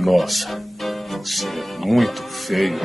Nossa, você é muito feio.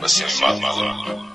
Você é maluco.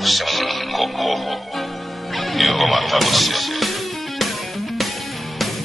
Você é um cocô. Eu vou matar você.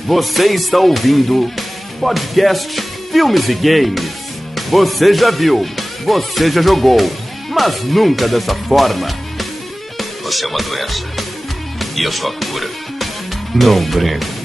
Você está ouvindo podcast Filmes e Games. Você já viu, você já jogou, mas nunca dessa forma. Você é uma doença. E eu sou a cura. Não brinco.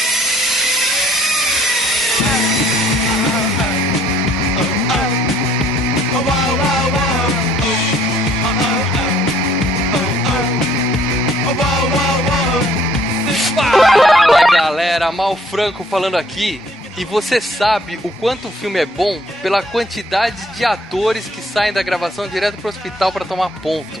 Franco falando aqui. E você sabe o quanto o filme é bom pela quantidade de atores que saem da gravação direto pro hospital pra tomar ponto.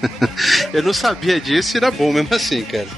Eu não sabia disso e era bom mesmo assim, cara.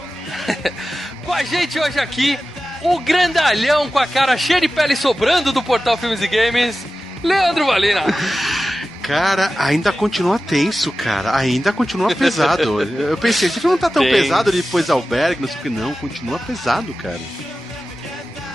Com a gente hoje aqui, o grandalhão com a cara cheia de pele sobrando do portal Filmes e Games, Leandro Valina. Cara, ainda continua tenso, cara. Ainda continua pesado. Eu pensei, esse filme não tá tão Tenso. pesado depois albergue, não sei o que, não. Continua pesado, cara.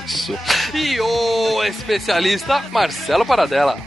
Isso. E o especialista Marcelo Paradela.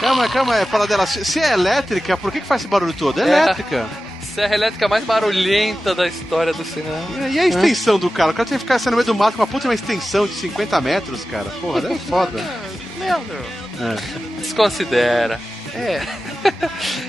Calma, calma, é fala dela. Se é elétrica, por que, que faz esse barulho todo? É, É. elétrica. Serra elétrica mais barulhenta da história do cinema. E- a extensão do cara? O cara tem que ficar saindo no meio do mato com uma puta uma extensão de 50 metros, cara. Porra, é foda. Leandro. É. Desconsidera. É.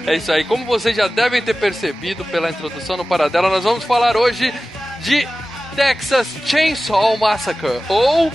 é isso aí. Como vocês já devem ter percebido pela introdução no Paradela, nós vamos falar hoje de Texas Chainsaw Massacre ou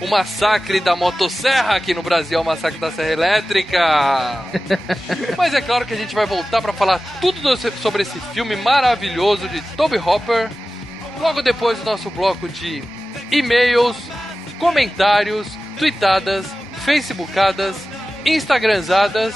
o massacre da motosserra aqui no Brasil, é o massacre da serra elétrica. Mas é claro que a gente vai voltar para falar tudo do- sobre esse filme maravilhoso de Toby Hopper logo depois do nosso bloco de e-mails, comentários, tweetadas, facebookadas, instagramzadas,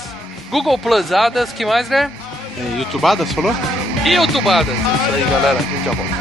google plusadas, que mais, né? É, YouTubada, você falou? E youtubadas. Isso aí, galera. A gente já volta.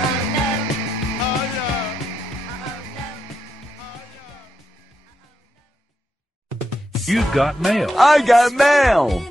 You got mail. I got mail!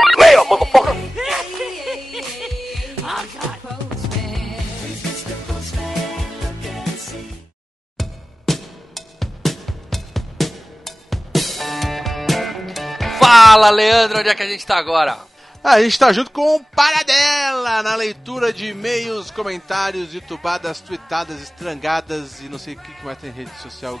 Fala, Leandro, onde é que a gente tá agora? A gente tá junto com o Paradela na leitura de e-mails, comentários, youtubadas, tweetadas, estrangadas e não sei o que que mais tem em rede social.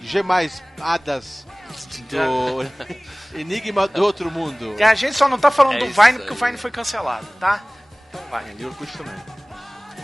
Gemais adas do Enigma do Outro Mundo. E a gente só não tá falando É do Vine porque o. Vine foi cancelado, tá? Então vai. E Orkut também.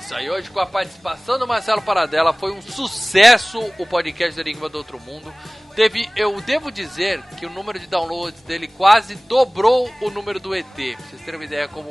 Isso aí, hoje com a participação do Marcelo Paradela, foi um sucesso o podcast do Enigma do Outro Mundo. Teve, eu devo dizer que o número de downloads dele quase dobrou o número do ET. Pra vocês terem uma ideia como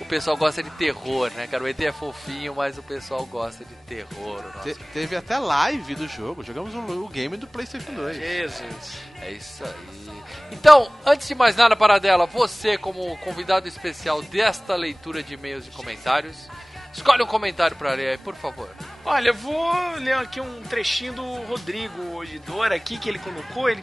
o pessoal gosta de terror, né, cara? O ET é fofinho, mas o pessoal gosta de terror. Te- teve até live do jogo. Jogamos o, o game do PlayStation 2. Jesus. É isso aí. Então, antes de mais nada, Paradela, você, como convidado especial desta leitura de e-mails e comentários, escolhe um comentário pra ler aí, por favor. Olha, eu vou ler aqui um trechinho do Rodrigo Odidor aqui que ele colocou. Ele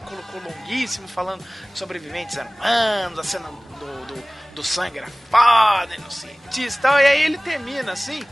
colocou longuíssimo, falando sobreviventes armados, a cena do, do, do sangue era foda, no cientista e tal. E aí ele termina assim,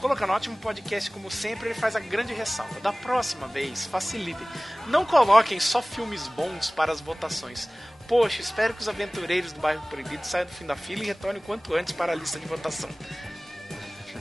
colocando ótimo podcast como sempre. Ele faz a grande ressalva: da próxima vez, facilitem. Não coloquem só filmes bons para as votações. Poxa, espero que os aventureiros do bairro Proibido saiam do fim da fila e retornem o quanto antes para a lista de votação.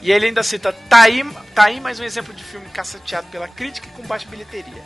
E ele ainda cita, tá aí, tá aí mais um exemplo de filme caceteado pela crítica e com baixa bilheteria.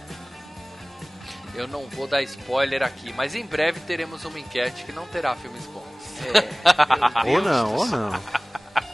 Eu não vou dar spoiler aqui, mas em breve teremos uma enquete que não terá filmes bons. Ou não, ou não.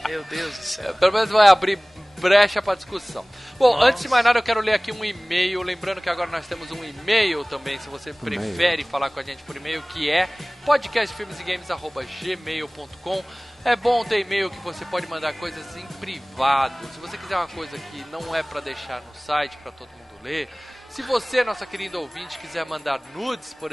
Meu Deus do céu. Pelo menos vai abrir brecha para discussão. Bom, antes de mais nada, eu quero ler aqui um e-mail. Lembrando que agora nós temos um e-mail também, se você prefere falar com a gente por e-mail, que é podcastfilmesegames.gmail.com. É bom ter e-mail que você pode mandar coisas em privado. Se você quiser uma coisa que não é para deixar no site para todo mundo ler. Se você, nossa querida ouvinte, quiser mandar nudes, por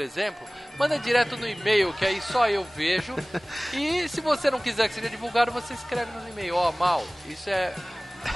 exemplo, manda direto no e-mail, que aí só eu vejo. E se você não quiser que seja divulgado, você escreve no e-mail. Ó, mal, isso é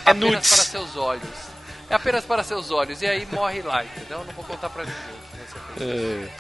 É apenas nudes. para seus olhos. É apenas para seus olhos. E aí morre lá, entendeu? Eu não vou contar pra ninguém. que você fez.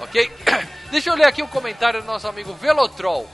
Ok? Deixa eu ler aqui um comentário do nosso amigo Velotrol.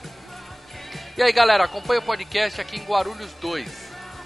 E aí, galera, acompanha o podcast aqui em Guarulhos 2.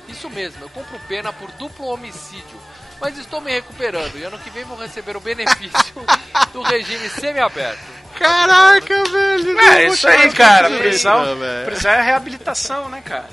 Isso mesmo, eu compro pena por duplo homicídio, mas estou me recuperando e ano que vem vou receber o benefício do regime semi-aberto. Caraca, velho! É, isso aí, cara. Prisão, Prisão, é reabilitação, né, cara?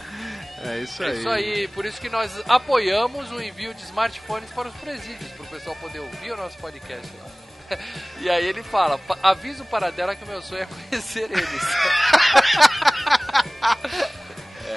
É isso É aí. isso aí, por isso que nós apoiamos o envio de smartphones para os presídios, para o pessoal poder ouvir o nosso podcast lá. E aí ele fala, "Pa- avisa o Paradela que o meu sonho é conhecer eles.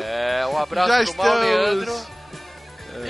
é, um abraço Já pro Mal estamos. Leandro.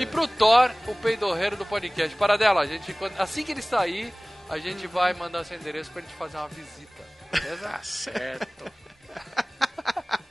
E pro Thor, o peidorreiro do podcast. Paradela, a gente, assim que ele sair, a gente vai mandar seu endereço pra gente fazer uma visita. Beleza? Tá certo.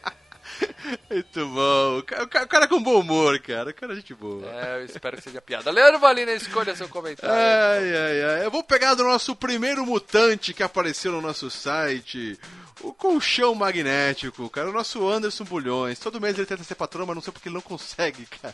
Muito bom. O ca- o ca- o cara com bom humor, cara. O cara é gente boa. É, eu espero que seja piada. Leandro Valina, escolha seu comentário. Ai, ai, ai. Eu vou pegar do nosso primeiro mutante que apareceu no nosso site. O colchão magnético, cara. O nosso Anderson Bulhões. Todo mês ele tenta ser patrão, mas não sei porque ele não consegue, cara.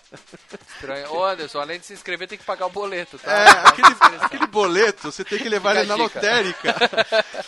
Estranho. Ô, Anderson, além de se inscrever, tem que pagar o boleto, tá? É, aquele, aquele boleto, você tem que levar Fica ele na lotérica.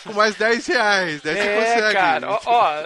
com mais 10 reais. Daí você É, consegue. cara, ó, ó,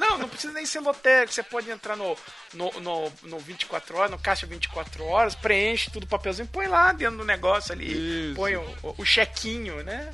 não, não precisa nem ser lotérico, você pode entrar no, no, no, no 24 horas, no caixa 24 horas, preenche tudo papelzinho, põe lá dentro do negócio ali, Isso. põe o, o, o chequinho, né?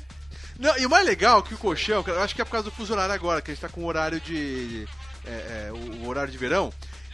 Não, e o mais legal é que o colchão, acho que é por causa do fuso horário agora, que a gente tá com o horário de. é, é, o, horário de verão.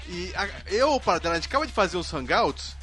E a- eu, o Paradela, a gente acaba de fazer uns hangouts.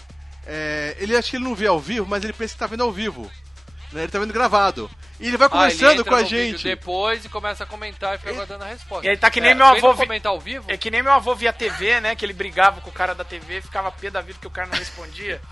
é, ele acha que ele não vê ao vivo, mas ele pensa que tá vendo ao vivo. né? Ele tá vendo gravado. E ele vai Ah, ele conversando com a gente. depois e começa a comentar e fica aguardando a resposta. E aí tá que nem É, meu avô vi- comentar ao vivo? É que nem meu avô via TV, né? Que ele brigava com o cara da TV, ficava pé da vida que o cara não respondia.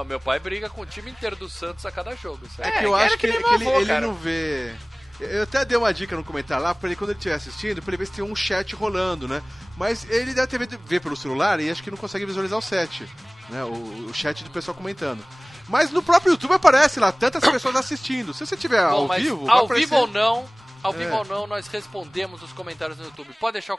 Ah, meu pai briga com o time inteiro do Santos a cada jogo. Isso aí. É que É, eu acho que, que nem que ele, avô, ele não vê. Eu até dei uma dica no comentário lá pra ele, quando ele estiver assistindo, pra ele ver se tem um chat rolando, né? Mas ele deve ter ver- ver pelo celular e acho que não consegue visualizar o chat, né? O, o chat do pessoal comentando. Mas no próprio YouTube aparece lá tantas pessoas assistindo. Se você tiver Bom, ao vivo, ao aparecer- vivo ou não, ao É. vivo ou não, nós respondemos os comentários no YouTube. Pode deixar o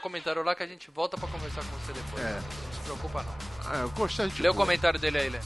comentário lá que a gente volta pra conversar com você depois. É. Não se preocupa não. Ah, eu gostei de Lê o comentário dele aí, Lê.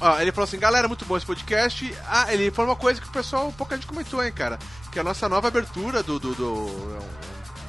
Ó, ele falou assim, galera, muito bom esse podcast. Ah, ele falou uma coisa que o pessoal, pouca gente comentou, hein, cara. Que a nossa nova abertura do, do, do,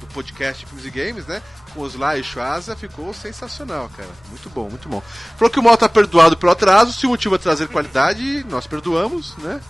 do podcast Filmes e Games, né? Com os Lá e Schwaza, ficou sensacional, cara. Muito bom, muito bom. Falou que o mal tá perdoado pelo atraso, se o motivo é trazer qualidade, nós perdoamos, né?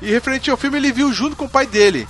E referente ao filme, ele viu junto com o pai dele,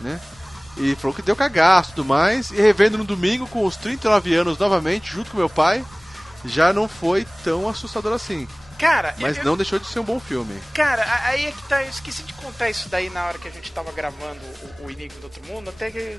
né? E falou que deu cagaço e tudo mais. E revendo no domingo com os 39 anos novamente, junto com meu pai, já não foi tão assustador assim. Cara, Mas eu- não deixou de ser um bom filme. Cara, aí é que tá. Eu esqueci de contar isso daí na hora que a gente tava gravando o, o Enigma do Outro Mundo. Até que.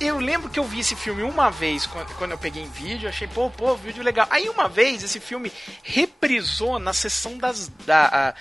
Eu lembro que eu vi esse filme uma vez quando, quando eu peguei em vídeo. Achei, pô, pô, vídeo legal. Aí uma vez esse filme reprisou na sessão das. Da, a-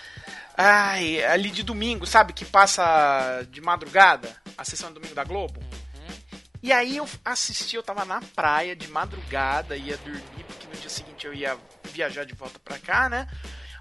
ai, ali de domingo, sabe? Que passa de madrugada. A sessão de domingo da Globo. E aí eu assisti, eu tava na praia de madrugada, ia dormir, porque no dia seguinte eu ia viajar de volta pra cá, né?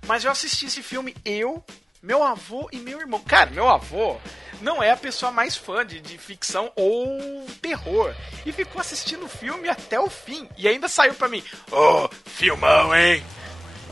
Mas eu assisti esse filme, eu, meu avô e meu irmão. Cara, meu avô não é a pessoa mais fã de, de ficção ou terror. E ficou assistindo o filme até o fim. E ainda saiu pra mim, ô, filmão, hein?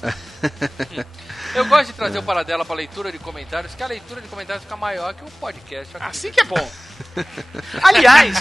Eu gosto de trazer o Paradela pra leitura de comentários, que a leitura de comentários fica maior que o podcast. aqui. Assim que é bom. Aliás,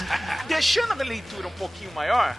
deixando a leitura um pouquinho maior,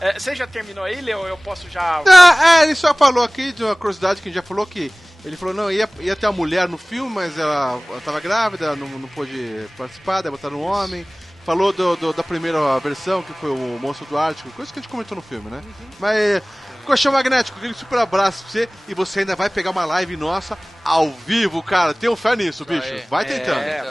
é, você já terminou aí, Leo? Eu posso já... Ah, é, ele só falou aqui de uma curiosidade que a gente já falou que. Ele falou, não, ia, ia ter uma mulher no filme, mas ela, ela tava grávida, não, não pôde participar, daí botaram um homem. Falou do, do- da primeira versão, que foi o Monstro do Ártico, coisa que a gente comentou no filme, né? Mas, Colchão Magnético, aquele super abraço pra você. E você ainda vai pegar uma live nossa ao vivo, cara. Tenho fé nisso, bicho. aí. Vai tentando. É,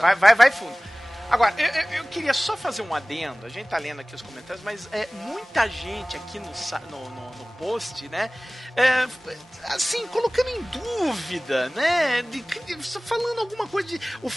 vai, vai, vai fundo. Agora, eu, eu- eu queria só fazer um adendo, a gente tá lendo aqui os comentários, mas é muita gente aqui no, no, no, no post, né? é, assim, colocando em dúvida, né? De, falando alguma coisa de, o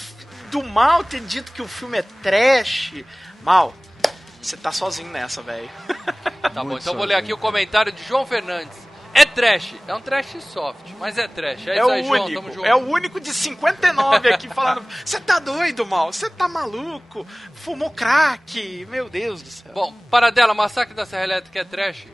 do mal ter dito que o filme é trash. Mal, você tá sozinho nessa, velho. Tá bom, então vou ler aqui o comentário de João Fernandes. É trash, é um trash soft, mas é trash. É, É isso o aí, João, tamo único, junto. é o único de 59 aqui falando. Você tá doido, mal? Você tá maluco? Fumou crack? Meu Deus do céu. Bom, Paradela, Massacre da Serra Elétrica é trash?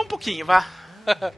Um pouquinho, vá.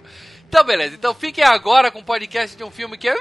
Então beleza, então fiquem agora com o podcast de um filme que é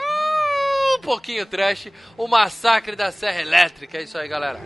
pouquinho trash, o massacre da Serra Elétrica. É isso aí, galera.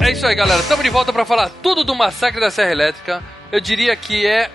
É isso aí, galera. Estamos de volta para falar tudo do Massacre da Serra Elétrica. Eu diria que é,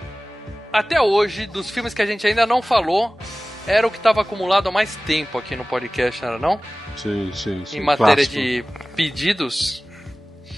até hoje, dos filmes que a gente ainda não falou, era o que estava acumulado há mais tempo aqui no podcast, não era não? Sim, sim, sim. Em matéria Clássico. de pedidos.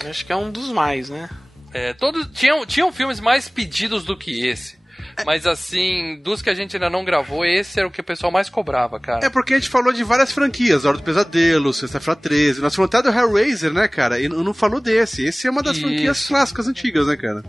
Acho que é um dos mais, né? É, todos tinham, tinham filmes mais pedidos do que esse. Mas assim, dos que a gente ainda não gravou, esse era o que o pessoal mais cobrava, cara. É porque a gente falou de várias franquias, Hora do Pesadelo, Sexta-feira 13. Nós falamos até do Hellraiser, né, cara? E não não falou desse. Esse é uma das Isso. franquias clássicas antigas, né, cara?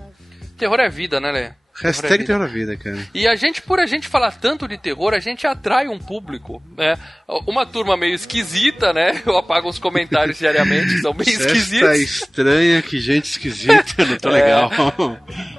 Terror é vida, né, Lê? Hashtag Terror na vida, cara. E a gente, por a gente falar tanto de terror, a gente atrai um público, né? Uma turma meio esquisita, né? Eu apago os comentários diariamente, que são bem Festa esquisitos. estranha, que gente esquisita, não tá É. legal.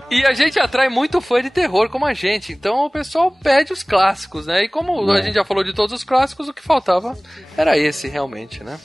E a gente atrai muito fã de terror como a gente. Então o pessoal pede os clássicos, né? E como a gente já falou de todos os clássicos, o que faltava era esse, realmente, né?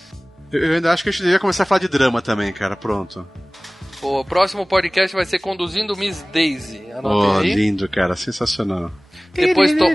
Eu eu ainda acho que a gente devia começar a falar de drama também, cara. Pronto. O próximo podcast vai ser Conduzindo Miss Daisy. Oh, aí. lindo, cara. Sensacional. Depois, to-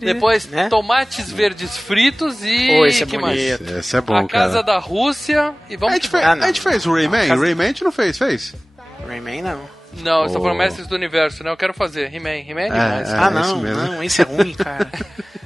Depois Né? tomates verdes fritos e. Pô, esse é que mais? Esse é bom, a Casa cara. da Rússia e A vamos gente, que fez, Ah, não. a gente fez o Rayman? Casa- Rayman a gente não fez, fez? Rayman não. Não, você tá Oh. falando Mestres do Universo, né? Eu quero fazer. He-Man. He-Man é demais. É, ah, esse não, mesmo. não, esse é ruim, cara.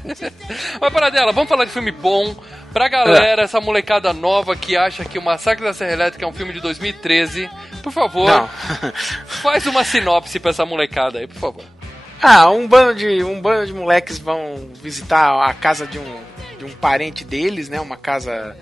Mas para dela, vamos falar de filme bom. Pra galera, essa molecada nova que acha que o Massacre da Serra Elétrica é um filme de 2013, por favor, faz uma sinopse pra essa molecada aí, por favor. Ah, um bando de um bando de moleques vão visitar a casa de um, de um parente deles, né? Uma casa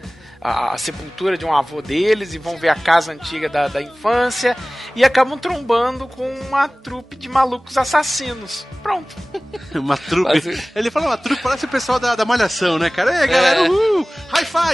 a, a sepultura de um avô deles e vão ver a casa antiga da, da infância e acabam trombando com uma trupe de malucos assassinos. Pronto. Uma trupe. Mas- Ele fala uma trupe, parece o pessoal da, da malhação, né, cara? Ei, galera, É. uhul!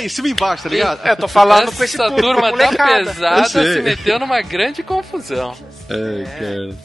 Em cima e embaixo, tá ligado? Eu tô falando com esse Essa público, turma tá pesada se meteu numa grande confusão. Ai, cara.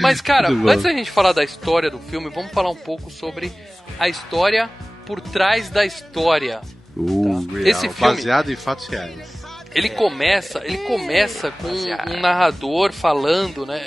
Mas, cara, Muito bom. antes da gente falar da história do filme, vamos falar um pouco sobre a história por trás da história. Uh, real. Esse filme- Baseado em fatos reais. Ele começa, ele começa com um narrador falando, né?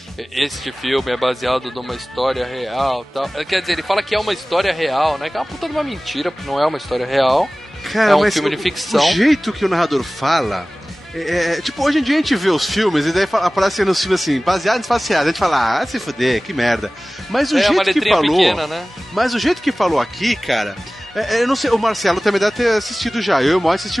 Este filme é baseado numa história real, tal. Quer dizer, ele fala que é uma história real, né? Que é uma puta de uma mentira, porque não é uma história real. Cara, É um filme o- de ficção. O jeito que o narrador fala. É, é, tipo, hoje em dia a gente vê os filmes e daí fala- aparece nos filmes assim, baseado em fatos reais. A gente fala, ah, se fuder, que merda. Mas o é uma jeito que falou. pequena, né? Mas o jeito que falou aqui, cara. É- é, eu não sei, o Marcelo também deve ter assistido já. Eu e o Mo assisti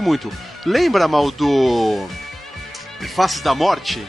muito. Lembra, mal do. Faces da Morte?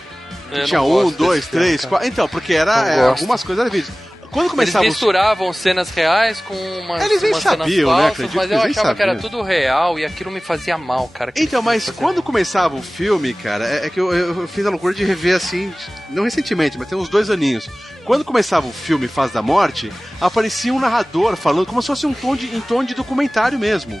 Tinha um, dois, filme, três, quatro. Então, porque era é, algumas coisas era vídeo. Quando Eles começava os misturavam cenas reais com umas, Eles nem umas cenas sabiam, né? falsas, Acredito mas eu eles achava que era sabiam. tudo real e aquilo me fazia mal, cara. Então, mas quando começava o filme, cara, é, é que eu, eu fiz a loucura de rever assim, não recentemente, mas tem uns dois aninhos. Quando começava o filme Faz da Morte, aparecia um narrador falando como se fosse um tom de, em tom de documentário mesmo.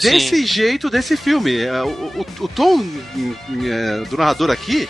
Desse Sim. jeito, desse filme. É, O, o, o tom hum, é, do narrador aqui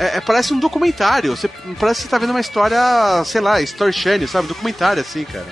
é, é- parece um documentário. Você, parece que você tá vendo uma história, sei lá, Story Channel, sabe? Documentário assim, cara.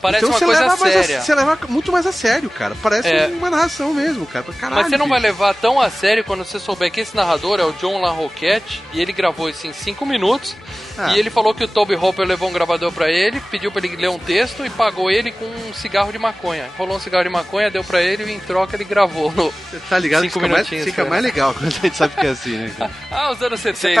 Parece então uma você coisa leva mais a- séria. você leva muito mais a sério, cara. Parece É. uma narração mesmo, cara. Caralho, Mas você não vai levar tão a sério quando você souber que esse narrador é o John LaRoquette e ele gravou isso em 5 minutos. Ah. E ele falou que o Toby Hopper levou um gravador pra ele, pediu pra ele ler um texto e pagou ele com um cigarro de maconha. Rolou um cigarro de maconha, deu pra ele e em troca ele gravou. No... Você tá ligado que Cinco fica, mais, minutinhos, fica cara. mais legal quando a gente sabe que é assim, né, cara? Ah, os anos 70,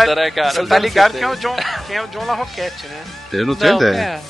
Você tá, né, cara? você tá ligado 70. quem é, o John, quem é o John LaRoquette, né? Eu não Não, é.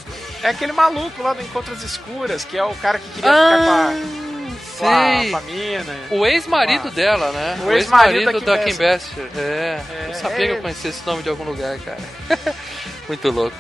É aquele maluco lá do Encontros Escuras, que é o cara que queria Ah, ficar com a, com a, sei. com a mina. O ex-marido Ah. dela, né? O ex-marido da da Kim Basinger. É, É, eu sabia é que eu ele. conhecia esse nome de algum lugar, cara. Muito louco.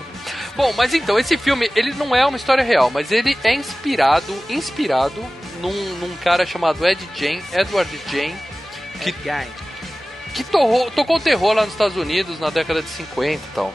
Bom, mas então, esse filme, ele não é uma história real, mas ele é inspirado, inspirado num, num cara chamado Ed Jane, Edward Jane, Que que torrou, tocou terror lá nos Estados Unidos na década de 50 e tal.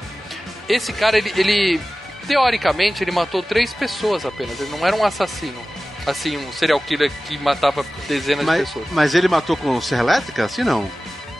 Esse cara, ele, ele teoricamente, ele matou três pessoas apenas, ele não era um assassino. Assim, um serial killer que matava dezenas de Mas, pessoas. mas ele matou com serra elétrica? Assim não.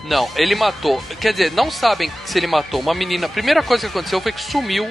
Não, ele matou. Quer dizer, não sabem se ele matou uma menina. A primeira coisa que aconteceu foi que sumiu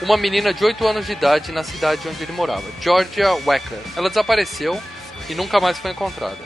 uma menina de 8 anos de idade na cidade onde ele morava, Georgia Weckler. Ela desapareceu e nunca mais foi encontrada.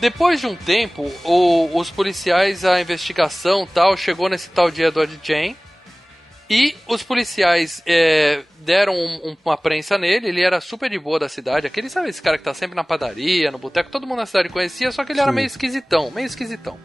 Depois de um tempo, o- os policiais, a investigação tal, chegou nesse tal de Edward Jane. E os policiais é, deram um- um- uma prensa nele, ele era super de boa da cidade. Aquele, sabe, esse cara que tá sempre na padaria, no boteco, todo mundo na cidade conhecia, só que ele era meio esquisitão, meio esquisitão.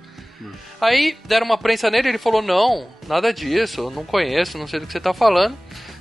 Aí deram uma prensa nele, ele falou: Não, nada disso, eu não conheço, não sei do que você tá falando.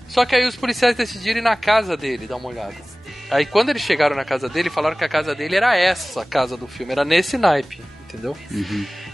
Só que aí os policiais decidiram ir na casa dele dar uma olhada. Aí quando eles chegaram na casa dele, falaram que a casa dele era essa casa do filme, era nesse naipe, entendeu?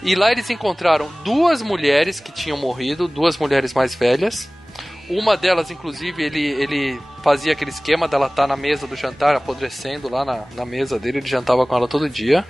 E lá eles encontraram duas mulheres que tinham morrido, duas mulheres mais velhas. Uma delas, inclusive, ele, ele fazia aquele esquema dela estar na mesa do jantar, apodrecendo lá na, na mesa dele, ele jantava com ela todo dia.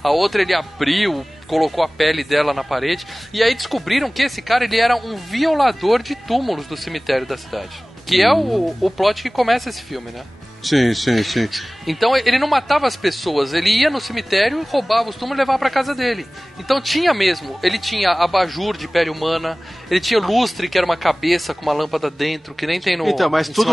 A outra ele abriu, colocou a pele dela na parede. E aí descobriram que esse cara ele era um violador de túmulos do cemitério da cidade. Que é o, o plot que começa esse filme, né? Sim, sim, sim. Então ele não matava as pessoas, ele ia no cemitério, roubava os túmulos e levava pra casa dele. Então tinha mesmo, ele tinha abajur de pele humana, ele tinha lustre, que era uma cabeça com uma lâmpada dentro, que nem tem no. Então, mas tudo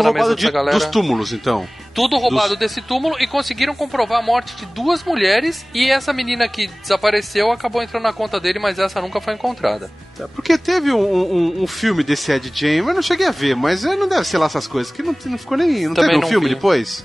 roubado de, galera. dos túmulos, então. Tudo roubado desse túmulo e conseguiram comprovar a morte de duas mulheres e essa menina que desapareceu acabou entrando na conta dele, mas essa nunca foi encontrada. Tá, Porque teve um, um- um filme desse Ed Jane, mas eu não cheguei a ver, mas eh, não deve ser lá essas coisas, que não, não ficou nem. Não Também teve um não filme vi. depois?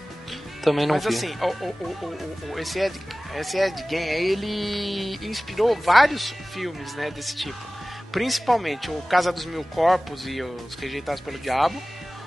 Também não Mas vi. assim, o, o- o- o- o- esse, Ed, esse Ed Gein aí, ele inspirou vários filmes, né, desse tipo. Principalmente o Casa dos Mil Corpos e os Rejeitados pelo Diabo,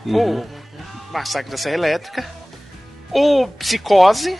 o Massacre da Serra Elétrica, o Psicose,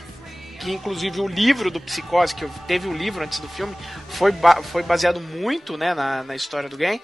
que inclusive o livro do Psicose, que eu- teve o livro antes do filme, foi, ba- foi baseado muito, né, na, na história do game,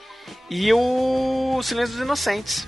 e o Silêncio dos Inocentes.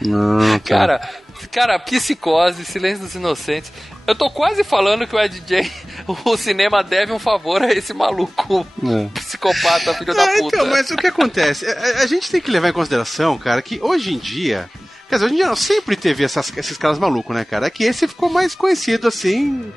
Não, Cara, cara, psicose, silêncio dos inocentes. Eu tô quase falando que o Ed J, o cinema deve um favor a esse maluco psicopata, filho da É, puta. então, mas o que acontece? A, a- a gente tem que levar em consideração, cara, que hoje em dia. Quer dizer, hoje em dia não, sempre teve essas- esses caras malucos, né, cara? É que esse ficou mais conhecido assim.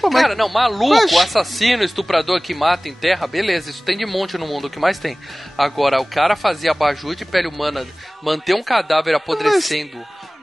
Pô, mas- Cara, não, maluco, Mas- assassino, estuprador que mata em terra, beleza, isso tem de monte no mundo, o que mais tem. Agora, o cara fazia abajur de pele humana, manter um cadáver apodrecendo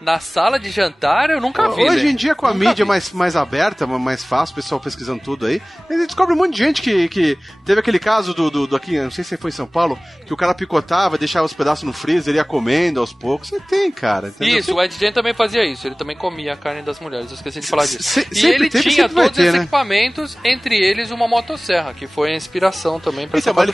na sala de jantar, eu nunca vi. Hoje né? em dia, com a Nunca mídia vi. mais, mais aberta, mais fácil, o pessoal pesquisando tudo aí, gente descobre um monte de gente que, que teve aquele caso do, do, do aqui, não sei se foi em São Paulo, que o cara picotava, deixava os pedaços no freezer, ia comendo aos poucos. Você tem, cara. entendeu? Isso, o Ed Gein também fazia isso, ele também comia a carne das mulheres, eu esqueci de falar disso. Se- e sempre ele teve, tinha todos ter, esses né? equipamentos, entre eles uma motosserra, que foi a inspiração também pra essa Então, mas ele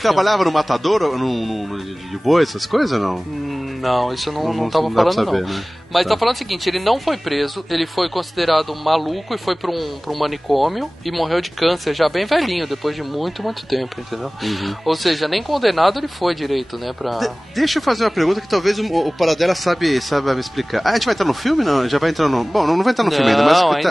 trabalhava no matador, no, no, no- de, boi, essas coisas ou não? Hum, Não, isso eu não, Não- não, não- tava falando, saber, não. né? Mas Tá. Tá falando o seguinte: ele não foi preso, ele foi considerado maluco e foi pra um, pra um manicômio e morreu de câncer já bem velhinho, depois de muito, muito tempo, entendeu? Uhum. Ou seja, nem condenado ele foi direito, né? Pra. De- deixa eu fazer uma pergunta que talvez o, o Paradela sabe, sabe me explicar. Ah, a gente vai entrar no filme? Não, já vai entrar no. Bom, não, não vai entrar no não, filme ainda, mas. ainda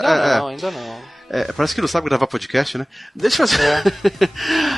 é, é, não, ainda não. é, parece que não sabe gravar podcast, né? Deixa eu fazer.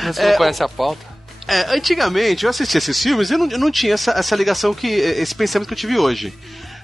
Mas você É, não conhece a pauta? É, antigamente, eu assistia esses filmes e eu não, eu não tinha essa, essa ligação que. esse pensamento que eu tive hoje.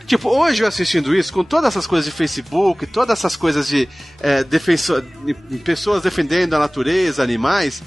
Tipo, hoje eu assistindo isso, com todas essas coisas de Facebook, todas essas coisas de, é, defensor, de pessoas defendendo a natureza, animais.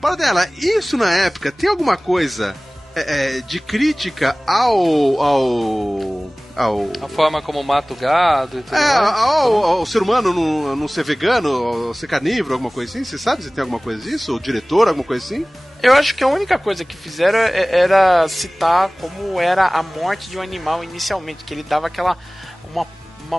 Para dela, isso na época tem alguma coisa é, é, de crítica ao. ao. Ao. A forma como mata o gado e tudo É, mais. ao, ao ser humano não, não ser vegano, ser carnívoro, alguma coisa assim? Você sabe se tem alguma coisa disso? O diretor, alguma coisa assim? Eu acho que a única coisa que fizeram é- era citar como era a morte de um animal inicialmente, que ele dava aquela uma, uma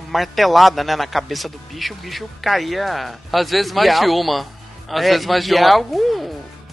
martelada né, na cabeça do bicho, o bicho caía. Às vezes mais é de uma. Às é, vezes mais e de é uma. algo,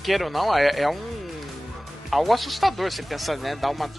queira ou não, é, é um algo assustador, você pensa, né, dar uma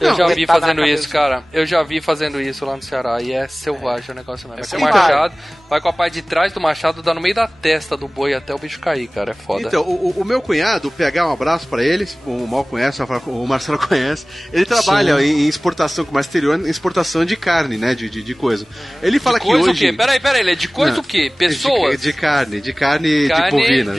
Eu Não, já vi na fazendo isso, cara. Eu já vi fazendo isso lá no Ceará. E é selvagem o negócio mesmo. É É, com o machado, vai com a parte de trás do machado, dá no meio da testa do boi até o bicho cair, cara. É foda. Então, o, o- o meu cunhado, pegar um abraço pra ele, o Mal conhece, o Marcelo conhece, ele trabalha em, em exportação, com mais exterior, em exportação de carne, né, de, de, de coisa. Ele fala de que coisa hoje... o quê? Peraí, peraí, ele é de coisa Não, o quê? Pessoas? De, de carne, de carne, Carne de bovinas,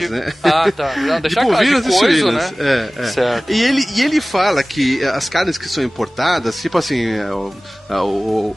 de- né? Ah, tá. Não, de deixa claro, bovinas de e suínas. né? É, é. Certo. E ele, e ele fala que as carnes que são importadas, tipo assim, é, o, o,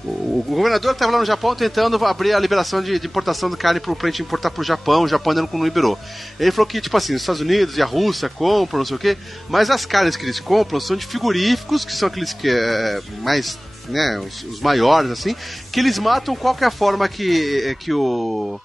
o- o governador estava lá no Japão tentando abrir a liberação de, de importação de carne pro, pra gente importar pro Japão, o Japão ainda não liberou. Ele falou que, tipo assim, os Estados Unidos e a Rússia compram, não sei o quê, mas as carnes que eles compram são de frigoríficos, que são aqueles que é mais né, os, os maiores, assim, que eles matam qualquer forma que, é, que o.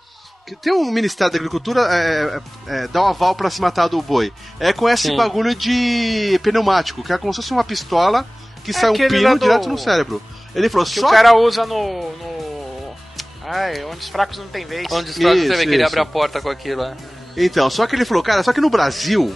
que tem um Ministério da Agricultura é, é, é, dá um aval pra se matar do boi. É com esse Sim. bagulho de pneumático, que é como se fosse uma pistola que sai um pino do- direto no cérebro. Ele falou, Que só o cara usa no. no... Ai, onde os fracos não tem vez. Onde os fracos Isso, você vê que ele isso. abre a porta com aquilo, é. Então, só que ele falou, cara, só que no Brasil,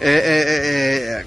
é, é-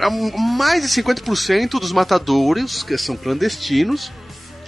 é- é- um- mais de 50% dos matadores, que são clandestinos,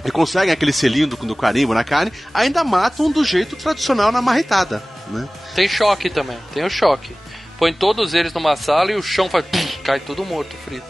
e conseguem aquele selinho do, do carimbo na carne, ainda matam do jeito tradicional na marretada, né? Tem choque também, tem o choque. Põe todos eles numa sala e o chão faz. pum, cai tudo morto, frito.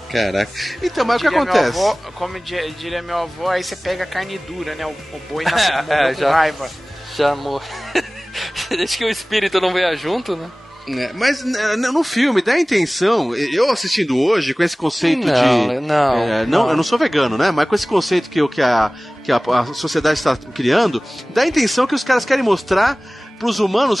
Caraca. Então, mas o que acontece? avô- como di- diria meu avô, aí você pega a carne dura, né? O, o boi nasce morreu É, com raiva. Já. Desde que o espírito não venha junto, né? É, mas né, no filme dá a intenção, eu assistindo hoje com esse conceito Não, de. não, é, não. Eu não sou vegano, né? Mas com esse conceito que, o- que, a, que a, a sociedade está criando, dá a intenção que os caras querem mostrar pros humanos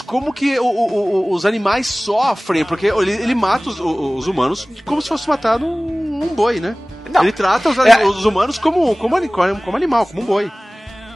como que o- o- o- os animais sofrem, porque ele, ele mata os, os humanos como se fosse matado um, um boi, né? Não. Ele trata os, É. os humanos como, como, como animal, como um boi.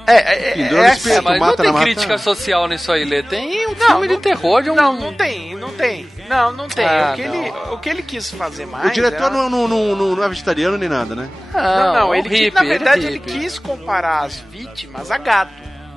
É, é, é, Pendura é no espeto, É, mas não mata tem na mata. crítica social nisso aí, Lê. Tem um Não, filme não- de terror de um. Não, não tem, não tem. Não, não tem. Ah, o, que não. ele, o que ele quis fazer mais. O diretor era- não, não, não, não- não é vegetariano nem nada, né? Não, não, é ele, quis- hippie, na ele verdade ele, hippie. quis comparar as vítimas a gato.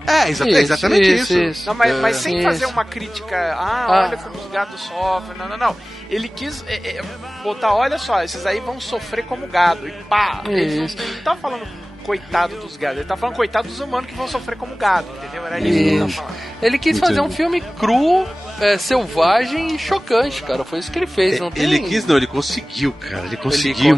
É, exata- Isso, exatamente isso, isso. isso. Não, mas, mas É. sem Isso. fazer uma crítica, ah, Ah. olha como os gatos sofrem, não, não, não. Ele quis é, é, botar, olha só, esses aí vão sofrer como gado, e pá. Ele não, Isso. ele não tá falando coitado dos gados, ele tá falando coitado dos humanos que vão sofrer como gado, entendeu? Era isso que ele tá falando. Ele quis fazer um filme cru, é, selvagem e chocante, cara. Foi isso que ele fez. Não tem... Ele quis, não, ele conseguiu, cara. Ele conseguiu conseguiu.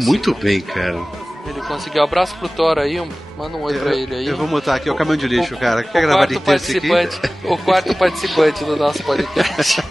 muito bem, cara. Ele conseguiu. Abraço pro Thor aí, um- manda um oi pra ele aí. Eu vou botar aqui, é o caminhão de lixo, cara. Quer o gravar de participante, O quarto participante do nosso podcast.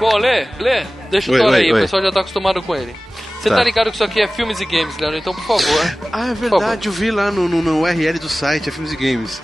Bom, Lê, Lê, deixa o Oi, Thor oi, aí, o oi. pessoal já tá acostumado com ele. Você Tá. tá. ligado que isso aqui é filmes e games, Leandro? Então, por favor. Ah, é verdade, eu vi lá no, no, no URL do site, é Filmes e Games.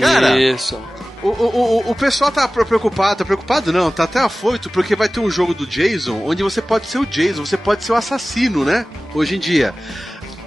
Cara, Isso. O, o, o, o pessoal tá pre- preocupado, tá preocupado não, tá até afoito, porque vai ter um jogo do Jason onde você pode ser o Jason, você pode ser o assassino, né? Hoje em dia.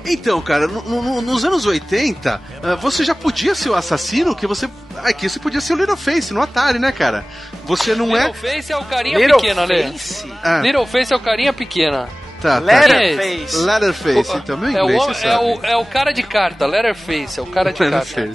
Então, cara, no- no- nos anos 80, ah, você já podia ser o assassino, que você. Aqui você podia ser o Littleface no Atari, né, cara? Você não é. Littleface é o carinha Little pequena, Lê. Face, Ah, Littleface é o carinha pequena. tá, tá. Letterface. Letterface, então, meu É o, inglês, homem- você é, o, é o cara de carta, Letterface, é o cara de carta.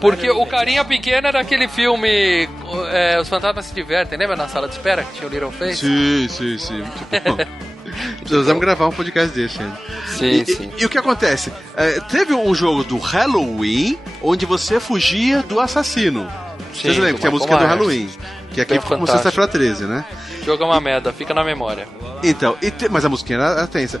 Porque o carinha pequeno era aquele filme é, Os Fantasmas Se Divertem, lembra na sala de espera que tinha o Littleface? Sim, sim, sim. Muito bom. Precisamos gravar um podcast desse ainda. Sim, E, sim. e- e o que acontece? É, teve um jogo do Halloween onde você fugia do assassino. Vocês Sim, lembram? do Tem a música do. Halloween. Que aqui ficou como sexta-feira 13, né? O jogo é uma merda, fica na memória. Então, e te- mas a musiquinha era, era tensa.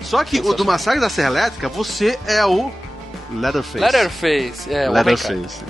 Só que o do Massacre da Serra Elétrica, você é o Leatherface. Letterface, é, o. Leatherface.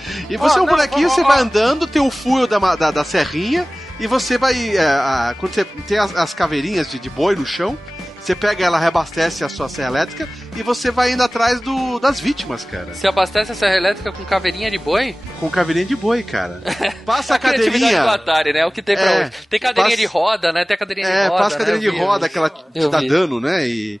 E você é um não, bonequinho, ó, você ó, vai andando, tem um fio da, da, da serrinha, e você vai. é, a- quando você tem as, as caveirinhas de, de boi no chão, você pega ela, reabastece a sua serra elétrica, e você vai indo atrás do, das vítimas, cara. Você abastece a serra elétrica com caveirinha de boi? Com caveirinha de boi, cara. Passa a criatividade do cadeirinha. Atari, né? É o que tem pra É, hoje. Tem cadeirinha passa- de roda, né? Tem a cadeirinha É, de roda. passa a cadeirinha né? de vi, roda eu vi. que ela te dá vi. dano, né? E,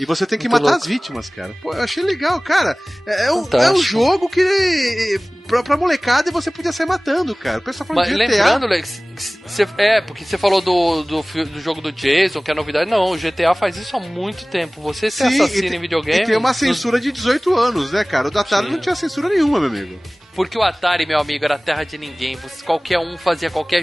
e você tem que Muito matar louco. as vítimas, cara. Pô, eu achei legal, cara. É, é um, é um Fantástico. jogo que. Pra, pra molecada e você podia sair matando, cara. O pessoal falando Mas de GTA. lembrando, Lex, cê- é, porque você falou do, do, do jogo do Jason, que é novidade. Não, o GTA faz isso há muito tempo. Você ser Sim, assassino e, te- em videogame. E tem uma censura de 18 anos, né, cara? O da Atari Sim. não tinha censura nenhuma, meu amigo. Porque o Atari, meu amigo, era terra de ninguém. Você, qualquer um fazia qualquer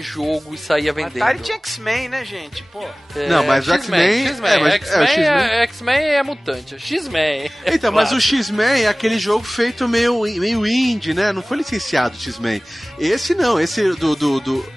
jogo e saía vendendo. Atari tinha X-Men, né, gente? Pô. É, Não, mas o X-Men. X-Men- X-Men é, mas- é, o X-Men X-Men- é, é mutante. X-Men. Então, mas o X-Men é aquele jogo feito meio, meio indie, né? Não foi licenciado o X-Men. Esse não, esse do. do, do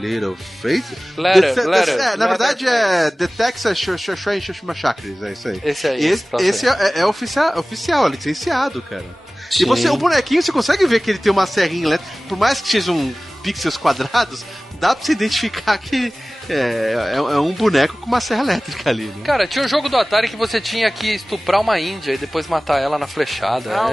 Little Face? Letter, The- the- letter. é, na verdade é The Texas Sh- Sh- Sh- Sh- Massacres, é isso aí. Esse aí, Esse, tá esse é, é oficial, oficial, é licenciado, cara. E Sim. você, o bonequinho, você consegue ver que ele tem uma serrinha elétrica, por mais que sejam pixels quadrados, dá pra você identificar que é, é, é um boneco com uma serra elétrica ali, né? Cara, tinha um jogo do Atari que você tinha que estuprar uma índia e depois matar ela na flechada. Não,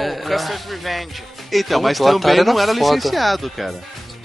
É- Custer's Revenge. Então, mas Puta, também não era era foda. licenciado, cara.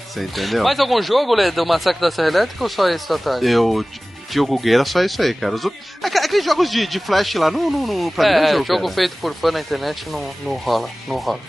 Você entendeu? Mais algum jogo, Lê, do Massacre da Serra Elétrica ou só esse do Atari? Eu. Diogo Gay era só isso aí, cara. Os, outros- aqu- aqueles jogos de, de flash lá no, no, no pra mim não É, jogo, jogo cara. feito por fã na internet não, não rola, não rola.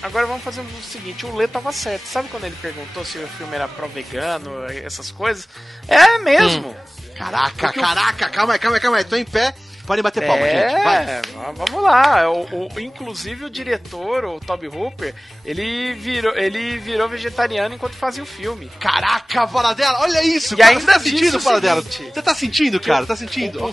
Agora vamos fazer o seguinte, o Lê tava certo. Sabe quando ele perguntou se o filme era pró-vegano, essas coisas? É mesmo. Caraca, caraca, calma aí, calma aí, calma aí. Tô em pé. Podem bater palma, gente. Vai. É, vamos lá. O, o- inclusive o diretor, o Toby Hooper, ele virou, ele virou vegetariano enquanto fazia o filme. Caraca, Paradela, olha isso, E cara. ainda Você tá sentindo, seguinte, Você tá sentindo, cara? Tá sentindo? O, o Oh,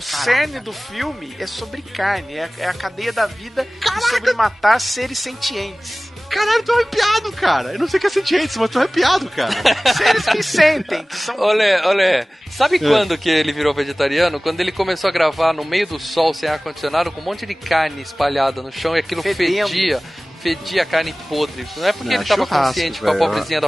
cerne do filme é sobre carne, é, é a cadeia da vida e sobre matar seres sentientes. Caralho, tô arrepiado, cara. Eu não sei o que é sentiente, mas tô arrepiado, cara. Seres que sentem, que são Olé, olé, sabe quando que ele virou vegetariano? Quando ele começou a gravar no meio do sol, sem ar-condicionado, com um monte de carne espalhada no chão e aquilo Fedendo. fedia. Fedia carne podre. Não é porque Não, ele tava consciente com a pobrezinha da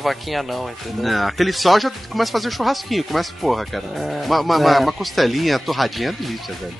vaquinha, não, entendeu? Não, aquele sol já começa a fazer churrasquinho, começa porra, cara. uma, uma, uma- uma costelinha torradinha é delícia, velho.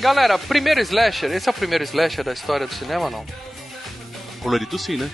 Galera, primeiro slasher, esse é o primeiro slasher da história do cinema, não? Colorido sim, né?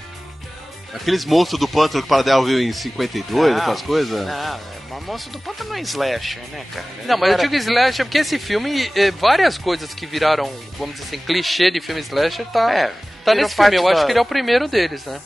Aqueles monstros do pântano que o Paradela viu em 52, Não. aquelas coisas. Não, é, mas Monstro do Pântano não é slasher, né, cara? Não, mas eu Agora, digo slasher porque esse filme, eh, várias coisas que viraram, vamos dizer assim, clichê de filme slasher, tá, É, tá nesse filme. Eu parte acho da- que ele é o primeiro deles, né?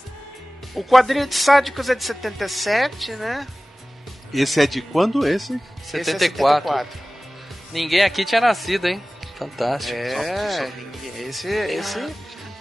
O quadrinho de Sádicos é de 77, né? Esse é de quando? Esse? Esse é 74. Ninguém aqui tinha nascido, hein? Fantástico. É, ninguém- esse, esse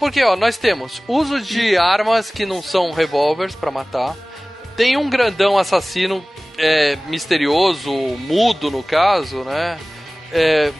Porque, ó, nós temos uso de armas que não são revólveres pra matar. Tem um grandão assassino é, misterioso, mudo no caso, né? É,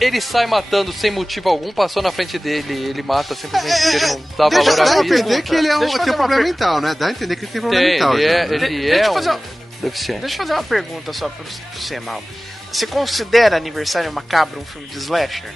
ele sai matando sem motivo algum, passou na frente dele, ele mata simplesmente porque ele não dá Deixa valor à a vida. entender que ele é um, Deixa tem um problema per- mental, né? Dá a entender que ele tem problema Tem, mental. ele já, é, né? ele De- é deixa um fazer uma- deficiente. Deixa eu fazer uma pergunta só pro, pro Semal. Você considera Aniversário Macabro um filme de slasher?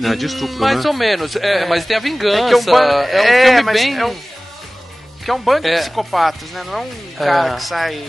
Não, é de estupro, Mais né? ou menos, é, mas tem a vingança. É que é um ban- é um é, filme mas bem. é um- Que é um bando É. de psicopatas, né? Não é um cara É. que sai.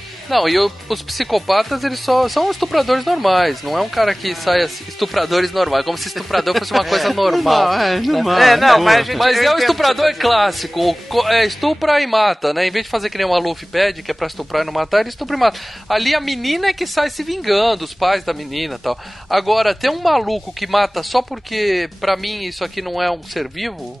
Não, e o- os psicopatas, eles só são estupradores normais. Não é um cara que sai assim, estupradores normais. Como se estuprador fosse uma coisa normal. Normal, é, normal. É, não, boa. mas a gente- Mas eu é o entendo o que estuprador você tá clássico. o É, estupra e mata, né? Em vez de fazer que nem o Maluf pede, que é pra estuprar e não matar, ele estupra e mata. Ali a menina é que sai se vingando, os pais da menina e tal. Agora, tem um maluco que mata só porque, pra mim, isso aqui não é um ser vivo.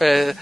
É,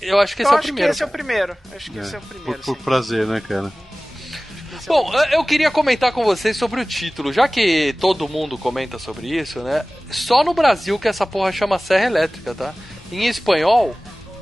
eu acho que esse é o acho primeiro. que esse é o primeiro. Acho que esse é o Por, primeiro. por prazer, né, cara? Bom, eu- queria comentar com vocês sobre o título, já que todo mundo comenta sobre isso, né? Só no Brasil que essa porra chama Serra Elétrica, tá? Em espanhol,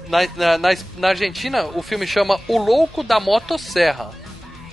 na, na, na, na Argentina, o filme chama O Louco da Motosserra,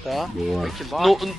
tá? Boa. No,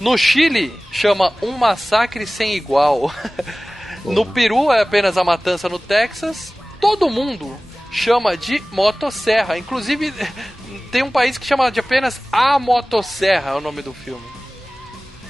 no Chile, chama Um Massacre Sem Igual. no Peru, é apenas a matança no Texas. Todo mundo chama de motosserra. Inclusive, tem um país que chama de apenas A Motosserra, é o nome do filme.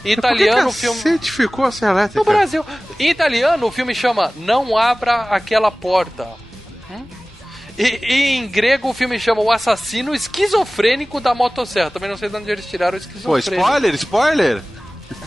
Em italiano, o filme... ficou a Serra Elétrica? No Brasil. Em italiano, o filme chama Não Abra Aquela Porta. Hum? E, e em grego, o filme chama O Assassino Esquizofrênico da Motosserra. Também não sei de onde eles tiraram o Pô, esquizofrênico. spoiler, spoiler!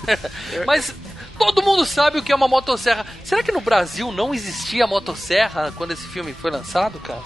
Mas todo mundo sabe o que é uma motosserra. Será que no Brasil não existia motosserra quando esse filme foi lançado, cara?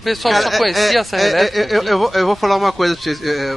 O pessoal Cara, só conhecia é, a serra é, é, eu, eu vou, eu vou falar uma coisa pra vocês. É,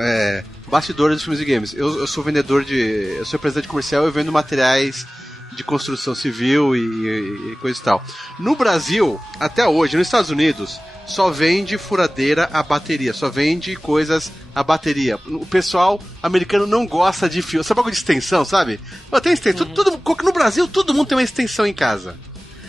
é, bastidores dos filmes e games. Eu, eu sou vendedor de. Eu sou representante comercial e vendo materiais de construção civil e, e- e coisa e tal. No Brasil, até hoje, nos Estados Unidos, só vende furadeira a bateria, só vende coisas a bateria. O pessoal americano não gosta de fio. Sabe algo de extensão, sabe? Tenho extensão. Tudo, no Brasil, todo mundo tem uma extensão em casa.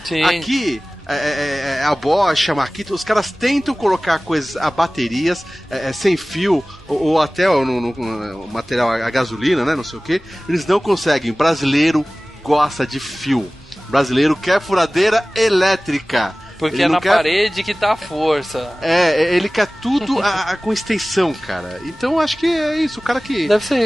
Sim. Aqui, é, é, é, a Bosch, a Marquita, os caras tentam colocar coisas a baterias, é, é, sem fio, ou, ou até no, no- no material a gasolina, né? Não sei o que. Eles não conseguem. Brasileiro gosta de fio. Brasileiro quer furadeira elétrica. Porque Ele é na quer- parede que tá a força. É, ele quer tudo a- a- com extensão, cara. Então acho que é isso. O cara que. Deve ser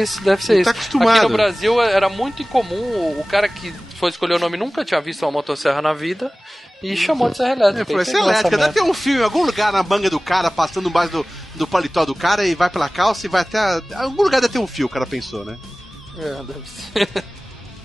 isso, deve ser Ele isso. tá acostumado. Aqui no Brasil era muito incomum, o- o cara que foi escolher o nome nunca tinha visto uma motosserra na vida e chamou de serra elétrica. E "Essa é essa elétrica, deve ter um fio em algum lugar na manga do cara, passando embaixo do, do paletó do cara e vai pela calça e vai até. a- algum lugar deve ter um fio, o cara pensou, né? É, deve ser.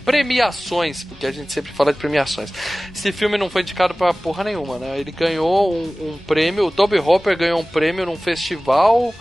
Premiações, porque a gente sempre fala de premiações. Esse filme não foi indicado pra porra nenhuma, né? Ele ganhou um, um prêmio, o Toby Hopper ganhou um prêmio num festival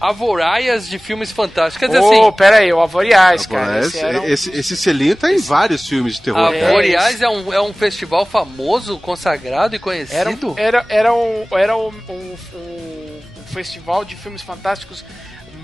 avoraias de filmes fantásticos. Quer dizer Ô, assim, pera aí, o Avoriais, cara. esse, Esse era um- esse, esse selinho tá em vários filmes de terror. a cara. Boreais é um, é um festival famoso, consagrado e Era, conhecido. um- era, era, um, era um, um, um- um festival de filmes fantásticos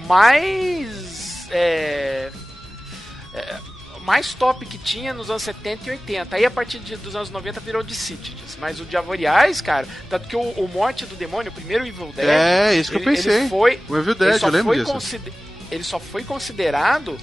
mais. É, é, mais top que tinha nos anos 70 e 80. Aí a partir de- dos anos 90 virou de Cities. Mas o de Avoriais, cara, tanto que o, o Morte do Demônio, o primeiro Evil Dead. É, isso que eu ele- pensei. Ele foi, O Evil ele Dead, só eu lembro foi disso. consider- Ele só foi considerado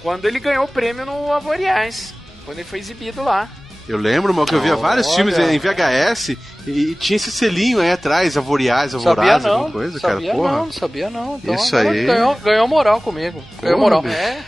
quando ele ganhou o prêmio no Avoriais. Quando ele foi exibido lá. Eu lembro, mal, que eu via vários Olha. filmes em VHS e, e tinha esse selinho aí atrás, Avoriais, Sabia Avoraz, não, alguma coisa, cara. sabia Porra. não, sabia não. Então, Isso aí. Ganhou, ganhou moral comigo. Ganhou Porra, moral. bicho. É.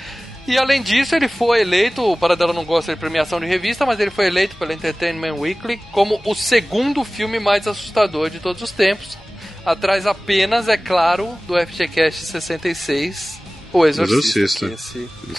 E além disso, ele foi eleito, o Paradela não gosta de premiação de revista, mas ele foi eleito pela Entertainment Weekly como o segundo filme mais assustador de todos os tempos. Atrás apenas, é claro, do FGCast 66, O Exorcista. Exorcista.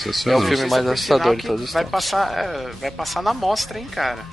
esse é o filme mais Por assustador de todos os vai tempos. passar, é, vai passar na mostra, hein, cara.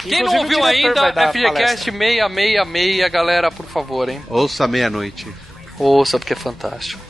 Quem não Inclusive, o ouviu ainda, FGCast palestra. 666, galera, por favor, hein? Ouça meia-noite. Ouça, porque é fantástico.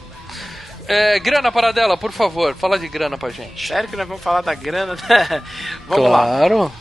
É, grana Paradela, por favor, fala de grana pra gente. Sério que nós vamos falar da grana? vamos lá. claro.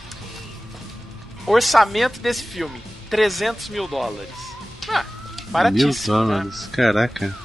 Orçamento desse filme: 300 mil dólares. Ah, Mil baratíssimo. né? dólares, caraca.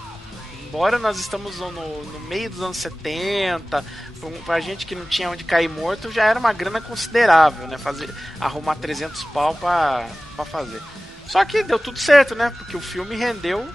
Embora nós estamos no, no meio dos anos 70, pra, um- pra gente que não tinha onde cair morto, já era uma grana considerável, né? Fazer, arrumar 300 pau pra, pra fazer. Só que deu tudo certo, né? Porque o filme rendeu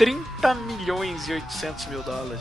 30 milhões e 800 mil dólares.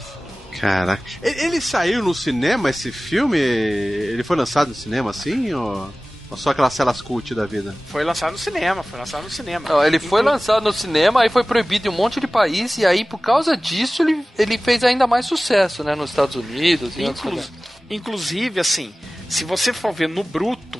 Caraca. Ele, ele saiu no cinema, esse filme? Ele foi lançado no cinema assim? Ou, ou só aquelas celas cult da vida? Foi lançado no cinema, foi lançado no cinema. Não, ele foi Inclu- lançado no cinema, aí foi proibido em um monte de país, e aí por causa disso ele, ele fez ainda mais sucesso, né? Nos Estados Unidos e em outros Inclu- lugares. inclusive, assim, se você for ver no bruto,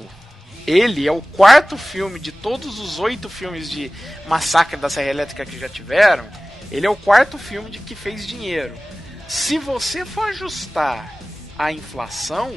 ele é o quarto filme de todos os oito filmes de Massacre da Serra Elétrica que já tiveram. Ele é o quarto filme de que fez dinheiro. Se você for ajustar a inflação,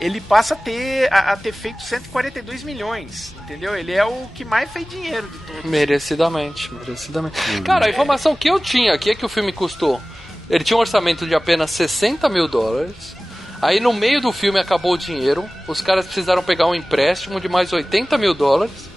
ele passa a ter, a, a ter feito 142 milhões, entendeu? Ele é o que mais fez dinheiro de todos. Merecidamente, merecidamente. Cara, a informação que eu tinha aqui é que o filme custou. Ele tinha um orçamento de apenas 60 mil dólares. Aí no meio do filme acabou o dinheiro. Os caras precisaram pegar um empréstimo de mais 80 mil dólares.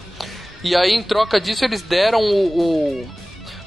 E aí, em troca disso, eles deram o. o-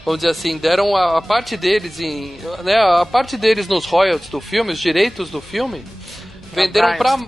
vamos dizer assim, deram a, a parte deles em. Né, a parte deles nos royalties do filme, os direitos do filme, venderam pra,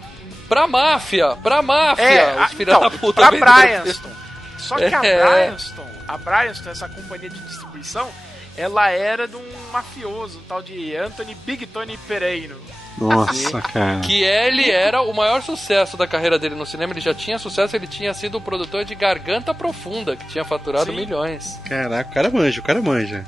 pra máfia. Pra máfia! É, os filhos então, da puta pra. Bryanston. Só que a É. Bryanston, a Bryanston, essa companhia de distribuição, ela era de um mafioso, um tal de Anthony Big Tony Pereiro. Nossa, cara. Que ele era o maior sucesso da carreira dele no cinema, ele já tinha sucesso, ele tinha sido o produtor de Garganta Profunda, que tinha faturado Sim. milhões. Caraca, o cara manja, o cara manja.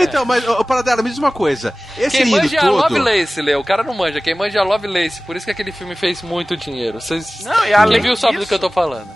Então, mas, ô, Paradela, me diz uma coisa. Esse Quem manja é a. Lovelace, Leo, o cara não manja, quem manja é a Lovelace, por isso que aquele filme fez muito dinheiro. Vocês... Não, e além Quem viu sabe do disso- que eu tô falando.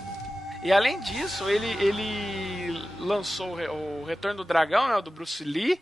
E além disso, ele, ele lançou o Re- o Retorno do Dragão, né, o do Bruce Lee,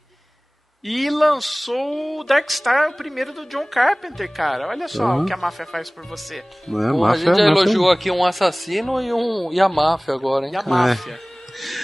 e lançou o Dark Star, o primeiro do John Carpenter, cara. Olha só Uhum. o que a máfia faz por você. Não é, Pô, a máfia, gente já máfia- elogiou aqui um assassino e, um, e a máfia agora, hein? E a máfia.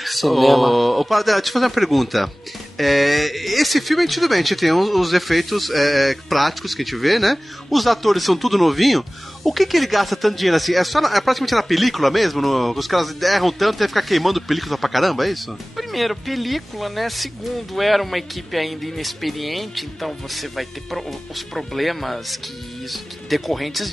Cinema. Ô, ô Paradela, deixa eu fazer uma pergunta. É, esse filme, a tudo bem, a gente tem os, os efeitos é, práticos que a gente vê, né? Os atores são tudo novinho. O que que ele gasta tanto dinheiro assim? É só na- é praticamente na película mesmo? No, os caras erram tanto e ficar queimando película pra caramba, é isso? Primeiro, película, né? Segundo, era uma equipe ainda inexperiente, então você vai ter pro- os problemas que, isso- que- decorrentes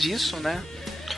disso, né?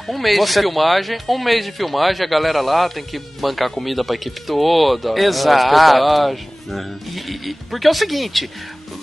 Um mês Você- de filmagem, um mês de filmagem, a galera lá tem que bancar comida pra equipe toda, né, Exato. E- e- e- porque é o seguinte,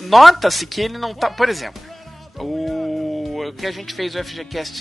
nota-se que ele não tá. Por exemplo, o, o que a gente fez o FGCast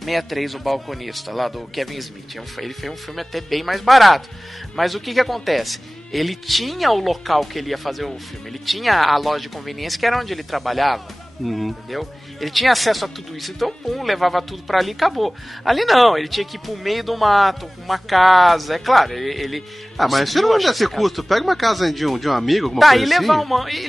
63, o balconista, lá do Kevin Smith. é Ele fez um filme até bem mais barato. Mas o que, que acontece? Ele tinha o local que ele ia fazer o filme, ele tinha a loja de conveniência que era onde ele trabalhava. Entendeu? Ele tinha acesso a tudo isso, então, pum, levava tudo pra ali e acabou. Ali não, ele tinha que ir pro meio do mato, com uma casa. É claro, ele. ele Ah, mas conseguiu não essa casa. custo. Pega uma casa de um, de um amigo, alguma Tá, coisa e levar, assim. uma, e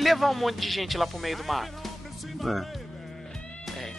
levar um monte de gente lá pro meio do mato. É.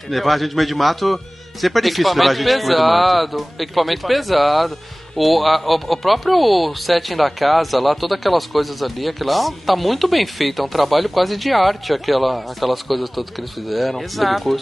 Entendeu? Levar a gente no meio de mato sempre é difícil levar a Equipamento gente pro meio do mato. pesado, equipamento pesado. O, a- o, próprio setting da casa lá, todas aquelas coisas ali, aquilo lá tá muito bem feito. É um trabalho quase de arte, aquela, aquelas coisas todas que eles fizeram. Exato.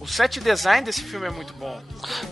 O set design desse filme é muito bom.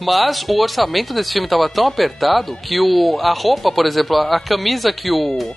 Mas o orçamento desse filme tava tão apertado que o, a roupa, por exemplo, a, a camisa que o,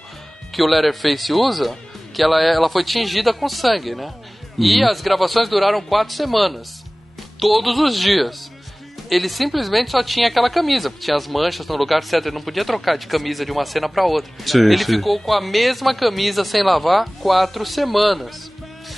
que o Letterface usa, que ela, é- ela foi tingida com sangue, né? E as gravações duraram quatro semanas. Todos os dias. Ele simplesmente só tinha aquela camisa, tinha as manchas no lugar certo, ele não podia trocar de camisa de uma cena pra outra. Sim, ele sim. ficou com a mesma camisa sem lavar quatro semanas.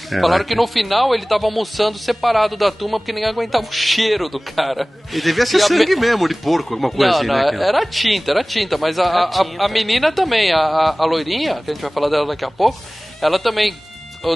Falaram Caraca. que no final ele tava almoçando separado da turma porque ninguém aguentava o cheiro do cara. E devia ser E sangue me- mesmo, de porco, alguma coisa não, assim, não, né? cara? era tinta, era tinta, mas a, a- a- tinta. a menina também, a, a, a loirinha, que a gente vai falar dela daqui a pouco, ela também,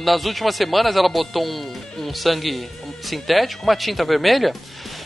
nas últimas semanas, ela botou um, um sangue sintético, uma tinta vermelha,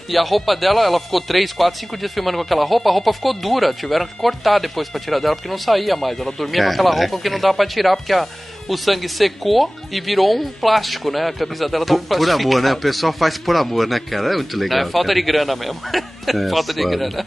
e a roupa dela, ela ficou 3, 4, 5 dias filmando com aquela roupa, a roupa ficou dura, tiveram que cortar depois pra tirar dela, porque não saía mais, ela dormia com aquela Caraca. roupa porque não dava pra tirar, porque a- o sangue secou e virou um plástico, né, a camisa dela Por, tava por amor, né? O pessoal faz por amor, né, cara? É muito legal. É, falta cara. de grana mesmo. falta de grana.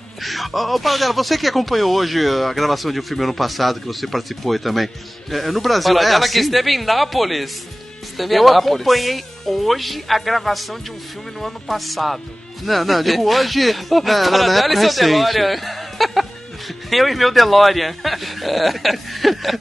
Ô, ô Paradela, você que acompanhou hoje a gravação de um filme ano passado, que você participou aí também. é, no Brasil, Fala é dela assim? que esteve em Nápoles. Esteve Eu em Nápoles. acompanhei hoje a gravação de um filme no ano passado. Não, não, digo hoje, na, na, na Paradela época e seu recente. Eu e meu DeLorean.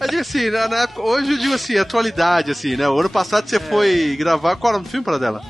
Eu digo assim, na, na época, hoje eu digo assim, atualidade, assim, né? O ano passado É. você foi gravar, qual era o nome do filme, Paradela?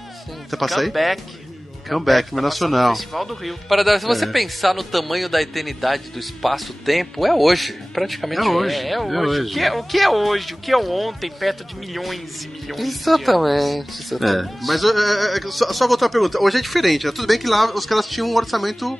Você passa aí? Comeback. Comeback, tá mas nacional. no Festival do Rio. Paradela, se você É. pensar no tamanho da eternidade do espaço-tempo, é hoje. Praticamente É hoje. É, é É hoje. hoje. O, que é, o que é hoje? O que é ontem, perto de milhões e milhões de anos? Exatamente, É, exatamente. mas é, é, é, só, só voltar a pergunta. Hoje é diferente, né? Tudo bem que lá os caras tinham um orçamento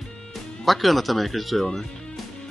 bacana também, acredito eu, né?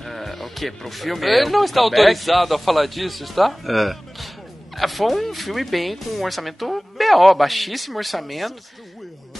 É, o que? Pro filme? Ele é, não está comeback? autorizado a falar disso, está? É. Foi um filme bem com um orçamento BO, baixíssimo orçamento.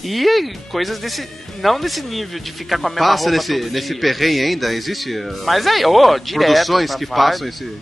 E coisas desse. Não desse nível de ficar com a mesma Passa roupa nesse, todo nesse dia. perrengue ainda? Existe uh, Mas aí, ô, direto. produções que vários. passam esse.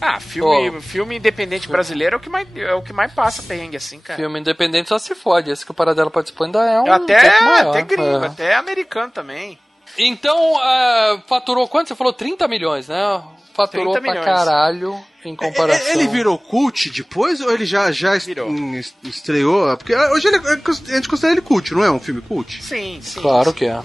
Ah, filme, Ó. filme independente brasileiro é o que mais, é o que mais passa perrengue assim, cara. Filme independente só se fode. Esse que o Paradela participou ainda é um até, maior. até gringo, É. até americano também. Então, ah, faturou quanto? Você falou 30 milhões, né? Faturou 30 pra caralho em comparação. Ele virou cult depois ou ele já, já Virou. em- estreou? Porque hoje ele, é- a gente considera ele cult, não é um filme cult? Sim, sim. Claro que é.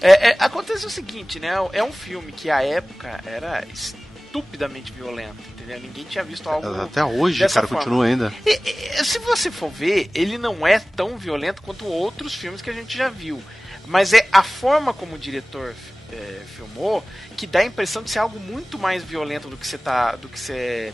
É, é, acontece o seguinte, né? É um filme que à época era estupidamente violento, entendeu? Ninguém tinha visto algo. Até hoje, dessa cara, forma. continua ainda. E- e- se você for ver, ele não é tão violento quanto outros filmes que a gente já viu. Mas é a forma como o diretor é, filmou que dá a impressão de ser algo muito mais violento do que você tá. do que você.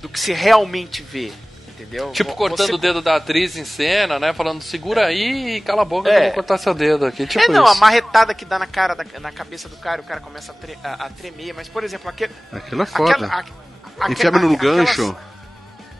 do que você realmente vê. Entendeu? Tipo, cortando você- o dedo da atriz em cena, né? Falando, segura aí e cala a boca que É. eu vou cortar seu dedo aqui. Tipo é, não, isso. a marretada que dá na cara, da- na cabeça do cara, o cara começa a, tre- a- a tremer. Mas, por exemplo, aquele. Aquilo é foda. aquela- a- aque- Enfiava no aquelas- gancho.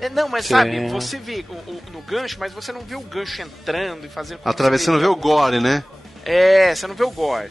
É, não, mas Sim. sabe, você vê o, o- no gancho, mas você não vê o gancho entrando e fazendo. Atravessando vê o gore, né? É, você não vê o gore.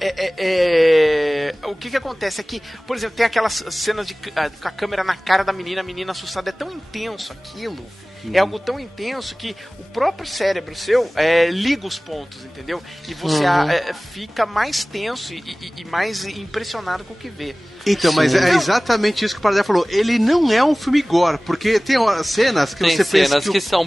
É, é, é, O que que acontece é que, por exemplo, tem aquelas cenas de, com a câmera na cara da menina, a menina assustada. É tão intenso aquilo. É algo tão intenso que o próprio cérebro seu é, liga os pontos, entendeu? E você ah, é, fica mais tenso e, e- e mais impressionado com o que vê. Então, mas Sim. é exatamente isso que o Paradela falou. Ele não é um filme gore, porque tem cenas que Tem você pensa cenas que, que, o- são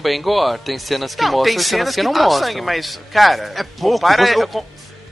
bem gore, tem cenas que não, mostram tem e cenas cenas que, que, não tá mostram. sangue, mas, cara, É pouco, compara- você- com-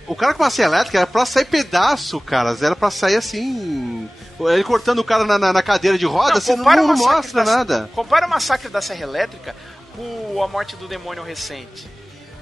o cara com a elétrica era pra sair pedaço, cara. Era pra sair assim. Ele cortando o cara na, na- na cadeira de roda, você não, compara não o Massacre mostra da- nada. Compara o Massacre da Serra Elétrica com a morte do demônio recente.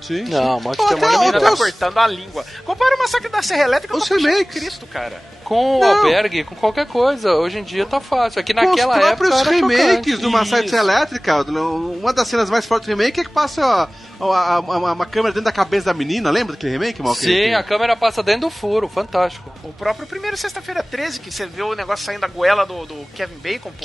Sim, Não, morte Ou até- demônio menina até tá cortando a língua. Compara o Massacre da Serra Elétrica Os com de remakes. Cristo, cara. Com o Não. albergue, com qualquer coisa. Hoje em dia tá fácil. Aqui Com naquela os próprios época remakes chocante. do Massacre Isso. Elétrica, uma das cenas mais fortes do remake é que passa ó, a- a- a- uma câmera dentro da cabeça da menina, lembra daquele remake, Mal? Sim, a câmera passa dentro do furo, fantástico. O próprio primeiro Sexta-feira 13, que você vê o negócio saindo da goela do, do Kevin Bacon, pô.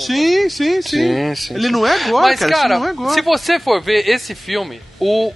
Sim, sim, sim, Sim, sim, Ele sim. não é gore, Mas, cara, cara, não é gore. se você for ver esse filme, o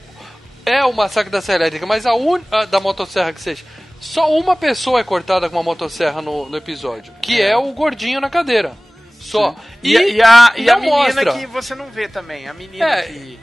é o Massacre da Serra Elétrica, mas a un... a da motosserra que seja, só uma pessoa é cortada com uma motosserra no, no episódio, que é. o gordinho na cadeira. Só. E, a- e a, e a menina mostra. que você não vê também. A menina É. que.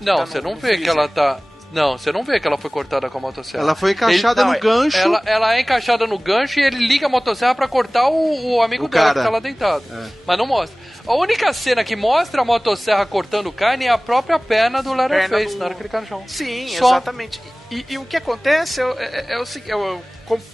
Não, tá você no- não no vê que freezer. ela tá. Não, você não vê que ela foi cortada com a motosserra. Ela foi encaixada Ele- no não, gancho. Ela, ela é encaixada no gancho e ele liga a motosserra pra cortar o, o amigo O dela cara. que tá lá deitado. Mas não mostra. A única cena que mostra a motosserra cortando carne é a própria perna do Leatherface, do- na hora que ele cai no chão. Sim, Só. exatamente. E, e o que acontece é, é, é o seguinte,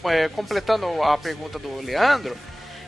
é, completando a pergunta do Leandro,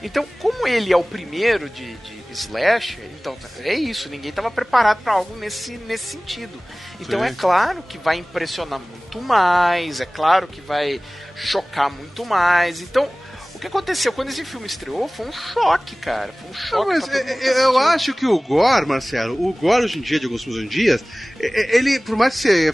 então, como ele é o primeiro de, de slasher, então é isso, ninguém estava preparado para algo nesse, nesse sentido. Então Sim. é claro que vai impressionar muito mais, é claro que vai chocar muito mais. Então, o que aconteceu quando esse filme estreou foi um choque, cara. Foi um Não, choque. todo mundo que eu, acho que o Gore, Marcelo, o Gore hoje em dia, de alguns em dia, é- é- ele, por mais que você,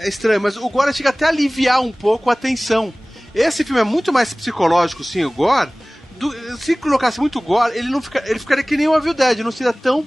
é estranho, mas o Gore chega até a aliviar um pouco a tensão. Esse filme é muito mais psicológico, sim, o Gore. Do- se colocasse muito Gore, ele não fica, ele ficaria que nem o Evil Dead, não seria tão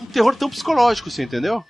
um terror tão psicológico, você entendeu?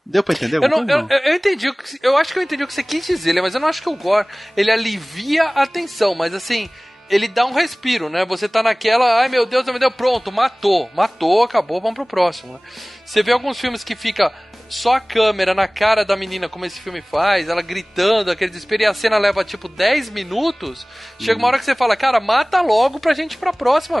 Deu pra entender? Eu, não, eu, eu- entendi o que, eu acho que eu entendi o que você quis dizer, mas eu não acho que o Gore ele alivia a tensão, mas assim, ele dá um respiro, né? Você tá naquela, ai meu Deus, meu Deus, pronto, matou, matou, acabou, vamos pro próximo. Né? Você vê alguns filmes que fica só a câmera na cara da menina, como esse filme faz, ela gritando, aquele desespero, e a cena leva tipo 10 minutos. Chega uma hora que você fala, cara, mata logo pra gente ir pra próxima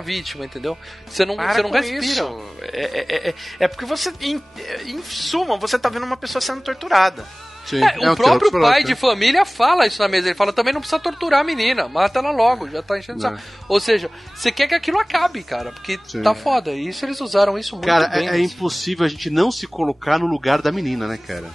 vítima, entendeu? Você não, Para você não respira. isso. É, é, é, é porque você, em, em suma, você tá vendo uma pessoa sendo torturada. Sim, É, é o próprio pai de família fala isso na mesa. Ele fala também não precisa torturar a menina, mata ela logo, já tá enchendo saco. Ou seja, você quer que aquilo acabe, cara, porque Sim. tá foda. E isso eles usaram isso muito Cara, bem. é, é nesse impossível a gente não se colocar no lugar da menina, né, cara?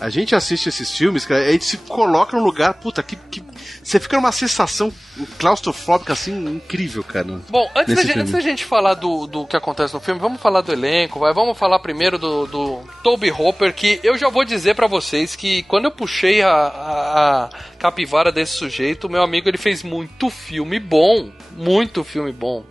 A gente assiste esses filmes, cara, a gente se coloca no lugar, puta, que. que você fica numa sensação claustrofóbica assim incrível, cara. Bom, antes da, gente, antes da gente falar do, do que acontece no filme, vamos falar do elenco, vai. Vamos falar primeiro do, do Toby Hopper, que eu já vou dizer pra vocês que quando eu puxei a, a, a capivara desse sujeito, meu amigo ele fez muito filme bom. Muito filme bom.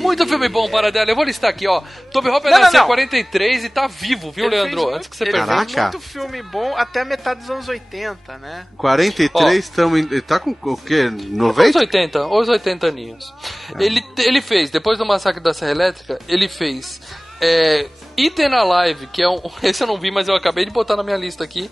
Muito filme bom, para dela. Eu vou listar aqui, ó. Toby Hopper Não, nasceu em não. 43 e tá vivo, viu, Ele Leandro? fez Antes muito- que você fez Caraca. muito filme bom até a metade dos anos 80, né? 43 estamos. Ele tá com o quê? Os 90? 80, os 80 aninhos. Ele, ele fez, depois do massacre da Serra Elétrica, ele fez é, Eaten Alive, que é um. Esse eu não vi, mas eu acabei de botar na minha lista aqui.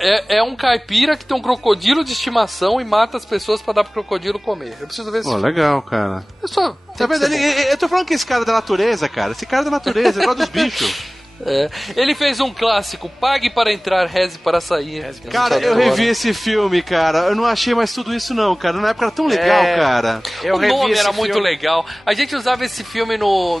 É, é um caipira que tem um crocodilo de estimação e mata as pessoas pra dar pro crocodilo comer. Eu preciso ver esse Pô, filme. legal, cara. Eu só- Tá vendo? eu tô falando que esse cara é da natureza, cara. Esse cara é da natureza, ele gosta dos bichos. É. Ele fez um clássico, Pague para entrar, reze para sair. Cara, eu revi esse filme, cara. Eu não achei mais tudo isso, não, cara. Na época era tão legal, É. cara. Eu o revi nome esse era muito filme. legal. A gente usava esse filme no,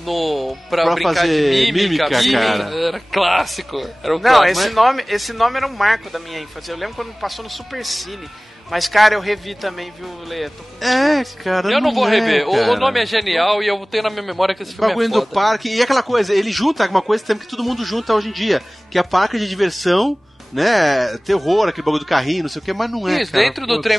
no pra, Pra brincar fazer de mímica. mímica, cara. Era clássico. Era o Não, clássico. esse nome, esse nome era um marco da minha infância. Eu lembro quando passou no Super Cine. Mas, cara, eu revi também, viu, Lê? Tô com- É, cara. Eu não vou é, rever. O- cara. O, nome é genial e eu tenho na minha memória que esse O filme bagulho é do foda. parque. E aquela coisa, ele junta uma coisa que todo mundo junta hoje em dia, que é parque de diversão, né? Terror, aquele bagulho do carrinho, não sei o que, mas não é. Isso, cara. dentro do Putz. trem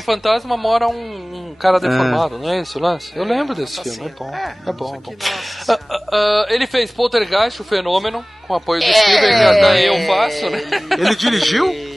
fantasma mora um, um cara deformado, não é isso, Lance? Eu lembro desse assassino. filme, é bom. É, É, bom, é bom. nossa. Ah, ah, ah, ele fez Poltergeist, o Fenômeno, com apoio do Spielberg, que até eu faço, né? Ele dirigiu?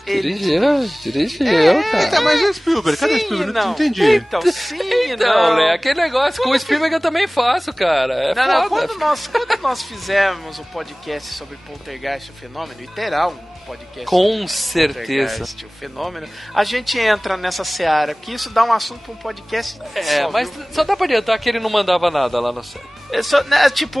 Ele... Dirigiu, dirigiu, Eita, mas é Spielberg. Cadê Sim, Spielberg? não. Não entendi. Então, sim, Então, não. Lé, aquele negócio com o Spielberg eu também faço, cara. É Não, não, quando nós, quando nós fizemos o podcast sobre Poltergeist, o fenômeno, e terá um podcast Com certeza. O fenômeno, a gente entra nessa seara, que isso dá um assunto pra um podcast É, só, mas viu? só dá pra adiantar que ele não mandava nada lá no set. É só, né, tipo,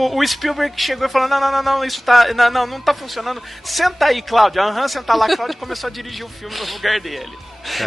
o Spielberg chegou e falou, não, não, não, não, isso tá, não, não, não tá funcionando, senta aí, Cláudio, aham, senta lá, Cláudio começou a dirigir o filme no lugar dele.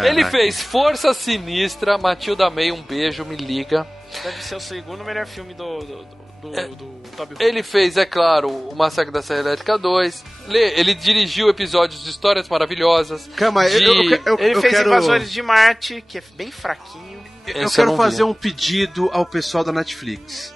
Ele fez Força Sinistra, Matilda May, um beijo, me liga. Deve ser o segundo melhor filme do, do, do, do, do Toby Hooper. Ele fez, é claro, o Massacre da Serra Elétrica 2. Lê, Ele dirigiu episódios de Histórias Maravilhosas. Calma, de- eu, eu, eu, Ele eu fez quero, Invasores de Marte, que é bem fraquinho. eu Esse quero eu não vi. fazer um pedido ao pessoal da Netflix.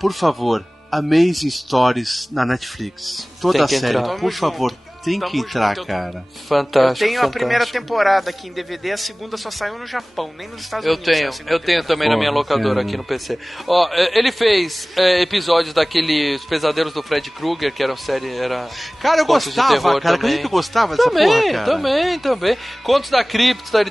Por favor, Amazing Stories na Netflix. Toda a série, por favor, tem Tamo que entrar, junto. cara. Fantástico. eu tenho a primeira fantástico. temporada aqui em DVD, a segunda só saiu no Japão, nem nos Estados Eu Unidos. tenho, eu tenho também na minha locadora aqui no PC. Ó, é, ele fez é, episódios daqueles Pesadelos do Fred Krueger, que eram série, era Cara, eu Contos de gostava, terror cara. também. Acredita que eu gostava dessa também, porra, cara? também, também. Contos da Cripta, ele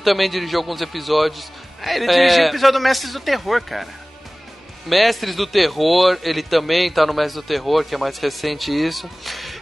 também dirigiu alguns episódios. Ah, ele É. dirigiu o episódio do Mestres do Terror, cara. Mestres do Terror, ele também tá no Mestres do Terror, que é mais recente isso.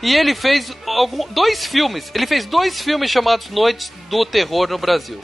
E ele fez algum, dois filmes. Ele fez dois filmes chamados Noites do Terror no Brasil.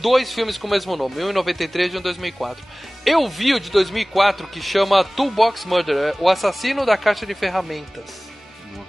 Dois filmes com o mesmo nome, um em 93 e um em 2004. Eu vi o de 2004 que chama Toolbox Murder, é o assassino da caixa de ferramentas.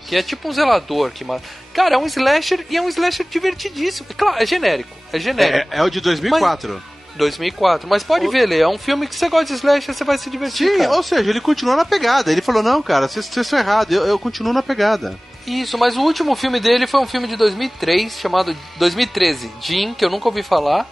Que é tipo um zelador que mata. Cara, é um slasher e é um slasher divertidíssimo. Claro, é genérico. É genérico. É, é o de 2004. 2004. Mas pode ver, Lê, é um filme que você gosta de slasher, você vai se divertir. Sim, cara. ou seja, ele continua na pegada. Ele falou, não, cara, vocês vocês estão errados, eu, eu continuo na pegada. Isso, mas o último filme dele foi um filme de 2003, chamado 2013, Jim, que eu nunca ouvi falar.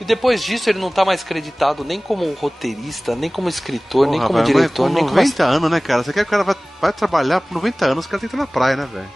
E depois disso ele não tá mais creditado nem como roteirista, nem como escritor, nem Porra, como velho, diretor, mas nem com como 90 anos, né, cara? Você quer que o cara vai, vai trabalhar por 90 anos, o cara tem que estar na praia, né, velho?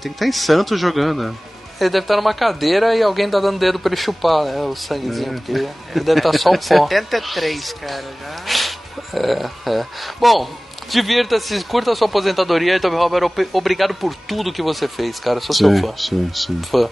Tem que estar em Santos jogando. né? Ele deve estar numa cadeira e alguém tá dando dedo pra ele chupar, né? O sanguezinho, porque ele deve estar só o pó. 73, cara, já. É, é. Bom, divirta-se, curta a sua aposentadoria e Toby Robert, obrigado por tudo que você fez, cara. Sou seu fã. sim, sim. fã.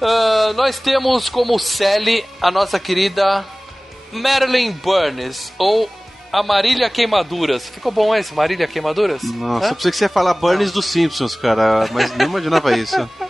Ah, nós temos como Sally a nossa querida Marilyn Burns, ou a Marília Queimaduras. Ficou bom esse, Marília Queimaduras? Nossa, Hã? eu pensei que você ia falar Burns dos Simpsons, cara, mas não imaginava isso.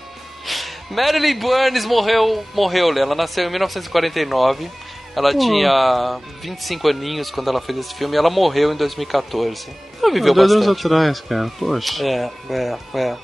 Marilyn Burns morreu, morreu. Ela nasceu em 1949. Ela tinha 25 aninhos quando ela fez esse filme. e Ela morreu em 2014. Ela viveu Dois anos bastante. atrás, cara, poxa. É, é, é.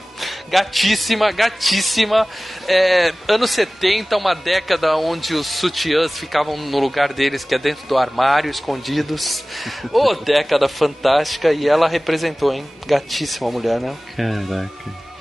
Gatíssima, gatíssima. É, anos 70, uma década onde os sutiãs ficavam no lugar deles, que é dentro do armário, escondidos. Ô, década fantástica. E ela representou, hein? Gatíssima mulher, né? Caraca.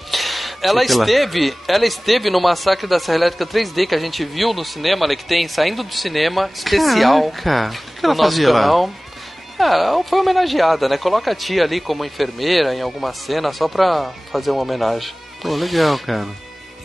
Ela esteve, ela esteve no Massacre da Serra Elétrica 3D que a gente viu no cinema, né, que tem saindo do cinema especial Caraca. O que no nosso fazia lá? canal. Ah, foi homenageada, né? Coloca a tia ali como enfermeira em alguma cena só pra fazer uma homenagem. Pô, legal, cara.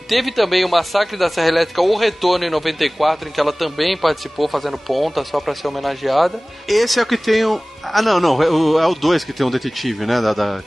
Teve também o Massacre da Serra Elétrica, o Retorno em 94, em que ela também participou fazendo ponta só pra ser homenageada. Esse é o que tem o. Ah, não, não. É o- é o 2 que tem um detetive, né? Da, da...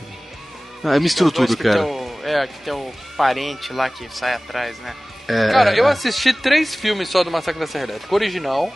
Ah, misturo tudo, cara. É, que tem o parente lá que sai atrás, né? É, Cara, eu é. assisti três filmes só do Massacre da Serra Elétrica. O original,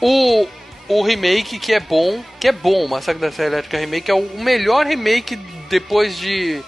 o, o remake, que é bom, que é bom, o Massacre da Serra Elétrica remake, é o melhor remake depois de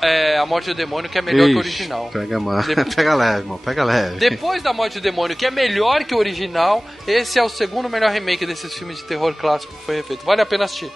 é, A Morte do Demônio, que é melhor que o Ixi, original. Pega, ma... De- pega leve, irmão. Pega leve. Depois da Morte do Demônio, que é melhor que o original, esse é o segundo melhor remake desses filmes de terror clássico que foi refeito. Vale a pena assistir.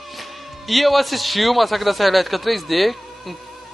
E eu assisti o Massacre da Serra Elétrica 3D,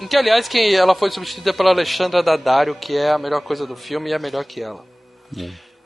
em, que, aliás, quem ela foi substituída pela Alexandra Daddario, que é a melhor coisa do filme e é melhor que ela.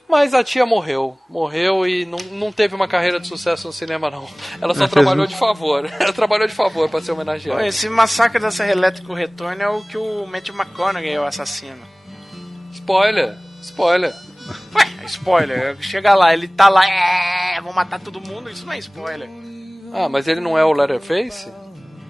Mas a tia morreu. Morreu e não, não teve uma carreira de sucesso no cinema, não. Ela só trabalhou um- de favor. Ela trabalhou de favor pra ser homenageada. Esse massacre da Serra Elétrica o Retorno é o que o Matthew McConaughey é o assassino. Spoiler! Spoiler! Ué, spoiler. Chega lá, ele tá lá, é, vou matar todo mundo, isso não é spoiler. Ah, mas ele não é o Leatherface?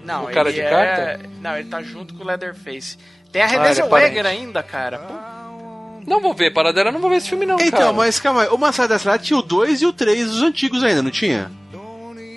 Não, O cara ele de é... carta? Não, ele tá junto com o Leatherface. Tem a Ah, Renée é Zellweger parente. ainda, cara. Pô, Não vou ver, para dela, não vou ver esse filme não, Então, cara. mas calma aí. O Massacre da Serra tinha o 2 e o 3, os antigos ainda, não tinha?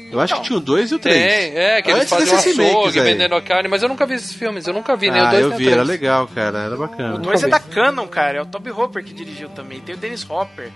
Eu acho que tinha o 2 e o 3. Tem, é, que eles Antes fazem um desses remakes açougue, aí. vendendo carne, mas eu nunca vi esses filmes, eu nunca vi nem o Ah, 2 eu nem o vi, 3. era legal, cara, era o bacana. 2 é vi. da Canon, cara. É o Toby Hopper que dirigiu também. Tem o Dennis Hopper.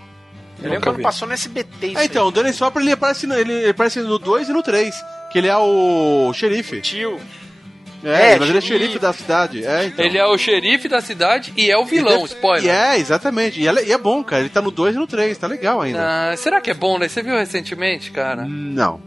Eu lembro Nunca quando vi. passou no SBT isso Ah, então, o Dennis Hopper ele aparece, no, ele aparece no 2 e no 3, que ele é o xerife. aí. Tio. É, É, mas ele é xerife. da cidade. É, então. Ele é o xerife da cidade e é o vilão, E spoiler. é, exatamente. E é, e é bom, cara. Ele tá no 2 e no 3, tá legal ainda. Ah, será que é bom, né? Você viu recentemente, cara? Não.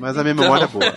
Mas a minha memória é boa.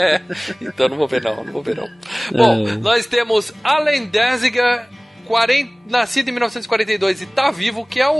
então não vou ver não, não vou ver não. Bom, nós temos Allen Danziger, 40, nascido em 1942 e tá vivo, que é o,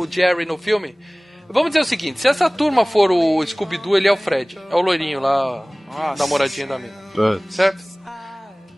o Jerry no filme. Vamos dizer o seguinte, se essa turma for o Scooby-Doo, ele é o Fred. É o loirinho lá, Nossa. namoradinho da mina. Certo?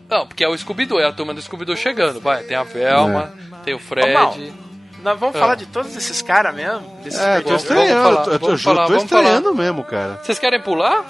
Não, porque é o Scooby-Doo, é a turma do Scooby-Doo chegando. Vai, tem a Velma, tem o Ô, Mal, Fred. nós vamos Ah. falar de todos esses caras mesmo? Desses É, tô negócios? estranhando. tô- eu tô, juro, falar, tô estranhando mesmo, cara. Vocês querem pular?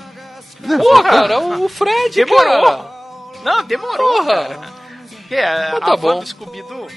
Pô, cara, o o Fred, Demorou. cara. Não, demorou, Porra. cara. Que é, tá a bom. do Scooby-Doo.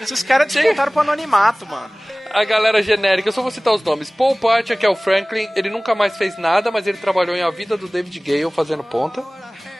Esses caras descontaram pro anonimato, mano. A galera genérica, eu só vou citar os nomes. Paul Partia, que é o Franklin, ele nunca mais fez nada, mas ele trabalhou em A Vida do David Gale fazendo ponta.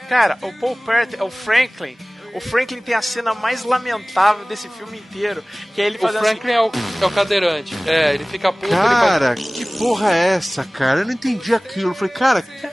Cara, o Paul Pert é o Franklin. O Franklin tem a cena mais lamentável desse filme inteiro, que é ele O fazendo assim, Franklin é, o, é o cadeirante. É, ele fica puto, ele, Cara, que porra é essa, cara? Eu não entendi aquilo. Eu falei, cara, faz...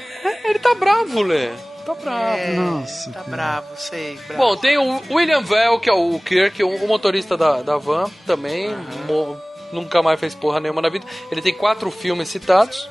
É, ele tá bravo, Lê. Tá bravo. É, Nossa, tá cara. bravo, sei. Bravo. Bom, tem o William Vell, que é o Kirk, o, o motorista da, da van, também. mo- nunca mais fez porra nenhuma na vida. Ele tem quatro filmes citados.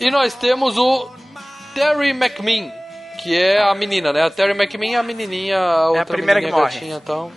E nós temos o Terry McMinn, que é a menina, né? A Terry McMinn é a menininha, a outra primeira que menininha morre. gatinha e tal.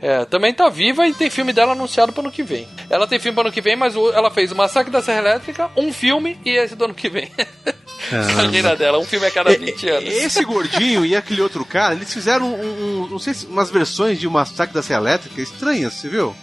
É, também tá viva e tem filme dela anunciado pro ano que vem. Ela tem filme pro ano que vem, mas ela fez o Massacre da Serra Elétrica, um filme e esse do ano que vem. a carreira dela, um filme a cada 20 anos. Esse gordinho e aquele outro cara, eles fizeram um, um- não sei se umas versões de Massacre da Serra Elétrica estranhas, você viu?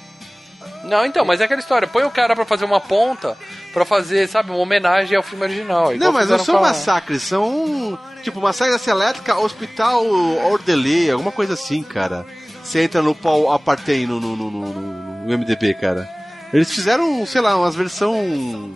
Não, então, mas é aquela história. Põe o cara pra fazer uma ponta, pra fazer, sabe, uma homenagem ao filme original. não, mas não fizeram são a- massacres, são tipo Massacre Elétrica, Hospital Ordelê, alguma coisa assim, cara. Você entra no Paul Apartheid no, no, no, no- MDB, cara. Eles fizeram, sei lá, umas versão.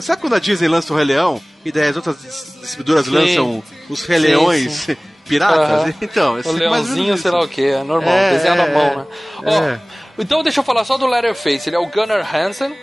Sabe quando a Disney lança o Rei Leão e daí as outras dis- distribuidoras lançam os Rei Leões piratas? Então, esse O é leãozinho, sei lá o que, é normal, É, desenhado à é, mão, né? Então deixa eu falar só do Letterface, ele é o Gunnar Hansen.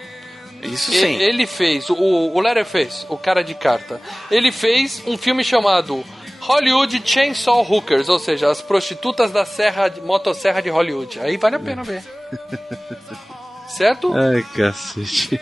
Isso E- sim. Ele fez, o, o Letterface, o cara de carta, ele fez um filme chamado Hollywood Chainsaw Hookers, ou seja, as prostitutas da serra, de- motosserra de Hollywood. Aí vale a pena ver. Certo? Ai, cacete.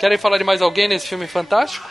Querem falar de mais alguém nesse filme fantástico?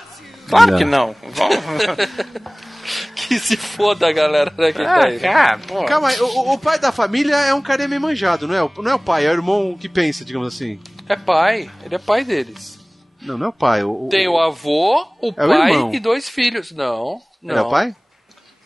Claro Não. que não. Vamos. Que se foda a galera né, que tá ah, aí. né? cara, pô. Calma aí, o, o- o pai da família é um cara meio manjado, não é? O- Não é o pai, é o irmão que pensa, digamos assim. É pai, ele é pai deles. Não, não é o pai. O, Tem o avô, o É o pai irmão. e dois filhos. Não, não. Ele é o pai?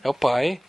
É o pai.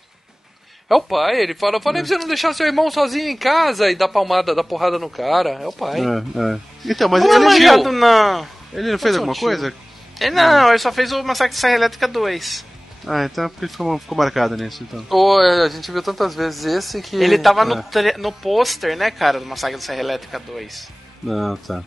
É o pai, ele fala, eu falei pra você não deixar seu irmão sozinho em casa e dar palmada, dar porrada no cara. É o pai. É, é. Então, mas Não é ele, manjado, não. ele não fez Não alguma tio. coisa? Ele não, ele só fez o Massacre de Serra Elétrica 2. Ah, então é porque ele ficou, ficou marcado nisso, então. É, a gente viu tantas vezes esse que. Ele tava É. no, no pôster, né, cara, do Massacre da Serra Elétrica 2. Não, tá.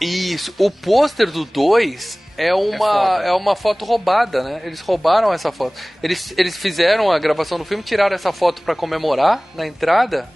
Isso, o pôster do 2 é uma, foda. é, uma foto roubada, né? Eles roubaram essa foto. Eles, eles fizeram a gravação do filme, tiraram essa foto pra comemorar na entrada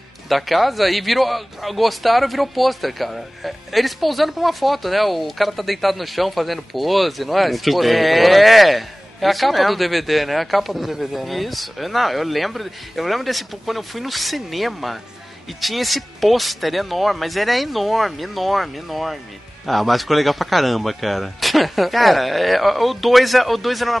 da casa e virou. Gostaram, virou pôster, cara. É, Eles pousando pra uma foto, né? O cara tá deitado no chão fazendo pose, não é? Muito pôster bem. É. É a isso capa mesmo. do DVD, né? A capa do DVD, né? Isso. Eu, não, eu lembro, eu lembro desse quando eu fui no cinema e tinha esse pôster enorme, mas era enorme, enorme, enorme. Ah, mas ficou legal pra caramba, cara. Cara, é, o 2 o dois era uma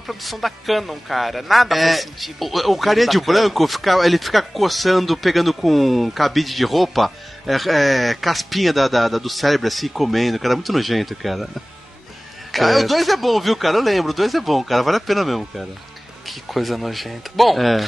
produção da Canon, cara. Nada É, faz sentido. O, o carinha Da de branco, fica, ele fica coçando, pegando com cabide de roupa, é, é, caspinha da, da- da- do cérebro assim, comendo, cara. Muito nojento, cara. Cara, o 2 é bom, viu, cara? Eu lembro, o 2 é bom, cara. Vale a pena mesmo, cara. Que coisa nojenta. Bom, É.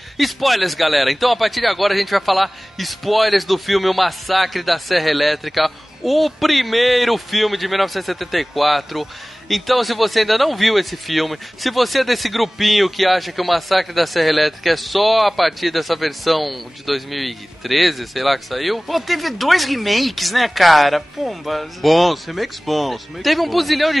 Spoilers, galera. Então, a partir de agora, a gente vai falar spoilers do filme O Massacre da Serra Elétrica, o primeiro filme de 1974. Então, se você ainda não viu esse filme, se você é desse grupinho que acha que o Massacre da Serra Elétrica é só a partir dessa versão de 2013, sei lá que saiu, Pô, teve dois remakes, né, cara? Pumba. Bons, remakes bons. remakes Teve um bons. buzilhão de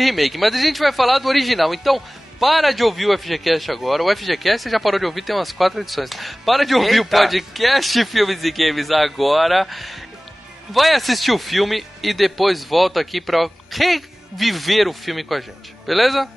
remake, mas a gente vai falar do original. Então, para de ouvir o FGCast agora. O FGCast você já parou de ouvir, tem umas quatro edições. Para de ouvir o Eita. podcast Filmes e Games agora. Vai assistir o filme e depois volta aqui pra reviver o filme com a gente, beleza?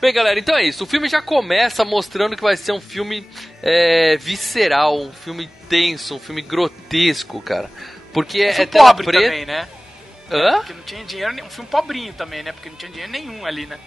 Bem, galera, então é isso. O filme já começa mostrando que vai ser um filme é, visceral, um filme tenso, um filme grotesco, cara. Porque é, Um é tela pobre preta. também, né? Hã? Porque não tinha dinheiro, nenhum. um filme pobrinho também, né? Porque não tinha dinheiro nenhum ali, né?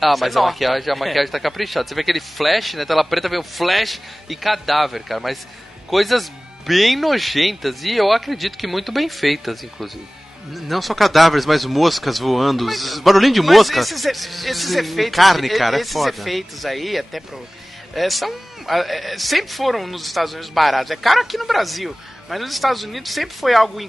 Ah, Você mas a maquiagem, a maquiagem tá caprichada. Você vê aquele flash, né? Tela preta, vem o flash e cadáver, cara. Mas coisas bem nojentas e eu acredito que muito bem feitas, inclusive. Não só cadáveres, mas moscas voando. Mas, barulhinho de Mas mosca. esses, esses efeitos. carne, cara, é esses foda. efeitos aí, até pro. é, são. é, sempre foram nos Estados Unidos baratos. É caro aqui no Brasil. Mas nos Estados Unidos sempre foi algo em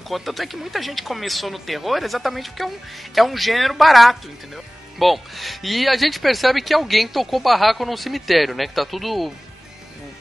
conta. Tanto é que muita gente começou no terror exatamente porque é um, é um gênero barato, entendeu? Bom, e a gente percebe que alguém tocou barraco num cemitério, né? Que tá tudo.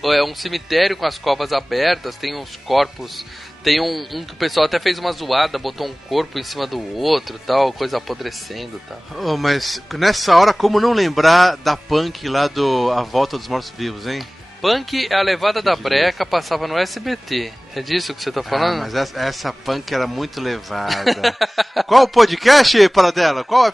É um cemitério com as covas abertas, tem uns corpos. Tem um, um que o pessoal até fez uma zoada, botou um corpo em cima do outro tal, coisa apodrecendo e tal. Oh, mas nessa hora, como não lembrar da punk lá do A Volta dos Mortos Vivos, hein? Punk é a levada da breca, passava no SBT. É disso que você tá Ah, falando? mas essa, essa punk era muito levada. Qual o podcast, para dela? Qual é o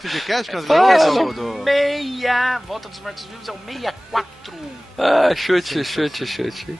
FGCast que nós gravamos? Do, do... Meia. Volta dos Mortos Vivos é o 64. Ah, chute, chute, chute.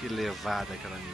Que levada aquela menina.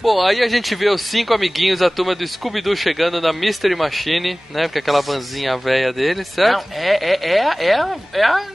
Bom, aí a gente vê os cinco amiguinhos, a turma do Scooby-Doo chegando na Mystery Machine, né? Porque é aquela vanzinha velha deles, certo? Não, é, é, é, é, a- é a.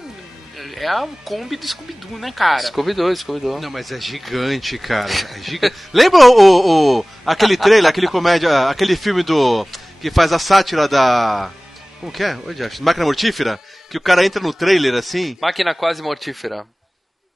É a Kombi do Scooby-Doo, né, cara? Scooby-Doo, Scooby-Doo. Não, mas é gigante, cara. É gigante. Lembra o, o- aquele trailer, aquele comédia, aquele filme do. que faz a sátira da. Como que é? Onde acho? Máquina Mortífera? Que o cara entra no trailer assim. Máquina quase mortífera.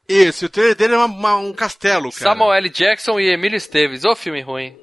Isso, o trailer dele é uma- uma- um castelo, cara. Samuel L. Jackson e Emílio Esteves. Ô filme ruim.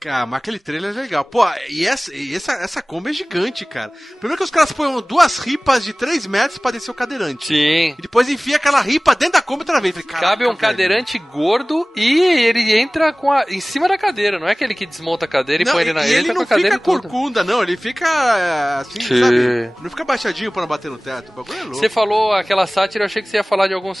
Cara, mas aquele trailer é legal. Pô, e essa, e essa, essa Kombi é gigante, cara. Primeiro que os caras põem duas ripas de 3 metros pra descer o cadeirante. Sim. E depois enfia aquela ripa dentro da Kombi outra vez. Falei, Cabe um velho. cadeirante gordo e ele entra com a, em cima da cadeira. Não é aquele que desmonta a cadeira e Não, põe ele na e ele, ele com não a cadeira fica corcunda, não. Ele fica é, assim, Sim. sabe? Não fica baixadinho pra não bater no teto. O bagulho é louco. Você falou aquela sátira, eu achei que você ia falar de alguns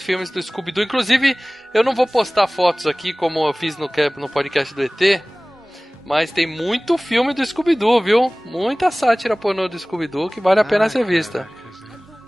filmes do Scooby-Doo. Inclusive, eu não vou postar fotos aqui como eu fiz no, no podcast do ET, mas tem muito filme do Scooby-Doo, viu? Muita sátira pornô do Scooby-Doo que vale a pena Ai, ser vista.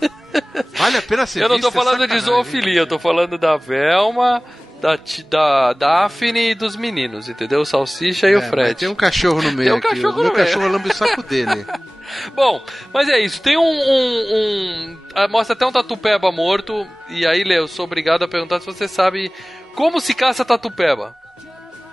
Vale a pena ser eu não tô falando de zoofilia, eu tô falando da Velma, da, da Daphne e dos meninos, entendeu? O Salsicha e o É, Fred. Tem um cachorro no meio. Tem um aqui. cachorro o meu no meio. cachorro lambe o saco dele. Bom, mas é isso. Tem um. um- um- ah, mostra até um tatupeba morto. E aí, Leo, eu sou obrigado a perguntar se você sabe como se caça tatupeba.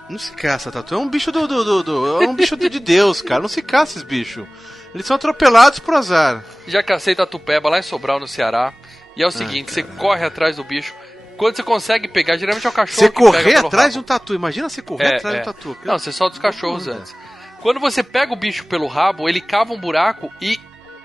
Não se caça, Tatu. É um bicho do. do, do- do- é um bicho de Deus, cara. Não se caça esses bichos. Eles são atropelados por azar. Já cacei tatupeba lá em Sobral, no Ceará. E Ah, é o seguinte: você corre atrás do bicho. Quando você consegue pegar, geralmente é o cachorro Você que pega correr pelo atrás de um tatu. Imagina você correr É, atrás é. de um tatu. Não, você solta os cachorros antes. Quando você pega o bicho pelo rabo, ele cava um buraco e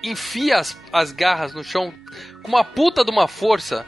enfia as, as garras no chão com uma puta de uma força.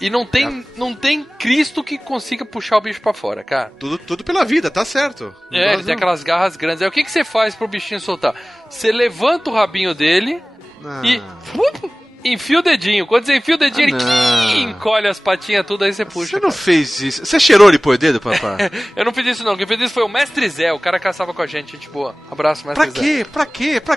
E não tem, não tem Cristo que consiga puxar o bicho pra fora, cara. Tudo, tudo pela vida, tá certo. Não É, ele tem aquelas garras grandes. Aí o que, que você faz pro bichinho soltar? Você levanta o rabinho dele Ah. e fup, enfia o dedinho. Quando você enfia o dedinho, Ah, ele encolhe as patinhas tudo, aí você puxa. Você não fez isso. Você cheirou depois o dedo, papai? Eu não fiz isso não, quem fez isso foi o Mestre Zé, o cara caçava com a gente, gente boa. Abraço, Mestre pra Zé. quê? Pra quê? Pra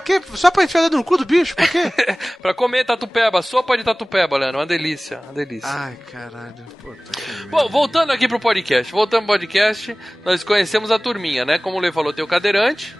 quê? Só pra enfiar o dedo no cu do bicho? Pra quê? pra comer tatupeba, sopa de tatupeba, Leandro, uma delícia, uma delícia. Ai, caralho. Puta que. Bom, voltando aqui pro podcast, voltando pro podcast, nós conhecemos a turminha, né? Como o Lê falou, tem o cadeirante,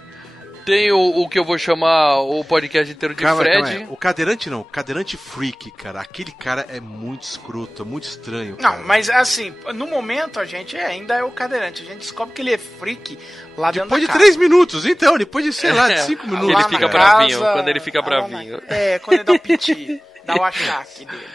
tem o, o que eu vou chamar o podcast inteiro de Calma, Fred. calma aí. O cadeirante não, o cadeirante freak, cara. Aquele cara é muito escroto, muito estranho. Não, cara. mas assim, no momento a gente ainda é o cadeirante. A gente descobre que ele é freak lá dentro Depois de da casa. três minutos, então, depois de, sei lá, de cinco Ele minutos. fica cara. bravinho, quando ele fica lá na- bravinho. É, quando ele dá o piti, dá o achaque dele.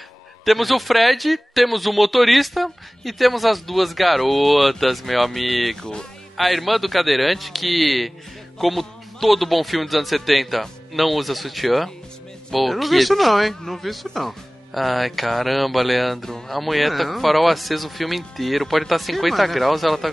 Temos o Fred, temos o motorista e temos as duas garotas, meu amigo. A irmã do cadeirante, que, como todo bom filme dos anos 70, não usa sutiã. Bom, Eu não que- vi isso não, hein? Não vi isso não. Ai, caramba, Leandro. A mulher tá Não. com o farol aceso o filme inteiro. Pode estar 50 mano? graus, ela tá.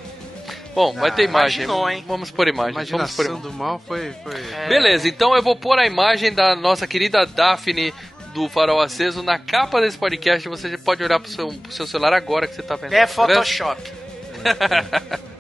Bom, vai ter imagem. imaginou, hein? Vamos por imagem. Vamos por do mal foi... foi... Beleza, então eu vou pôr a imagem da nossa querida Daphne do farol aceso na capa desse podcast. Você já pode olhar pro seu, pro seu celular agora que você tá vendo. É Tá vendo? Photoshop.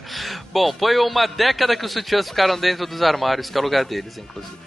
Bom, foi uma década que os sutiãs ficaram dentro dos armários, que é o lugar deles, inclusive.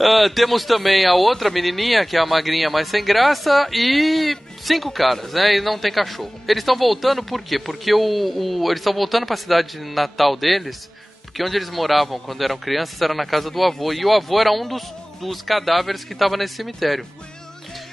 Ah, temos também a outra menininha, que é a magrinha mais sem graça, e cinco caras, né? E não tem cachorro. Eles estão voltando por quê? Porque o, o- eles estão voltando para a cidade natal deles, porque onde eles moravam quando eram crianças era na casa do avô, e o avô era um dos, dos cadáveres que estava nesse cemitério.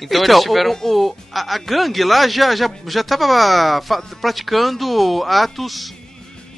Então, Então, eles tiveram. o, o- a, a gangue lá já, já, já tava praticando atos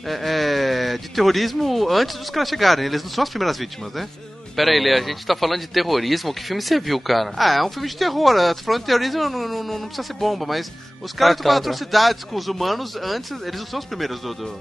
é, é, de terrorismo antes dos caras chegarem. Eles não são as primeiras vítimas, né? Pera aí, Lê, a gente tá falando de terrorismo. Que filme você viu, cara? Ah, é um filme de terror. Tô falando de terrorismo, não, não, não- não precisa ser bomba, mas os caras Ah, tá, fazem tá. atrocidades com os humanos antes, eles não são os primeiros do, do-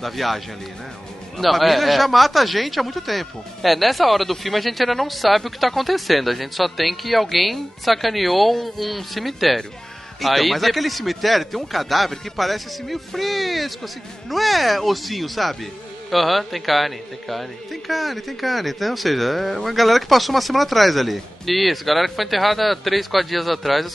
da viagem ali, né? O- a Não, família é, é. já mata a gente há muito tempo. É, nessa hora do filme a gente ainda não sabe o que tá acontecendo. A gente só tem que alguém sacaneou um, um cemitério. Então, Aí mas de- aquele cemitério tem um cadáver que parece assim meio fresco, assim. Não é ossinho, sabe? Aham, tem carne, tem carne. Tem carne, tem carne. Então, ou seja, é uma galera que passou uma semana atrás ali. Isso, galera que foi enterrada 3, 4 dias atrás, os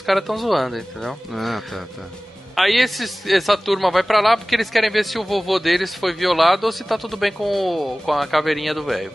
caras tão zoando, entendeu? Ah, tá, tá. Aí esses, essa turma vai pra lá porque eles querem ver se o vovô deles foi violado ou se tá tudo bem com, o- com a caveirinha do velho.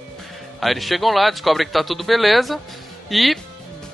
Aí eles chegam lá, descobrem que tá tudo beleza e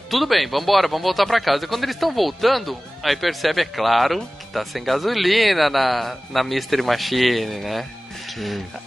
tudo bem, vambora, vamos voltar pra casa. Quando eles estão voltando, aí percebe, é claro, que tá sem gasolina na, na Mystery Machine, né?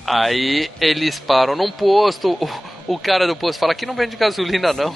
Aí eles param num posto, o, o cara do posto fala que não vende gasolina não.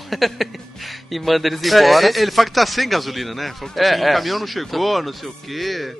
e manda eles embora. É, é, ele fala que tá sem gasolina, né? Falou que É, assim, é. o caminhão não chegou, não sei o quê.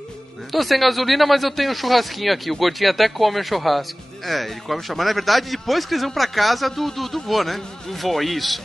Tô sem gasolina, mas eu tenho um churrasquinho aqui. O gordinho até come um churrasco. É, ele come chamar. Na verdade, depois que eles vão pra casa do, do, do vô, né? Vou, isso.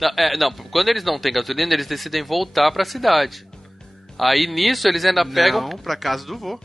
Não, é, não, quando eles não têm gasolina, eles decidem voltar pra cidade. Aí nisso eles ainda pegam. Não, pra casa do vô.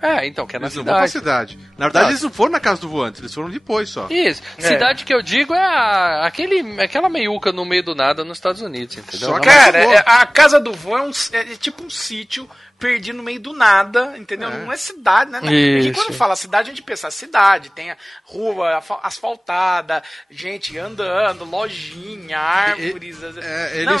É, então, que é na Eles não vão pra cidade. cidade. Na verdade, Tá. eles não foram na casa do vô antes, eles foram depois só. Isso. Cidade que eu digo é a- aquele, aquela meiuca no meio do nada nos Estados Unidos, entendeu? Só Não, que- mas- Cara, do vô. é- a casa do vô é, um, é tipo um sítio perdido no meio do nada, entendeu? É. Não é cidade, né? Porque quando fala cidade, a gente pensa cidade, tem a rua asfaltada, gente andando, lojinha, árvores. É, Não, eles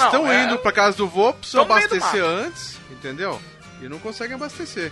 não, estão é- indo pra casa do vô, precisam do abastecer antes, entendeu? E não conseguem abastecer.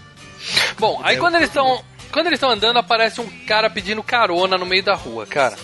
Bom, aí É, quando eles estão. Quando eles estão andando, aparece um cara pedindo carona no meio da rua, cara.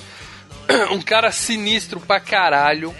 Um cara sinistro pra caralho.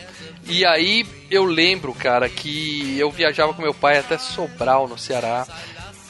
E aí eu lembro, cara, que eu viajava com meu pai até Sobral, no Ceará.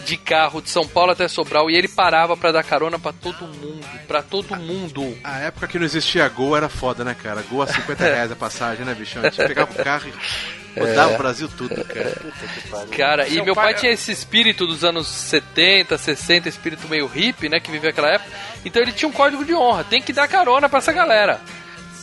De carro, de São Paulo até Sobral. E ele parava pra dar carona pra todo mundo. Pra todo mundo. A época que não existia Gol era foda, né, cara? Gol a 50 reais a passagem, né, bichão? A gente pegava o carro e rodava É. o Brasil tudo, cara. Puta que pariu. Cara, e Seu meu pai, pai- tinha esse espírito dos anos 70, 60, espírito meio hippie, né? Que vivia aquela época. Então ele tinha um código de honra. Tem que dar carona pra essa galera.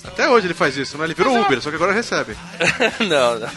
Até hoje ele faz isso, né? Ele virou Uber, só que agora recebe. não, não.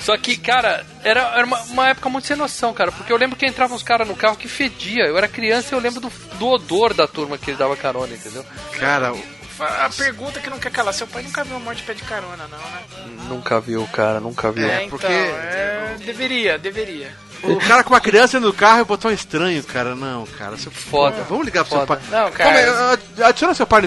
Só que, cara, era, era uma, uma época muito sem noção, cara. Porque eu lembro que entravam uns caras no carro que fedia. Eu era criança e eu lembro do, do odor da turma que ele dava carona, entendeu? Cara, A pergunta que não quer calar, seu pai nunca viu uma morte de pé de carona, não, né? Nunca viu, cara, nunca viu. É, então, porque- é, deveria, deveria. O cara com uma criança no carro e botou um estranho, cara. Não, cara. Seu... Foda. Vamos ligar pro seu Foda. pai. Não, cara. Aí, adiciona seu pai no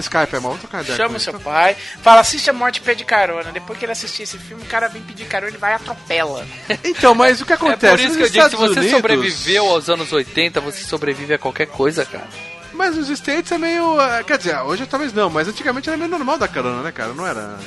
Skype, irmão. Vamos trocar ideia Chama ele. seu pai, fala, assiste a morte pé de carona. Depois que ele assistir esse filme, o cara vem pedir carona e vai e atropela. Então, mas o que É acontece? por isso que eu Nos digo, se Estados você Unidos- sobreviveu aos anos 80, você sobrevive a qualquer coisa, cara. Mas nos States é meio. é, Quer dizer, hoje talvez não, mas antigamente era meio normal dar carona, né, cara? Não era.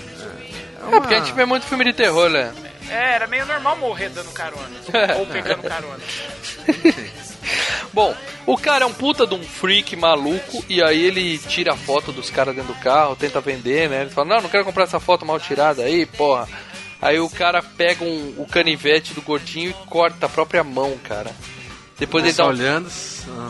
É porque a gente vê muito filme de terror, né? É, era meio normal morrer dando carona. ou pegando carona. Bom, o cara é um puta de um freak maluco e aí ele tira a foto dos caras dentro do carro, tenta vender, né? Ele fala, não, não quero comprar essa foto mal tirada aí, porra. Aí o cara pega um- o canivete do gordinho e corta a própria mão, cara. Depois ele Só dá um, olhando.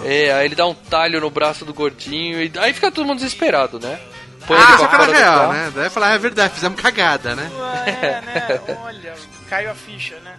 é, aí ele dá um talho no braço do gordinho e aí fica todo mundo desesperado, né? Põe Ah, ele só do real, né? Daí falar, é verdade, fizemos cagada, né? É, né? Olha, caiu a ficha, né?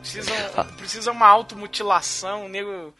Precisa, precisa uma automutilação, o nego.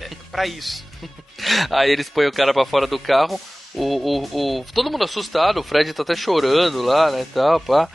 É, pra isso. Aí eles põem o cara pra fora do carro. O, o, o- todo mundo assustado, o Fred tá até chorando lá, né, tal, pá.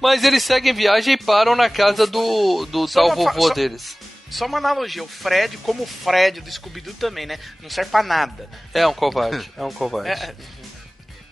Mas eles seguem viagem e param na casa do, do Só tal vovô só- deles. Só uma analogia, o Fred, como o Fred do Scooby-Doo também, né? Não serve pra nada. É um covarde, é um covarde. É,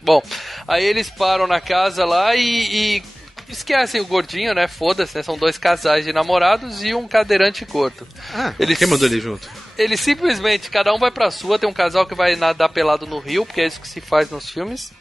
Bom, aí eles param na casa lá e, e esquecem o gordinho, né? Foda-se, né? São dois casais de namorados e um cadeirante gordo. Ah, Eles- quem mandou ele junto? Eles simplesmente, cada um vai pra sua, tem um casal que vai nadar pelado no rio, porque é isso que se faz nos filmes.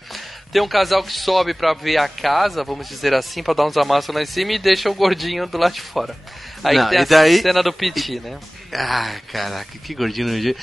Tem um casal que sobe pra ver a casa, vamos dizer assim, pra dar uns amassos lá em cima e deixa o gordinho do lado de fora. Aí Não, tem e a daí- cena do Piti, né? Ah, caraca, que gordinho nojento.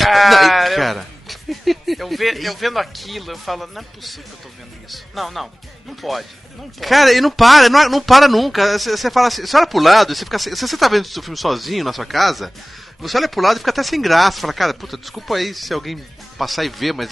Cara, Aí, cara. eu, ve- eu vendo aquilo, eu falo, não é possível que eu tô vendo isso. Não, não, não pode. Não pode. Cara, e não para, não, não para nunca. Você fala assim, você olha pro lado, você fica se você tá vendo o filme sozinho na sua casa, você olha pro lado e fica até sem graça. Fala, cara, puta, desculpa aí se alguém passar e ver, mas.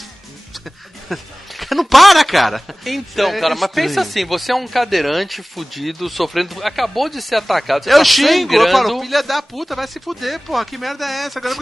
não para, cara! Então, É cara, mas pensa assim, você é um cadeirante fudido, sofrendo, acabou de ser atacado, você Eu tá xingo, eu sangrando. falo, filha da puta, vai se fuder, porra, que merda é essa? Agora...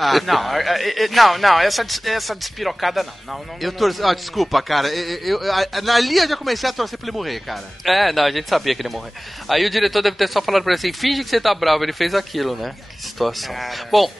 ah, Não, é- é- não, não, essa, essa despirocada não. não, não Eu torci. não, Ah, desculpa, cara. Eu, eu, eu- ali eu já comecei a torcer pra ele morrer, cara. É, não, a gente sabia que ele ia morrer. Aí o diretor deve ter só falado pra ele assim, finge que você tá bravo, ele fez aquilo, né? Que situação. Cara, Bom,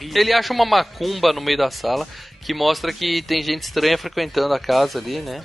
ele acha uma macumba no meio da sala, que mostra que tem gente estranha frequentando a casa ali, né?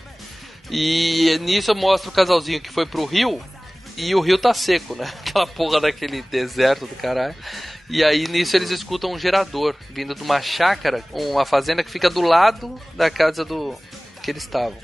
E nisso mostra o casalzinho que foi pro rio e o rio tá seco, né? Aquela porra daquele deserto do caralho. E aí nisso eles escutam um gerador vindo de uma chácara, uma fazenda que fica do lado da casa do que eles estavam.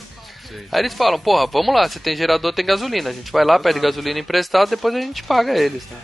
Aí eles falam, porra, vamos lá, se tem gerador, tem gasolina. A gente vai lá, pede gasolina emprestada, depois a gente paga eles, né?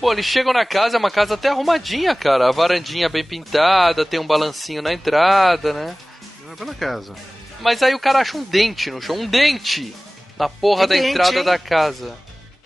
Pô, eles chegam na casa, é uma casa até arrumadinha, cara. A varandinha bem pintada, tem um balancinho na entrada, né? Não é na casa. Mas aí o cara acha um dente no chão, um dente! Na porra Que da dente, entrada hein? da casa.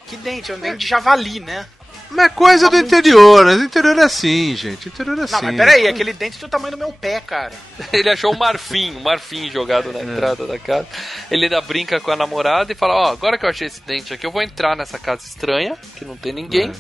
Que dente, é um dente de javali, né? Mas é coisa do interior, né? O interior é assim, gente. O interior é assim. Não, mas peraí, aquele dente do tamanho do meu pé, cara. Ele achou um marfim, um marfim jogado na entrada da casa. Ele ainda brinca com a namorada e fala: Ó, agora que eu achei esse dente aqui, eu vou entrar nessa casa estranha, que não tem ninguém.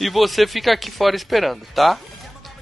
E você fica aqui fora esperando, tá?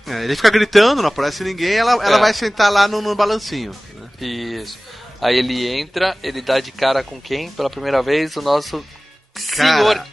É, ele fica gritando, não aparece ninguém, ela, ela É. vai sentar lá no, no balancinho. né? Isso. Aí ele entra, ele dá de cara com quem? Pela primeira vez, o nosso Cara. senhor.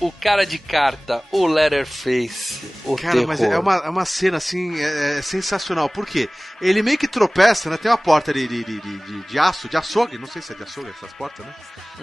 O cara de carta, o Letterface, o Cara, terror. mas é uma, é uma cena assim, é, é sensacional. Por quê? Ele meio que tropeça, né? Tem uma porta de, de, de, de, de aço, de açougue, não sei se é de açougue essas portas, né?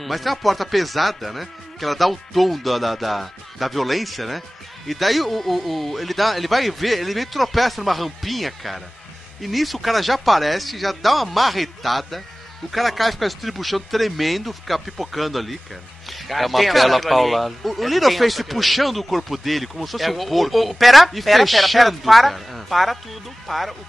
Mas tem uma porta pesada, né? Que ela dá o tom da, da, da, da violência, né? E daí o, o, o- ele, dá, ele vai ver, ele meio que tropeça numa rampinha, cara. E nisso o cara já aparece, já dá uma marretada. O cara cai, fica estribuchando, tremendo, fica pipocando ali, cara. Cara, É uma bela paulada. O, o É Littleface puxando o corpo dele como se fosse É, um o, porco. o, o, pera, E pera, pera, pera, fechando, para, cara. Ah. para tudo, para. O,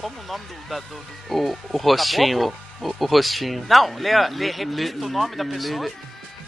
como o nome do, da, do, do- O, o rostinho, o, o rostinho. Não, lê, lê, repita o nome da pessoa. li-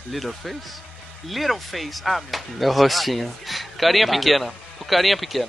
Littleface? Little Face. Ah, meu Deus. É o rostinho. Carinha pequena. O carinha pequena.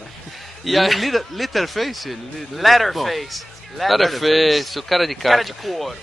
E Litter- Litterface? Li- li- Letterface. Letterface, o cara de Cara carta. de couro.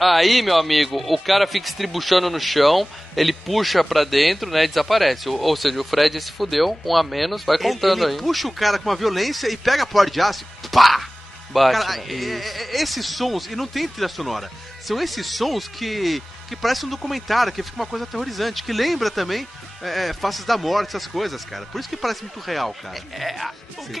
Aí, meu amigo, o cara fica estribuchando no chão, ele puxa pra dentro, né, e desaparece. Ou, ou seja, o Fred se fudeu, um a menos, vai Ele, contando ele aí. puxa o cara com uma violência e pega a porta de aço e pá! Bate. Cara, né? é- é- é- esses sons, e não tem trilha sonora, são esses sons que, que parecem um documentário, que fica uma coisa aterrorizante, que lembra também é, é, Faces da Morte, essas coisas, cara. Por isso que parece muito real, cara. É, a- o que,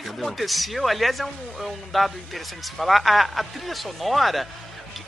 que aconteceu, aliás, é um, é um dado interessante de se falar. A, a trilha sonora,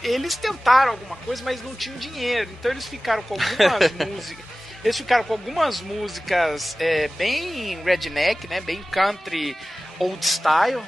eles tentaram alguma coisa, mas não tinham dinheiro. Então eles ficaram com algumas músicas. Eles ficaram com algumas músicas é, bem redneck, né? Bem country old style.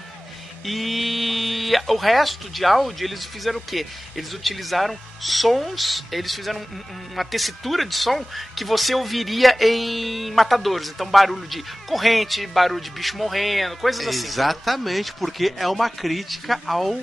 E o resto de áudio, eles fizeram o quê? Eles utilizaram sons, eles fizeram um- um- uma tessitura de som que você ouviria em matadores. Então, barulho de corrente, barulho de bicho morrendo, coisas assim. Exatamente, porque é uma crítica ao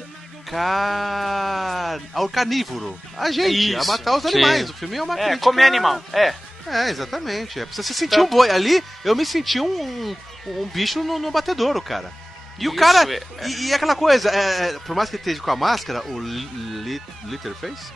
ao carnívoro. A gente, a Isso, matar os sim. animais. O filme é uma É, crítica. comer animal. É. É, exatamente. É, você se sentir Então- um boi. Ali, eu me senti um, um, um bicho no, no batedouro, cara. E o Isso, cara. é- E, e aquela coisa, é, é, por mais que ele esteja com a máscara, o li, li, Litterface?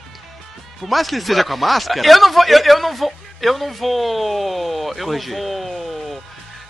Por mais que ele esteja com a máscara. Eu não vou. Eu, eu não vou. Eu não vou. Eu Corrigir. não vou.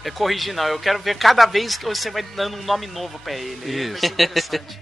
É, corrigir, não. Eu quero ver cada vez que você vai dando um nome novo pra ele. Aí Vai ser interessante.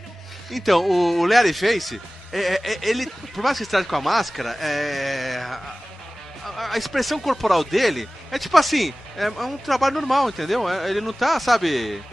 Então, o, o Larry Face, é, é, é, ele, por mais que esteja com a máscara, é, a, a- expressão corporal dele é tipo assim, é, é um trabalho normal, entendeu? É- ele não tá, sabe.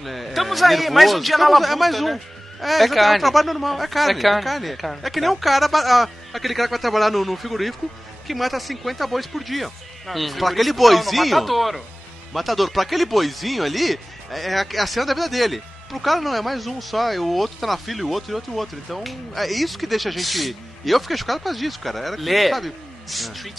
né, Estamos é, aí, nervoso. mais um dia na Estamos- labuta, É mais um. né? É, É é um carne. trabalho normal, é carne, É é carne, carne. é É, carne, que nem um cara, a- aquele cara que vai trabalhar no, no frigorífico que mata 50 bois por dia. Não, no Pra aquele frigorífico não, boizinho? matadouro. Matador, pra aquele boizinho ali, é, é a, é a cena da vida dele. Pro cara não, é mais um só, e o outro tá na fila, e o outro, e o outro, e o outro. Então, é isso que deixa a gente. E eu fiquei chocado por causa disso, cara. Era que, Lê. sabe? Street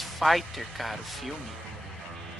Fighter, cara, o filme.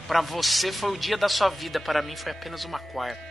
Pra você foi o dia da sua vida, para mim foi apenas uma quarta.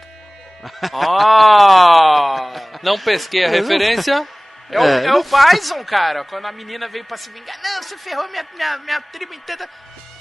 Oh! Não pesquei a referência. É o, É, é o Bison, cara. Quando a menina veio pra se vingar. Não, você ferrou minha, minha, minha tribo inteira.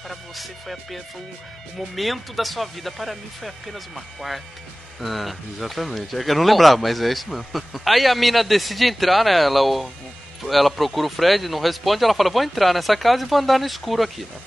Para você foi apenas foi um, um momento da sua vida. Para mim foi apenas uma quarta. Ah, exatamente. É que eu não Bom. lembrava, mas é isso mesmo. Aí a mina decide entrar, né? Ela, ela procura o Fred, não responde. Ela fala: Vou entrar nessa casa e vou andar no escuro aqui, né?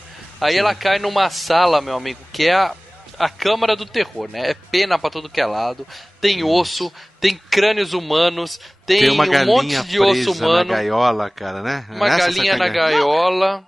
Aí ela cai numa sala, meu amigo, que é a, a câmara do terror, né? É pena pra todo que é lado. Tem osso, tem crânios humanos, tem, Tem uma um galinha monte de osso presa humano. na gaiola, cara, né? Uma Nessa galinha na gaiola.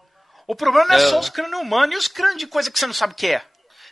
O problema não é, É. só os crânios humanos e os crânios de coisa que você não sabe o que é.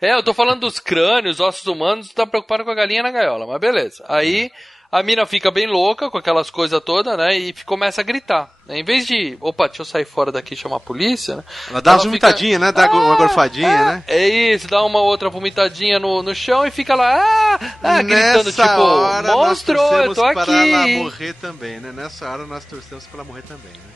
É, eu tô falando dos crânios, ossos humanos, tu tá preocupado com a galinha na gaiola, mas beleza. Aí A mina fica bem louca com aquelas coisas todas, né? E começa a gritar. Em vez de, opa, deixa eu sair fora daqui e chamar a polícia, né? Ela dá Ela uma fica- vomitadinha, né? Dá uma gorfadinha, é, né? É isso, dá uma outra vomitadinha no, no chão e fica lá, ah, ah, gritando, Nessa tipo, hora nós monstro, eu tô para ela aqui. morrer também, né? Nessa hora nós torcemos pra ela morrer também, né?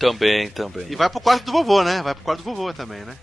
Também, também. E vai pro quarto do vovô, né? Vai pro quarto do vovô também, né?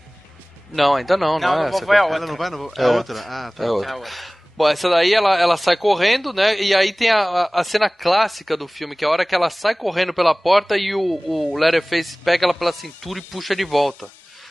Não, ainda não, não, Não, é no essa vovô é a agora. outra. Ela não vai no vovô? É, É. outra? Ah, tá. É É outra. a outra. Bom, essa daí ela, ela sai correndo, né? E aí tem a, a- a cena clássica do filme, que é a hora que ela sai correndo pela porta e o, o Leatherface pega ela pela cintura e puxa de volta.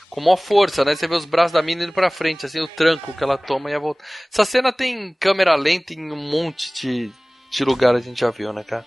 Com maior força, né? Você vê os braços da mina indo pra frente, assim, o tranco que ela toma e a volta. Essa cena tem câmera lenta em um monte de, de lugar a gente já viu, né, cara?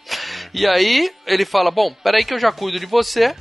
E aí ele fala: Bom, peraí que eu já cuido de você.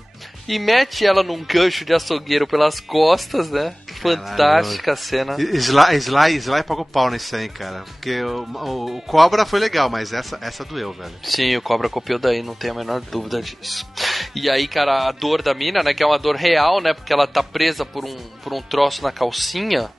E mete ela num gancho de açougueiro pelas costas, né? Fantástica a cena. Sly, Sly, Sly pagou pau nesse aí, cara. Porque o, o, o Cobra foi legal, mas essa, essa doeu, velho. Sim, o Cobra copiou daí, não tenho a menor dúvida disso. E aí, cara, a dor da mina, né, que é uma dor real, né, porque ela tá presa por um, por um troço na calcinha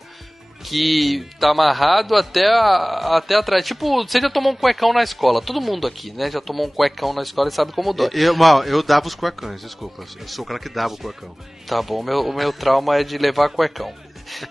que tá amarrado até, a- até atrás. Tipo, você já tomou um cuecão na escola, todo mundo aqui, né, já tomou um cuecão na escola e sabe como dói. Eu, mal, eu dava os cuecões, desculpa. Eu sou o cara que dava o cuecão. Tá bom, o meu, o meu trauma é de levar cuecão.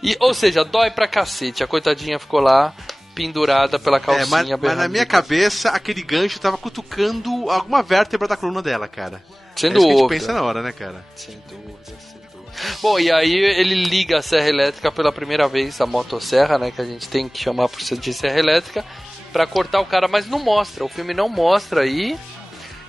E, ou seja, dói pra cacete, a coitadinha ficou lá pendurada pela calcinha. É, mas, mas na minha cabeça, aquele gancho tava cutucando alguma vértebra da coluna dela, cara. Sem é isso que a gente pensa na hora, né, cara? Sem dúvida, sem dúvida. Bom, e aí ele liga a serra elétrica pela primeira vez, a motosserra, né? Que a gente tem que chamar por ser de serra elétrica, pra cortar o cara, mas não mostra. O filme não mostra aí.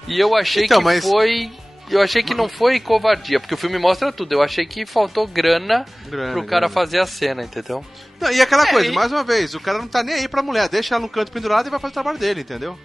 E eu achei Então, que mas- foi. Eu achei que não foi covardia, porque o filme mostra tudo. Eu achei que faltou grana, Grana, pro cara grana. fazer a cena, entendeu? Não, e aquela É, coisa, e- mais uma vez, o cara não tá nem aí pra mulher, deixa ela no canto pendurado e vai fazer o trabalho dele, entendeu?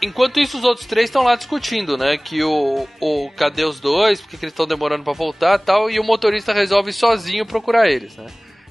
Enquanto isso, os outros três estão lá discutindo, né? Que o, o cadê os dois? Porque que eles estão demorando pra voltar e tal. E o motorista resolve sozinho procurar eles, né?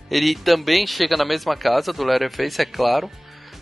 Ele também chega na mesma casa do Leatherface, é claro.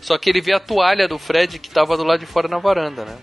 Só que ele vê a toalha do Fred que tava do lado de fora na varanda, né?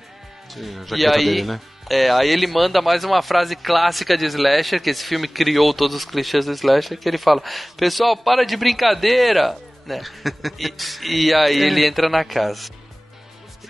Sim, a E aí, é, aí ele manda mais uma frase clássica de Slasher, que esse filme criou todos os clichês do Slasher, que ele fala, pessoal, para de brincadeira, né? E, e aí ele entra na casa.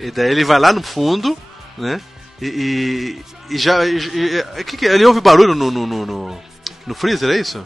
E daí ele vai lá no fundo, né? E, e, e já. e- que que- ele ouve barulho no, no, no, no, no freezer, é isso?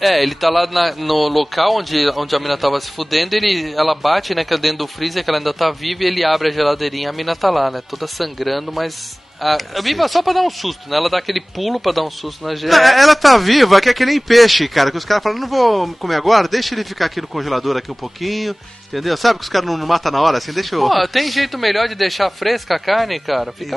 É, ele tá lá na- no local onde, onde a mina tava se fudendo, ele, ela bate, né, que é dentro do freezer, que ela ainda tá viva, e ele abre a geladeirinha, a mina tá lá, né, toda sangrando, mas... A, a viva só pra dar um susto, né, ela dá aquele pulo pra dar um susto na gente. Não, ela tá viva, que é que nem peixe, cara. Que os caras falam, não vou comer agora, deixa ele ficar aqui no congelador aqui um pouquinho. Entendeu? Sabe que os caras não, não matam na hora, assim, deixa eu. Pô, tem jeito melhor de deixar fresca a carne, cara, fica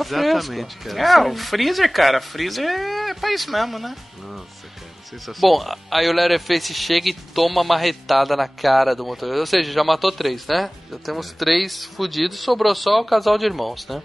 Exatamente, fresco. cara. É, o freezer, cara, freezer é pra isso mesmo, né? Nossa, sensacional. Bom, aí o Leatherface chega e toma uma marretada na cara do motorista. Ou seja, já matou três, né? Já temos três fudidos, sobrou só o casal de irmãos, né?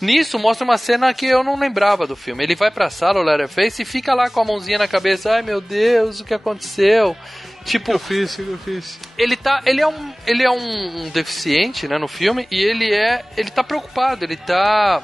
Nisso mostra uma cena que eu não lembrava do filme. Ele vai pra sala, o Leatherface, e fica lá com a mãozinha na cabeça. Ai meu Deus, o que aconteceu? Tipo, eu fiz, eu fiz? ele tá. Ele é um. Ele é um, um deficiente, né, no filme, e ele é. Ele tá preocupado, ele tá.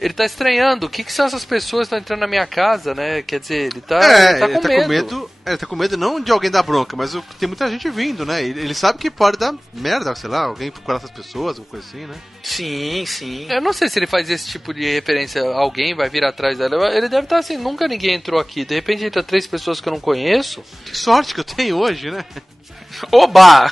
Ele tá estranhando. O que, que são essas pessoas que estão entrando na minha casa, né? Quer dizer, ele tá, é, ele tá, com, medo. é, Ele tá com medo não de alguém dar bronca, mas o- tem muita gente vindo, né? Ele, ele sabe que pode dar merda, sei lá, alguém procurar essas pessoas, alguma coisa assim, né? Sim, sim. Eu não sei se ele faz esse tipo de referência. Alguém vai vir atrás dela. Ele deve estar assim, nunca ninguém entrou aqui. De repente entra três pessoas que eu não conheço. Que sorte que eu tenho hoje, né? Oba!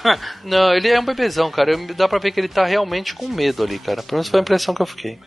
Não, ele é um bebezão, cara. Dá pra ver que ele tá realmente com medo ali, cara. Pelo menos foi a impressão que eu fiquei.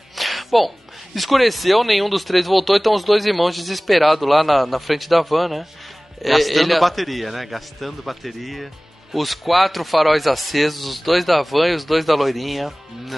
Bom, escureceu, nenhum dos três voltou, então os dois irmãos desesperados lá na, na frente da van, né? É, Gastando ele- bateria, né? Gastando bateria. os quatro faróis acesos, os dois da van e os dois da loirinha. Não,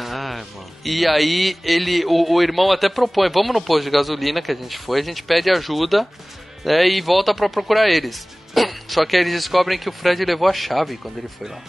mano. E aí ele, o, o irmão até propõe, vamos no posto de gasolina que a gente foi, a gente pede ajuda, né, e volta pra procurar eles. Só que aí eles descobrem que o Fred levou a chave quando ele foi lá.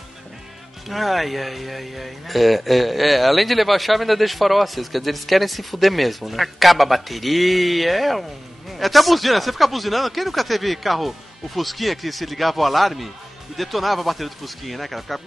Ai, ai, ai, ai, né? É, é, é, além de levar a chave, ainda deixa o farol aceso. Quer dizer, eles querem se fuder mesmo, né? Acaba a bateria, é um. É até a buzina, você fica buzinando. Quem nunca teve carro, o Fusquinha, que se ligava o alarme e detonava a bateria do Fusquinha, né, cara? Ficava.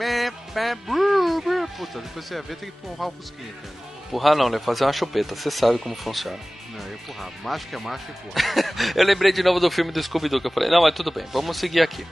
Puta, depois você ia ver, tem que empurrar o Fusquinha, cara. Empurrar não, né? Fazer uma chupeta. Você sabe como funciona. Não, eu empurrava. Macho que é macho, empurra. Eu lembrei de novo do filme do Scooby-Doo que eu falei, não, mas tudo bem, vamos seguir aqui.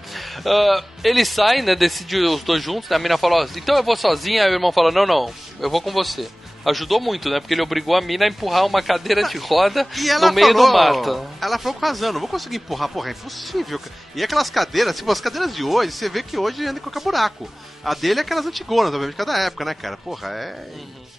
Ah, ele sai, né, decide os dois juntos, né, a mina fala, ó, então eu vou sozinha, aí o irmão fala, não, não, eu vou com você. Ajudou muito, né, porque ele obrigou a mina a empurrar uma cadeira de roda E ela no meio falou, do mato. Ela falou com razão, não vou conseguir empurrar, porra, é impossível. E aquelas cadeiras, tipo, as cadeiras de hoje, você vê que hoje anda em qualquer buraco. A dele é aquelas antigonas, obviamente, cada época, né, cara? Porra, é.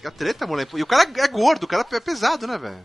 É treta, moleque. E o cara é gordo, o cara é pesado, né, velho?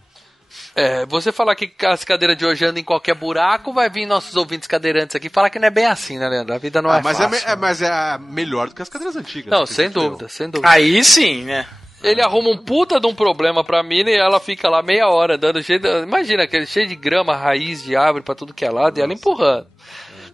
É, você falar que as cadeiras de hoje andam em qualquer buraco, vai vir nossos ouvintes cadeirantes aqui falar que não é bem assim, né, Leandro? A vida não Ah, é mas, fácil. é, é- mas é melhor do que as cadeiras antigas. Não, sem dúvida, sem dúvida. Aí sim, né? Ele arruma um puta de um problema pra mina e ela fica lá meia hora dando cheio de... Imagina, aquele cheio de grama, raiz de árvore pra tudo que é lado e ela empurrando.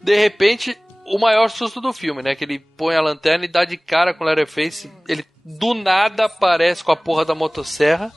De repente, o maior susto do filme, né? Que ele põe a lanterna e dá de cara com o Leatherface. Ele do nada aparece com a porra da motosserra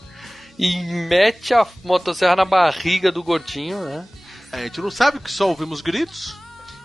e mete a motosserra na barriga do gordinho, né? É, a gente não sabe que só ouvimos gritos.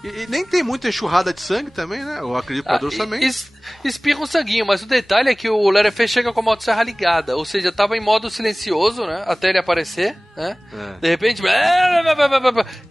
E, e nem tem muita enxurrada de sangue também, né? Eu acredito que Ah, o e- também. es- espirra um sanguinho, mas o detalhe é que o Leatherface chega com a motosserra ligada, ou seja, tava em modo silencioso, né? Até ele aparecer, né? É. De repente,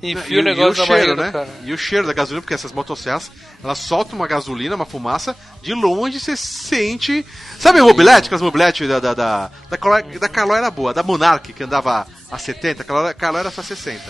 enfia E- o negócio e na o cheiro, barriga né? cara. E o cheiro da gasolina, porque essas motosserras, elas soltam uma gasolina, uma fumaça, de longe você sente. Sabe o mobilete? Aquelas mobiletes da. Da, da, da, da Calói era boa, da Monarch, que andava a 70, a Calói, a Calói era só 60.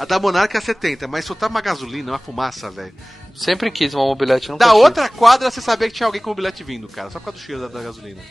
A da Monarch é a 70, mas soltava uma gasolina, uma fumaça, velho. Sempre quis uma mobilete, nunca Da tive. outra quadra você sabia que tinha alguém com mobilete vindo, cara, só por causa do cheiro da, da gasolina.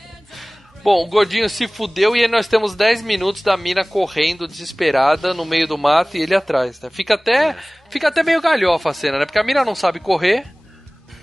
Bom, o gordinho se fudeu e aí nós temos 10 minutos da mina correndo desesperada no meio do mato e ele atrás, né? Fica até, fica até meio galhofa a cena, né? Porque a mina não sabe correr.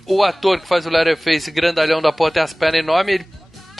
O ator que faz o Leatherface, grandalhão da porra, tem as pernas enormes. Ele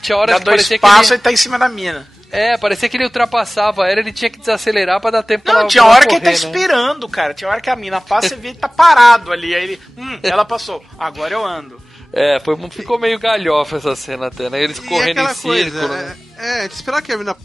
tinha horas Dá que dois parecia que passos ele... e tá em cima da mina. É, parecia que ele ultrapassava ela, ele tinha que desacelerar pra dar tempo pra Não, ela tinha pra hora que ele tá correr, né? esperando, cara. Tinha hora que a mina passa e vê ele tá parado ali. Aí ele, hum, ela passou. Agora eu ando. É, foi, ficou meio galhofa essa cena até, né? Eles E correndo em círculo. coisa, né? é, é, esperar que a mina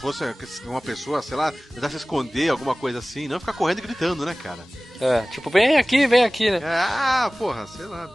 fosse uma pessoa, sei lá, tentar se esconder, alguma coisa assim, não ficar correndo e gritando, né, cara? É, tipo, vem aqui, vem aqui, né? É, ah, porra, sei lá.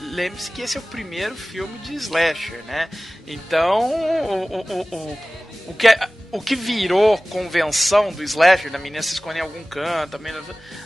Lembre-se que esse é o primeiro filme de slasher, né? Então, o, o, o, o, que, é- o que virou convenção do slasher, da menina se esconder em algum canto, a menina-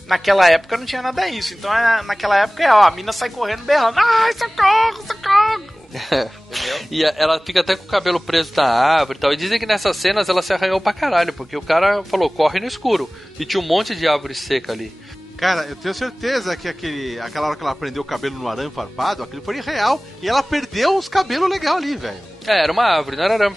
naquela época não tinha nada disso. Então, é- naquela época, é, ó, a mina sai correndo berrando, ai, socorro, socorro. E ela fica até com o cabelo preso na árvore e tal. E dizem que nessas cenas ela se arranhou pra caralho, porque o cara falou, corre no escuro. E tinha um monte de árvore seca ali. Cara, eu tenho certeza que aquele, aquela hora que ela prendeu o cabelo no arame farpado, aquilo foi real. E ela perdeu os cabelos legal ali, velho. É, era uma árvore, não era arame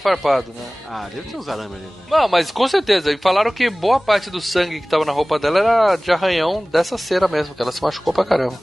farpado, né? Ah, deve ter uns arames ali, velho. Não, mas com certeza. E falaram que boa parte do sangue que tava na roupa dela era de arranhão dessa cera mesmo, que ela se machucou pra caramba.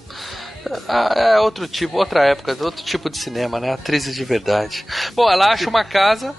Ah, É outro tipo, outra época, outro tipo de cinema, né? Atrizes de verdade. Bom, ela acha uma casa,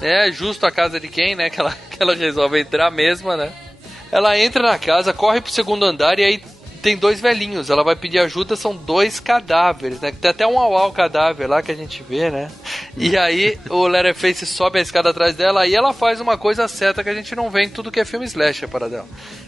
né? Justo a casa de quem, né? Que ela, que ela resolve entrar mesma, né? Ela entra na casa, corre pro segundo andar e aí tem dois velhinhos. Ela vai pedir ajuda, são dois cadáveres, né? Tem até um au cadáver lá que a gente vê, né? E aí o Leatherface sobe a escada atrás dela e ela faz uma coisa certa que a gente não vê em tudo que é filme slasher para dela.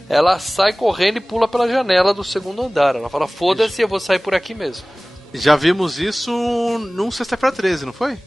Ela sai correndo e pula pela janela do segundo andar. Ela fala: "Foda-se, eu vou sair por aqui mesmo". Já vimos isso num Sexta-feira 13, não foi?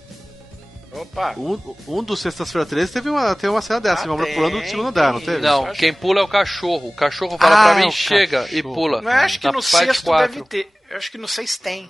Opa. Um, um dos Sexta-feira 13 teve uma, teve uma cena dessa, Ah, uma pulando do segundo andar, não teve? Não, quem pula é o cachorro. O cachorro fala Ah, pra mim, o chega e cachorro. pula. Mas eu acho que Na no sexto quatro. deve ter. Eu acho que no seis tem.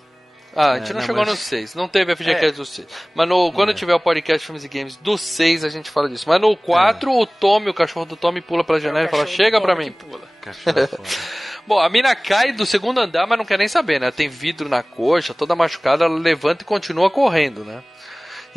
Ah, a gente É, não, não, chegou mas- no 6. Não teve FGCast É. do 6. Mas no, quando tiver o podcast Filmes e Games do 6, a gente fala disso. Mas no 4, o Tommy, o cachorro do Tommy, pula pela janela e fala: chega pra mim. pula. É. Bom, a mina cai do segundo andar, mas não quer nem saber, né? Tem vidro na coxa, toda machucada, ela levanta e continua correndo, né?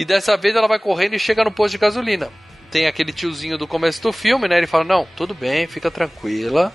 E dessa vez ela vai correndo e chega no posto de gasolina. Tem aquele tiozinho do começo do filme, né? Ele fala: Não, tudo bem, fica tranquila.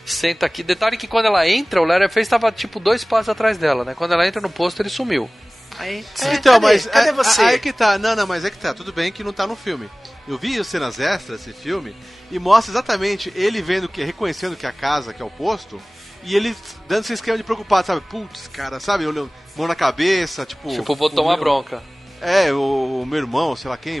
Senta aqui. Detalhe que quando ela entra, o Leatherface estava tipo dois passos atrás dela, né? Quando ela entra no posto, ele sumiu. Aí, então, cadê? mas cadê é- você? Aí que tá. Não, não, mas é que tá. Tudo bem que não tá no filme. Eu vi as cenas extras desse filme e mostra exatamente ele vendo que, reconhecendo que é a casa, que é o posto, e ele dando esse esquema de preocupado, sabe? Putz, cara, sabe? Olhando, mão na cabeça, tipo. tipo, vou tomar meu- bronca. É, o, o meu irmão, sei lá quem,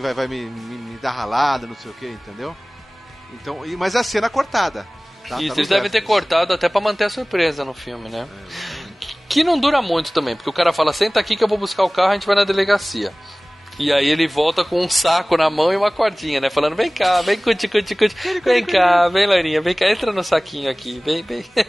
vai, vai me, me, me dar ralada, não sei o que, entendeu? Então, e- mas a cena é cortada. Tá? Isso, Tá eles devem ter cortado até pra manter a surpresa no filme, né? Que não dura muito também, porque o cara fala, senta aqui que eu vou buscar o carro, a gente vai na delegacia. E aí ele volta com um saco na mão e uma cordinha, né? Falando, vem cá, vem cuti, cuti, cuti. Vem cá, vem Loirinha, vem cá, entra no saquinho aqui, vem, vem.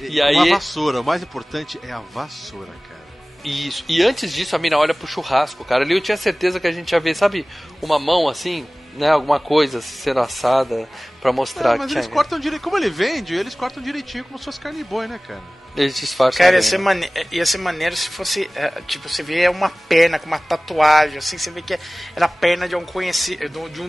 E aí... Uma vassoura, o mais importante é a vassoura, cara. Isso. E antes disso, a mina olha pro churrasco, cara. Ali eu tinha certeza que a gente ia ver, sabe, uma mão assim, né? Alguma coisa sendo assada pra mostrar Não, mas que eles tinha- cortam direito. Como ele vende, eles cortam direitinho como se fosse carne boi, né, cara? Eles disfarçam. Cara, ia ser, mane... ia ser maneiro se fosse, é, tipo, você vê uma perna com uma tatuagem, assim, você vê que era a perna de um conhecido, de um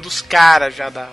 dos caras já da,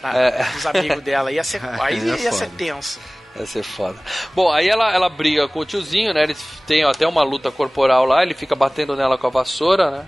da- É. dos amigos dela. Ia ser, aí É ia ser tenso. Vai ser foda. Bom, aí ela, ela briga com o tiozinho, né? Eles têm até uma luta corporal lá, ele fica batendo nela com a vassoura, né?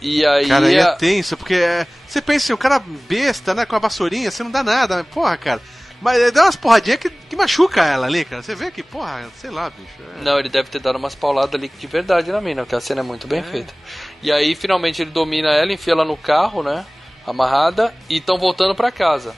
E aí. Cara, aí é tenso, porque é, você pensa assim, o cara besta, né, com a vassourinha, você não dá nada, porra, cara. Mas é, dá umas porradinhas que, que machuca ela ali, cara. Você vê que, porra, sei lá, bicho. é- Não, ele deve ter dado umas pauladas ali de verdade na mina, porque a cena é muito bem feita. E aí, finalmente, ele domina ela, enfia ela no carro, né? Amarrada, e estão voltando pra casa.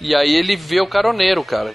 E aí ele vê o caroneiro, cara.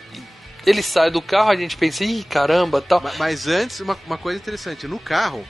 Ele sai do carro, a gente pensa, ih, caramba, tal. Ma- Mas antes, uma, uma coisa interessante, no carro,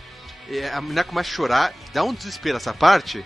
é, a menina começa a chorar, dá um desespero essa parte,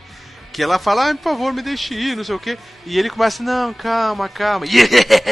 que ela fala, ah, por favor, me deixe ir, não sei o quê. E ele começa, não, calma, calma. E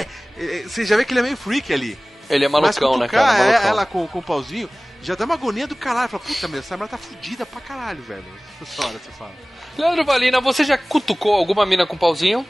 Você já vê que ele é meio freak ali. Ele é malucão, né, cara? é- Malucão. ela com, com o pauzinho, já dá uma agonia do caralho. Fala, puta, meu, essa mulher tá fudida pra caralho, velho. Essa hora você fala. Leandro Valina, você já cutucou alguma mina com pauzinho?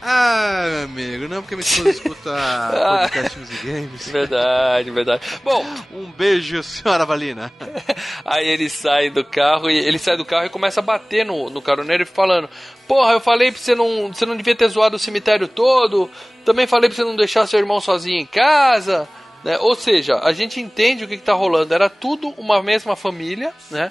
Ah, meu amigo, não porque minha esposa escuta podcast Filmes e Games. Verdade, verdade. Bom, Um beijo, senhora Valina. Aí ele sai do carro e ele sai do carro e começa a bater no, no caroneiro e falando: Porra, eu falei pra você não, você não devia ter zoado o cemitério todo. Também falei pra você não deixar seu irmão sozinho em casa. Né? Ou seja, a gente entende o que, que tá rolando. Era tudo uma mesma família, né?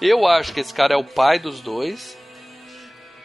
Eu acho que esse cara é o pai dos dois.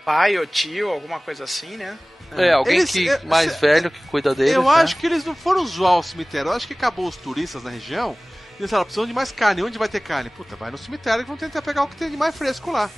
Pai ou tio, alguma coisa assim, né? É, alguém Eles- que é, mais cê- velho que cuida deles. Eu né? acho que eles não foram zoar o cemitério. Eu acho que acabou os turistas na região. E eles falaram, precisam de mais carne. Onde vai ter carne? Puta, vai no cemitério que vão tentar pegar o que tem de mais fresco lá.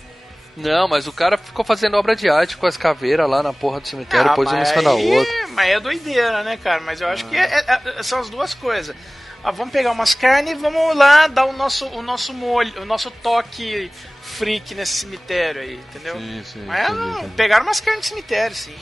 Não, mas o cara ficou fazendo obra de arte com as caveiras lá na porra do cemitério, Ah, pôs uma em mas cima da outra. Mas é doideira, né, cara? Mas eu acho que é- é- é- são as duas coisas. Ah, vamos pegar umas carnes e vamos lá dar o nosso, o nosso molho, o nosso toque freak nesse cemitério aí, entendeu? Sim, sim, Mas entendi, não, entendi. pegaram umas carnes de cemitério, sim.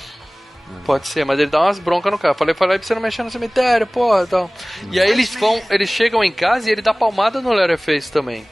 Pode ser, mas ele dá umas broncas no cara. Falei, falei pra você não mexer no cemitério, porra, então. E aí eles vão, eles chegam em casa e ele dá palmada no Leatherface também.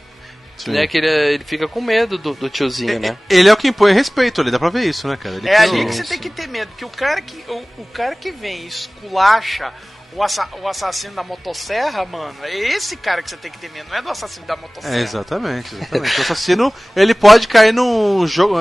Né, que ele, ele fica com medo do, do tiozinho, né? Ele é o que impõe respeito ali, dá pra ver isso, né, cara? Ele É ali o- que você tem que ter medo, que o cara que o, o cara que vem e esculacha o, assa- o assassino da motosserra, mano, é esse cara que você tem que ter medo, não é do assassino da motosserra. É, exatamente, exatamente. o assassino, ele pode cair num jogo.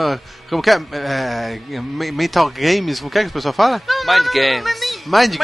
Ah, Como que é? É, me- mental games, como que é que a pessoa fala? Mind Games. Mind Mas games.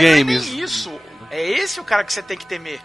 não é nem isso. É esse o cara que você tem que temer.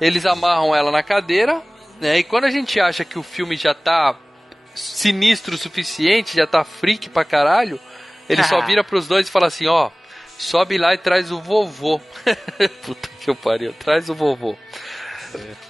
Eles amarram ela na cadeira, né? E quando a gente acha que o filme já tá sinistro o suficiente, já tá freak pra caralho, ele só vira pros dois e fala assim, ó, sobe lá e traz o vovô. Puta que eu pariu, traz o vovô.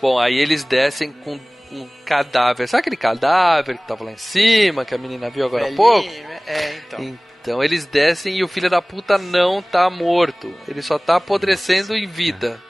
Bom, aí eles descem com um cadáver. Sabe aquele cadáver que tava lá em cima, que a menina viu agora há Velhinho, pouco? né? É, então. Então eles descem e o filho da puta não tá morto. Ele só tá apodrecendo em vida.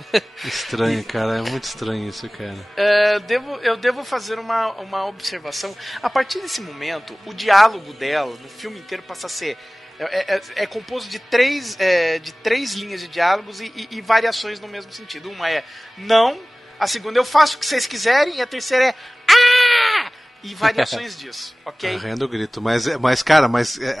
Estranho, cara. É muito estranho isso, cara. É, eu, devo, eu devo fazer uma, uma observação. A partir desse momento, o diálogo dela no filme inteiro passa a ser. É, é- é composto de três, é, de três linhas de diálogos e, e- e variações no mesmo sentido. Uma é não, a segunda eu faço o que vocês quiserem, e a terceira é ah! E variações disso, ok? Arrendo o grito. Mas, é- mas cara, mas é,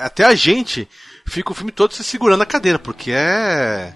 até a gente fica o filme todo se segurando na cadeira, porque é.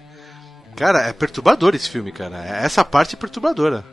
Cara, é perturbador esse filme, cara. Essa parte é perturbadora.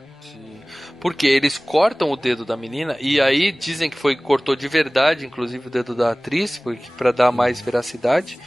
Porque eles cortam o dedo da menina e aí dizem que foi cortou de verdade, inclusive o dedo da atriz, porque para dar mais veracidade.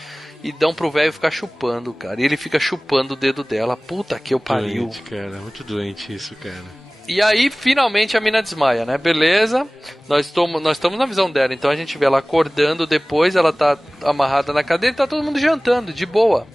E dão pro velho ficar chupando, cara. E ele fica chupando o dedo dela. Puta que eu pariu. Doente, cara. Muito doente isso, cara. E aí, finalmente, a mina desmaia, né? Beleza. Nós estamos nós estamos na visão dela. Então a gente vê ela acordando depois. Ela tá amarrada na cadeira e tá todo mundo jantando, de boa.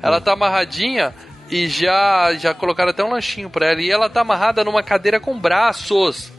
Ela tá amarradinha e já, já colocaram até um lanchinho pra ela. E ela tá amarrada numa cadeira com braços.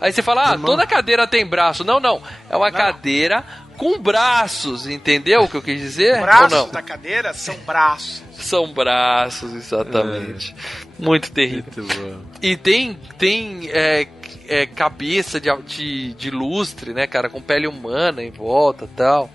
Aí você fala, ah, toda cadeira tem braço. Não, não. É uma cadeira com braços, entendeu o que eu quis dizer? Ou Braços não? da cadeira são braços. São braços, exatamente. Muito terrível. Muito. E tem, tem é, é, cabeça de, de, de lustre, né, cara, com pele humana em volta e tal.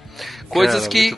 Coisas Cara, que,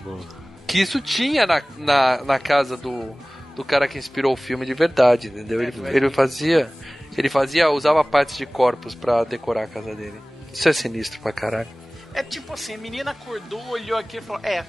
que isso tinha na, na, na casa do, do cara que inspirou o filme de verdade, entendeu? Ele, ele fazia. Ele fazia, usava partes de corpos pra decorar a casa dele. Isso é sinistro pra caralho. É tipo assim, a menina acordou, olhou aqui e falou: É,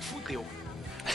fudeu.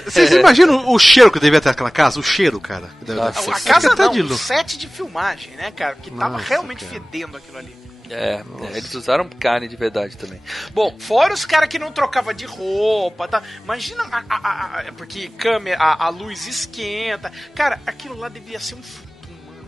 Vocês imaginam o cheiro que devia ter aquela casa? O cheiro, cara. que deve- Nossa, A casa não, de o set de filmagem, né, cara? Que tava Nossa, realmente cara. fedendo aquilo ali. É, é, eles usaram carne de verdade também. Bom, Fora os caras que não trocava de roupa, tá? Imagina a, a- a- a- porque câmera, a, a luz esquenta. Cara, aquilo lá devia ser um futum, mano.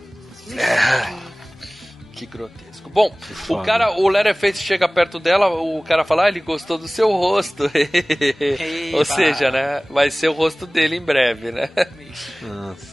Um É. futum. Que grotesco. Bom, o cara, o Leatherface chega perto dela, o cara fala, ah, ele gostou do seu rosto. Ou seja, né, vai ser o rosto dele em breve, né?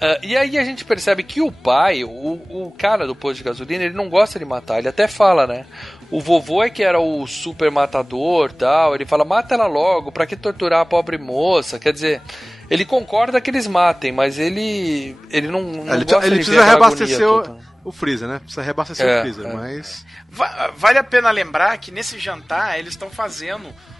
Ah, e aí a gente percebe que o pai, o, o cara do posto de gasolina, ele não gosta de matar, ele até fala, né? O vovô é que era o super matador tal, ele fala, mata ela logo, pra que torturar a pobre moça? Quer dizer, ele concorda que eles matem, mas ele ele não, não ele gosta ele precisa reabastecer agonia o, toda. O freezer, né? Precisa reabastecer É, o freezer, é. mas. Va- Vale a pena lembrar que nesse jantar eles estão fazendo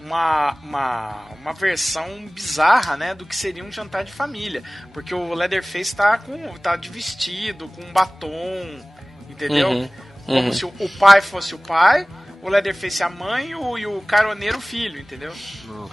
uma, uma, uma versão bizarra, né, do que seria um jantar de família. Porque o Leatherface tá, com, tá de vestido, com um batom, entendeu? Uhum, Como uhum. se o, o pai fosse o pai, o Leatherface a mãe e o, e o caroneiro o filho, entendeu?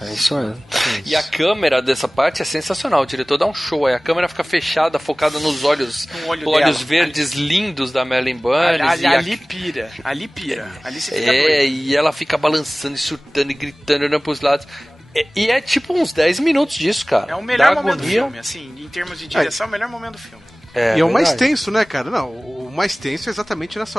É isso mesmo. E a câmera dessa parte é sensacional. O diretor dá um show aí. A câmera fica fechada, focada nos olhos, No olho olhos dela. verdes lindos da Marilyn Ali, Bunny. ali, e a- ali pira, ali pira. Ali você fica É, doido. e ela fica balançando e surtando e gritando, olhando pros lados. É- E é tipo uns 10 minutos disso, cara. É o melhor momento do filme, assim, em termos de direção, é o melhor momento do filme. É, e é o mais tenso, né, cara? Não, o mais tenso é exatamente nessa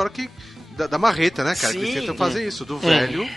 hora que. Da, da marreta, né, cara? Que eles Sim. tentam fazer isso, do velho.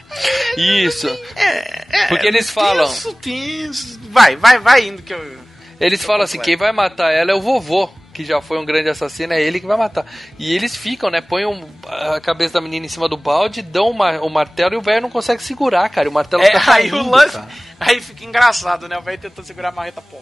Isso. É, Porque eles falam- Tenso, tenso. Vai, vai, vai indo que eu. Eles falam assim: quem vai matar ela é o vovô, que já foi um grande assassino, é ele que vai matar. E eles ficam, né? Põem um- a cabeça da menina em cima do balde, dão uma- o martelo e o velho não consegue segurar, cara. E o martelo É, tá aí caindo, o lance. cara. Aí fica engraçado, né? O velho tentando segurar a marreta, pô.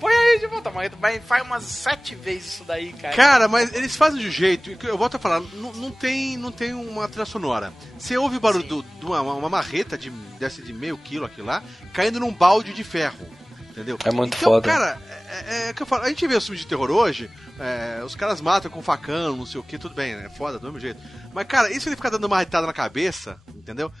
Põe aí de volta a marreta, mas faz umas sete vezes isso daí, cara. Cara, mas eles fazem de um jeito, que eu volto a falar, não, não tem, não tem uma trilha sonora. Você ouve o barulho do- de uma, uma marreta de, dessa de meio quilo aqui lá, caindo num balde de ferro. Entendeu? É muito então, foda. cara, é, é, é que eu falo, a gente vê os filmes de terror hoje, é, os caras matam com facão, não sei o que, tudo bem, né? É foda, do mesmo jeito. Mas, cara, isso ele ficar dando uma marretada na cabeça, entendeu?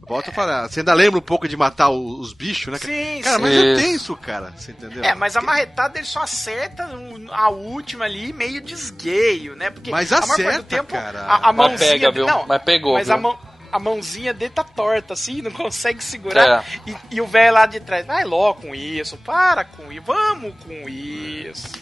Eu volto a falar, você ainda lembra um pouco de matar o- os bichos, né? cara? Sim, Cara, sim. mas é tenso, cara, você entendeu? É, mas a marretada ele só acerta a última ali meio desgueio, né? Porque Mas a maior parte acerta, do tempo cara. a, a Mas mãozinha pega, dele- viu? não, Mas pegou, Mas viu? a mão a mãozinha dele tá torta, assim, não consegue segurar. É. E, e o velho lá de trás, vai logo com isso, para com isso, vamos com isso.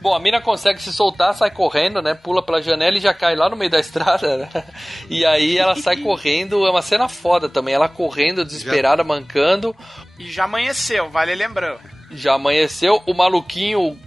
Bom, a mina consegue se soltar, sai correndo, né? Pula pela janela e já cai lá no meio da estrada, né? E aí ela sai correndo, é uma cena foda também. Ela correndo, desesperada, mancando. E já amanheceu, vale lembrando. Já amanheceu, o maluquinho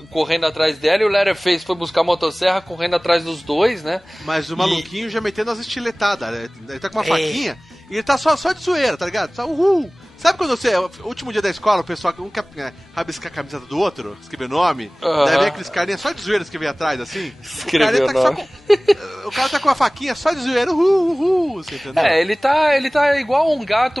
correndo atrás dela e o Leatherface foi buscar a motosserra correndo atrás dos dois, né? Mas o E- maluquinho já metendo as estiletadas. né? Ele tá com uma É. faquinha e ele tá só, só de zoeira, tá ligado? Só uhul. Sabe quando você, o último dia da escola, o pessoal um quer é, rabiscar a camiseta do outro, escrever nome, Aham. daí vem aqueles carinhas só de zoeira que vem atrás, assim? Escreveu o, tá nome. só com, o cara tá com uma faquinha só de zoeira, uhul, uhul, você entendeu? É, ele tá, ele tá igual um gato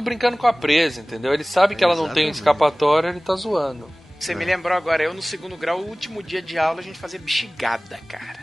brincando com a presa, entendeu? Ele sabe que ela não tem escapatória, ele tá zoando. Você me lembrou agora, eu no segundo grau, o último dia de aula, a gente fazia bexigada, cara.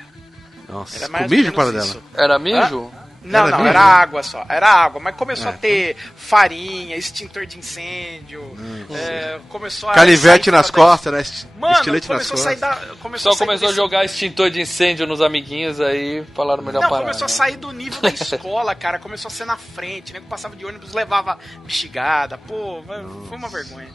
Nossa, Era mais mijo para dela. Era mijo? Não, Era não, mijo? era água só. Era água, mas começou É. a ter farinha, extintor de incêndio, é, começou a. Canivete sair nas da- costas, né? Mano, Estilete nas começou a sair costas. da. Começou Só sair começou a desse- jogar extintor de incêndio nos amiguinhos, aí falaram melhor Não, parar. começou a né? sair do nível da escola, cara. Começou a ser na frente, né? Passava de ônibus, levava bexigada. Pô, foi uma vergonha.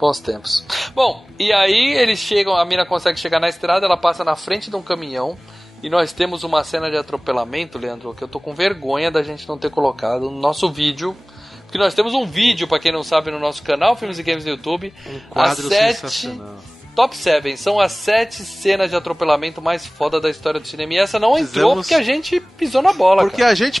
Bons tempos. Bom, e aí eles chegam, a mina consegue chegar na estrada, ela passa na frente de um caminhão. E nós temos uma cena de atropelamento, Leandro, que eu tô com vergonha da gente não ter colocado no nosso vídeo. Porque nós temos um vídeo, pra quem não sabe, no nosso canal, Filmes e Games no YouTube. Um quadro às sete, sensacional. top 7. São as sete cenas de atropelamento mais foda da história do cinema. E essa não entrou Fizemos- porque a gente pisou na bola, Porque cara. a gente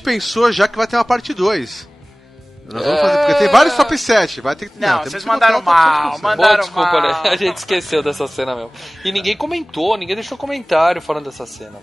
pensou já que vai ter uma parte 2. Nós vamos fazer, porque tem vários top 7. Vai ter que. Não, temos vocês mandaram o top 7 mal, mandaram desculpa, mal. né? A gente esqueceu dessa cena mesmo. E ninguém comentou, ninguém deixou comentário falando dessa cena.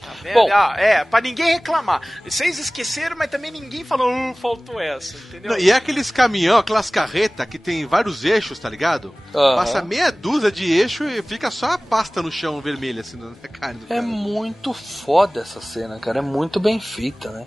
Tá vendo? Bom. Ah, é, pra ninguém reclamar. Vocês esqueceram, mas também ninguém falou, "Hum, faltou essa, entendeu? Não, e é aqueles caminhão, aquelas carretas que tem vários eixos, tá ligado? Aham. Passa meia dúzia de eixo e fica só a pasta no chão vermelha, assim, na carne do É cara. muito foda essa cena, cara. É muito bem feita, né?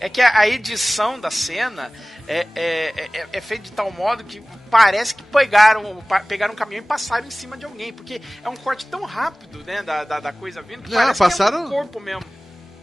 É que a a edição da cena é, é, é, é feita de tal modo que parece que pegaram, pegaram um caminhão e passaram em cima de alguém. Porque é um corte tão rápido, né, da, da, da coisa vindo, que Não, parece passaram- que é um corpo mesmo.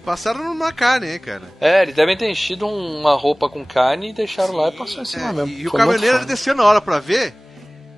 Passaram numa carne, hein, cara. É, eles devem ter enchido uma roupa com carne e deixaram lá e passou em É, cima mesmo. e o Foi caminhoneiro muito foda. desceu na hora pra ver.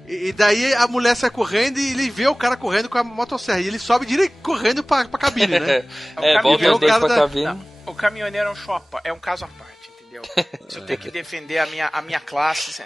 E, e daí a mulher sai correndo e ele vê o cara correndo com a motosserra. E ele sobe direito correndo pra, pra cabine, né? É, O volta caminhão- os dois o cara pra da- cabine. Não, o caminhoneiro é um chopa, é um caso à parte, entendeu? Se eu tenho que defender a minha, a minha classe.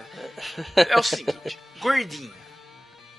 É o seguinte: gordinho.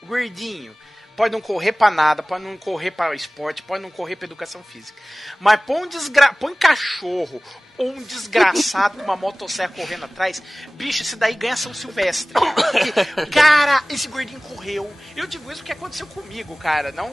Gordinho. Pode não correr pra nada, pode não correr pra esporte, pode não correr pra educação física. Mas põe um desgra... põe cachorro ou um desgraçado com uma motosserra correndo atrás, bicho, esse daí ganha São Silvestre. Porque, cara, esse gordinho correu. Eu digo isso porque aconteceu comigo, cara. Não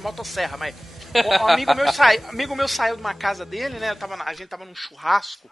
motosserra, mas. Um amigo meu, sai, amigo meu saiu de uma casa dele, né? Eu tava na- a gente tava num churrasco.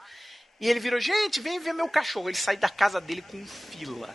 E ele virou, gente, vem ver meu cachorro. Ele saiu da casa dele com fila.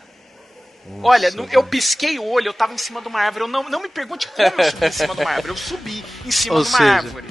Olha, no- eu pisquei o olho, eu tava em cima de uma árvore. Eu não, não me pergunte como eu subi em cima de uma árvore. Eu subi em cima Ou de uma seja, árvore.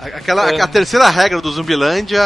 A- Aquela, a terceira regra do Zumbilândia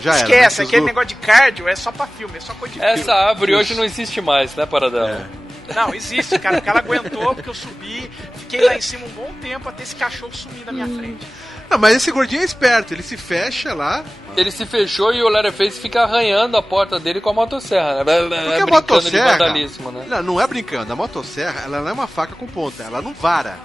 já era. Esquece, né? aquele Os- negócio de cardio é só pra filme, é só coisa de Essa filme. árvore hoje não existe mais, né, Paradela? Não, existe, cara, porque ela aguentou, porque eu subi, fiquei lá em cima um bom tempo até esse cachorro sumir da minha frente. Não, mas esse gordinho é esperto, ele se fecha lá. Ele se fechou e o Leatherface fica arranhando a porta dele com a motosserra, né? Porque a motosserra. vandalismo, né? Não, não é brincando, a motosserra ela não é uma faca com ponta, ela não vara.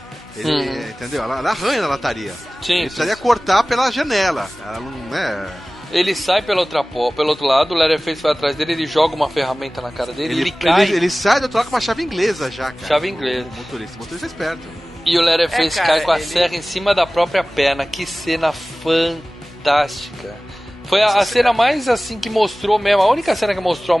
Ele, Hum. Entendeu? Ela, ela arranha na lataria. Sim, Ele precisaria sim. cortar pela janela. Ela não é. Ele sai pela outra, pelo outro lado, o Leatherface vai atrás dele, ele joga uma ferramenta na cara dele, ele, Ele, cai. ele, ele sai do outro lado com uma chave inglesa já, cara. Chave inglesa. O motorista. O motorista é esperto. E o Leatherface É, cara, cai com a ele- serra em cima da própria perna. Que cena fantástica. Foi a, a cena mais assim que mostrou mesmo. A única cena que mostrou a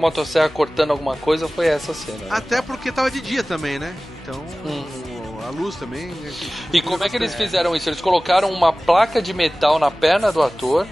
motosserra cortando alguma coisa foi essa cena. né? Até porque tava de dia também, né? Então, Uhum. a luz também. né, E como é que eles fizeram isso? Eles colocaram uma placa de metal na perna do ator,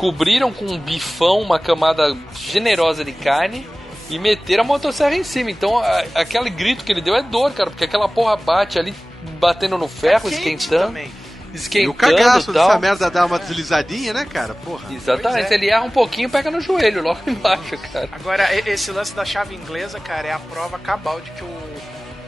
cobriram com um bifão uma camada generosa de carne e meteram a motosserra em cima. Então a- aquele grito que ele deu é dor, cara, porque aquela porra bate ali batendo no ferro, É quente esquentando. também. E o Esquentando cagaço tal. dessa merda dá uma deslizadinha, né, cara? Porra. Exatamente, é. se ele erra um pouquinho, pega no joelho, logo embaixo, cara. Agora, esse lance da chave inglesa, cara, é a prova cabal de que o,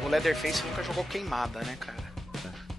o Leatherface nunca jogou queimada, né, cara?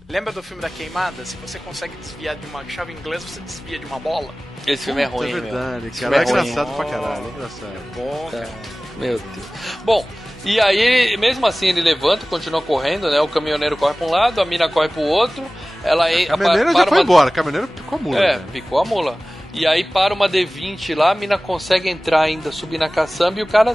Lembra do filme da queimada? Se você consegue desviar de uma chave inglesa, você desvia de uma bola. Esse filme é Puta, ruim, é meu. verdade, Esse cara. É filme é ruim. engraçado pra caralho. É engraçado. Bom, É, cara. Meu Deus. Bom, e aí, mesmo assim, ele levanta, continua correndo, né? O caminhoneiro corre pra um lado, a mina corre pro outro. Ela caminhoneiro pa- já foi uma- embora. O caminhoneiro picou a mula. É, cara. picou a mula. E aí para uma D20 lá, a mina consegue entrar ainda, subir na caçamba e o cara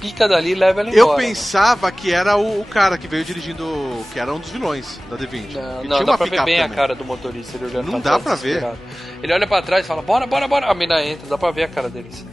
pica dali e leva ela embora. Eu pensava que era o, o cara que veio dirigindo, que era um dos vilões da D20. Não, não tinha dá uma pra ver bem a também. cara do motorista. Ele olhando Não pra dá trás, pra ver. Ele olha pra trás e fala, bora, bora, bora. A mina entra, dá pra ver a cara dele. assim.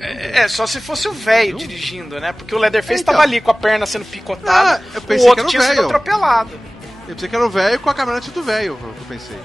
É, é, só se fosse o velho dirigindo, né? Porque o Leatherface Então. tava ali com a perna sendo picotada. Ah, eu o pensei que outro era o tinha sido velho. atropelado. Eu pensei que era o velho com a caminhonete do velho, eu pensei.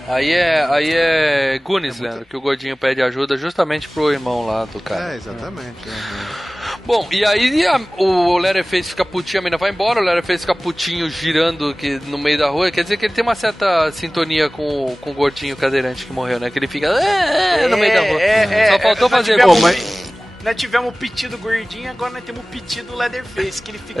Aí é, aí é Goonies, Leandro, que o gordinho pede ajuda justamente pro irmão lá do cara. É, exatamente. é. Bom, e aí a- o Leatherface fica putinho, a mina vai embora, o Leatherface fica putinho girando que, no meio da rua. Quer dizer que ele tem uma certa sintonia com, o- com o gordinho cadeirante que morreu, né? Que ele fica "É, é", no meio da rua. É, é, Só faltou é, fazer Pô, um mas- Nós tivemos o piti do gordinho, agora nós temos o piti do Leatherface, que ele fica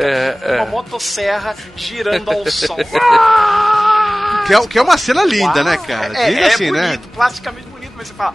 É, com uma é. motosserra girando ao som. Que, é, que é uma cena linda, né, cara? É, Diga é assim, né? bonito, plasticamente bonito, mas você fala,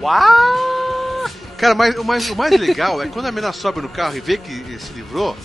uau! Cara, mas o mais, o mais legal é quando a menina sobe no carro e vê que se livrou,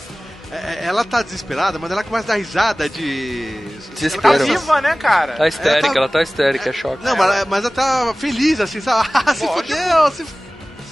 é- é- ela tá desesperada, mas ela começa a dar risada de. Desespero. Tá Ela começa- viva, né, cara? Tá histérica, Ela tá- ela tá histérica, é choque. Não, mas ela, mas ela tá feliz, assim, sabe? Ah, se Lógico. fudeu, se.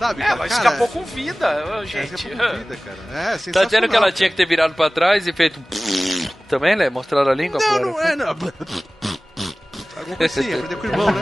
Sabe, cara? Ela cara, escapou com vida, é, gente. escapou com vida, cara. É, Tá dizendo que ela cara. tinha que ter virado pra trás e feito. também, né? Mostraram a língua? Não, não é, não. Alguma coisinha, aprender com o irmão, né?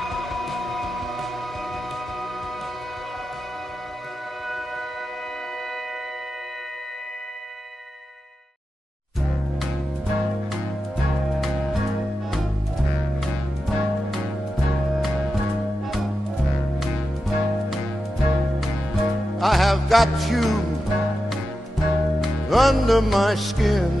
Under my skin.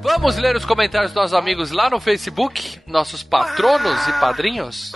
Vamos ler os comentários dos nossos amigos lá no Facebook, nossos patronos e padrinhos.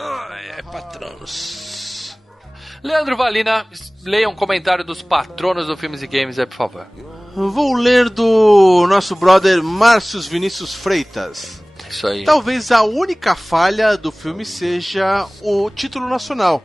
É, patronos. Leandro Valina, leia um comentário dos patronos do Filmes e Games aí, por favor. Vou ler do nosso brother Márcios Vinícius Freitas. Isso aí. Talvez a única falha do filme seja o título nacional.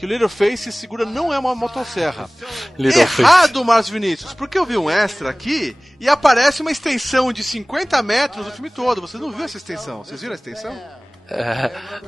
Que o Little Face segura não é uma motosserra. Little Errado, Márcio Vinícius, porque eu vi um extra aqui e aparece uma extensão de 50 metros do filme todo. Você não viu essa extensão? Vocês viram a extensão?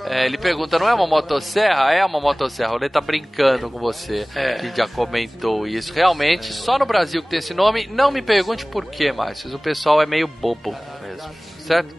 É, ele pergunta, não é uma motosserra? É uma motosserra. Ele tá brincando com você, que já comentou isso. Realmente, só no Brasil que tem esse nome. Não me pergunte por quê, Márcio. O pessoal é meio bobo mesmo, certo?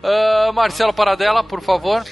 Ah, Marcelo Paradela, por favor.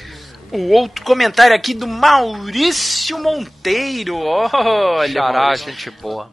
O outro comentário aqui do Maurício Monteiro. Olha, Xará, Maurício. gente boa.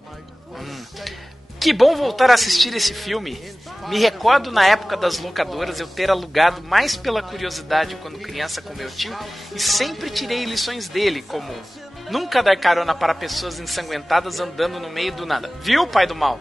Que bom voltar a assistir esse filme. Me recordo na época das locadoras eu ter alugado mais pela curiosidade quando criança com meu tio e sempre tirei lições dele, como nunca dar carona para pessoas ensanguentadas andando no meio do nada. Viu, pai do mal?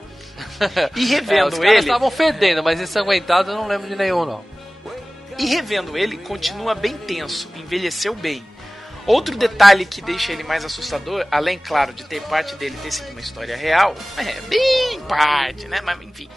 E É, os revendo ele, estavam fedendo, mas ensanguentado eu não lembro de nenhum, não. E revendo ele, continua bem tenso, envelheceu bem. Outro detalhe que deixa ele mais assustador, além, claro, de ter parte dele ter sido uma história real, é bem parte, né? Mas enfim.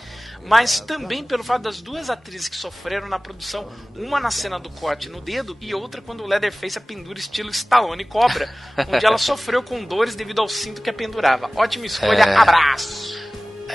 Mas também pelo fato das duas atrizes que sofreram na produção, uma na cena do corte no dedo e outra quando o Leatherface a pendura estilo Stallone Cobra, onde ela sofreu com dores devido ao cinto que a pendurava. Ótima escolha, É. abraço!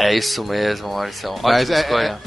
É isso mesmo, Maurício. Mas é,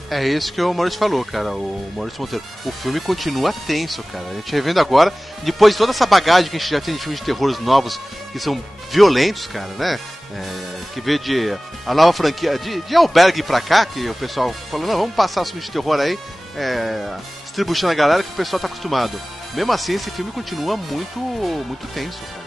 é, é isso que o Maurício falou, cara. O Maurício Monteiro. O filme continua tenso, cara. A gente revendo agora, depois de toda essa bagagem que a gente já tem de filmes de terror novos que são violentos, cara, né? É, que veio de a nova franquia de, de albergue pra cá, que o pessoal falou, não, vamos passar os filmes de terror aí, é, distribuindo a galera que o pessoal tá acostumado. Mesmo assim, esse filme continua muito, muito tenso, cara.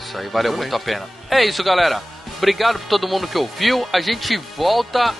Isso aí valeu Violento. muito a pena. É isso, galera. Obrigado por todo mundo que ouviu. A gente volta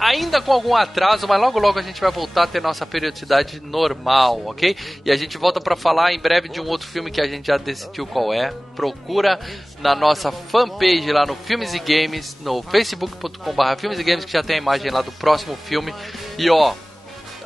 ainda com algum atraso, mas logo logo a gente vai voltar a ter nossa periodicidade normal, ok? E a gente volta pra falar em breve de um outro filme que a gente já decidiu qual é. Procura na nossa fanpage lá no Filmes e Games, no facebook.com.br Filmes e Games, que já tem a imagem lá do próximo filme. E ó,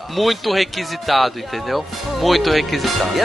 muito requisitado, entendeu? Muito requisitado.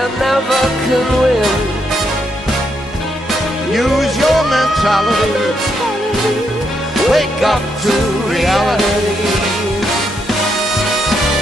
Use your mentality. Wake up to reality.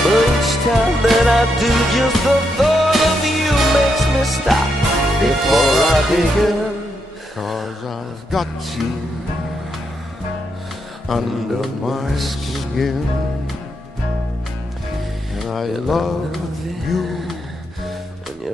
But each time that I do, just the thought of you makes me stop before I begin. Cause I've got you under my skin. And I love you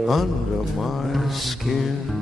under my skin.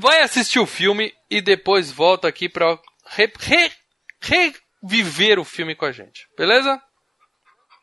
Vai assistir o filme e depois volta aqui pra re- re- reviver o filme com a gente, beleza?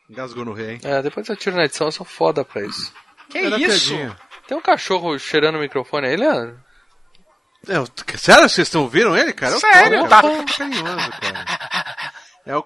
Engasgou no rei, hein? É, depois eu tiro na edição, eu sou foda pra isso. Que Era isso? piadinha. Tem um cachorro cheirando o microfone aí, Leandro? É, o- sério, vocês estão ouvindo ele, cara? É o Sério, Thor, tá. é o Thor carinhoso, cara. É o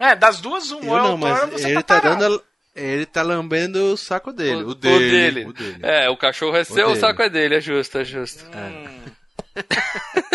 É, das duas, um Eu ou é não, ou mas você ele tá tá parado. dando. Ele tá lambendo o saco dele. O, O dele. dele. O dele. É, o cachorro é seu, o dele. saco é dele, é justo, é justo. Hum.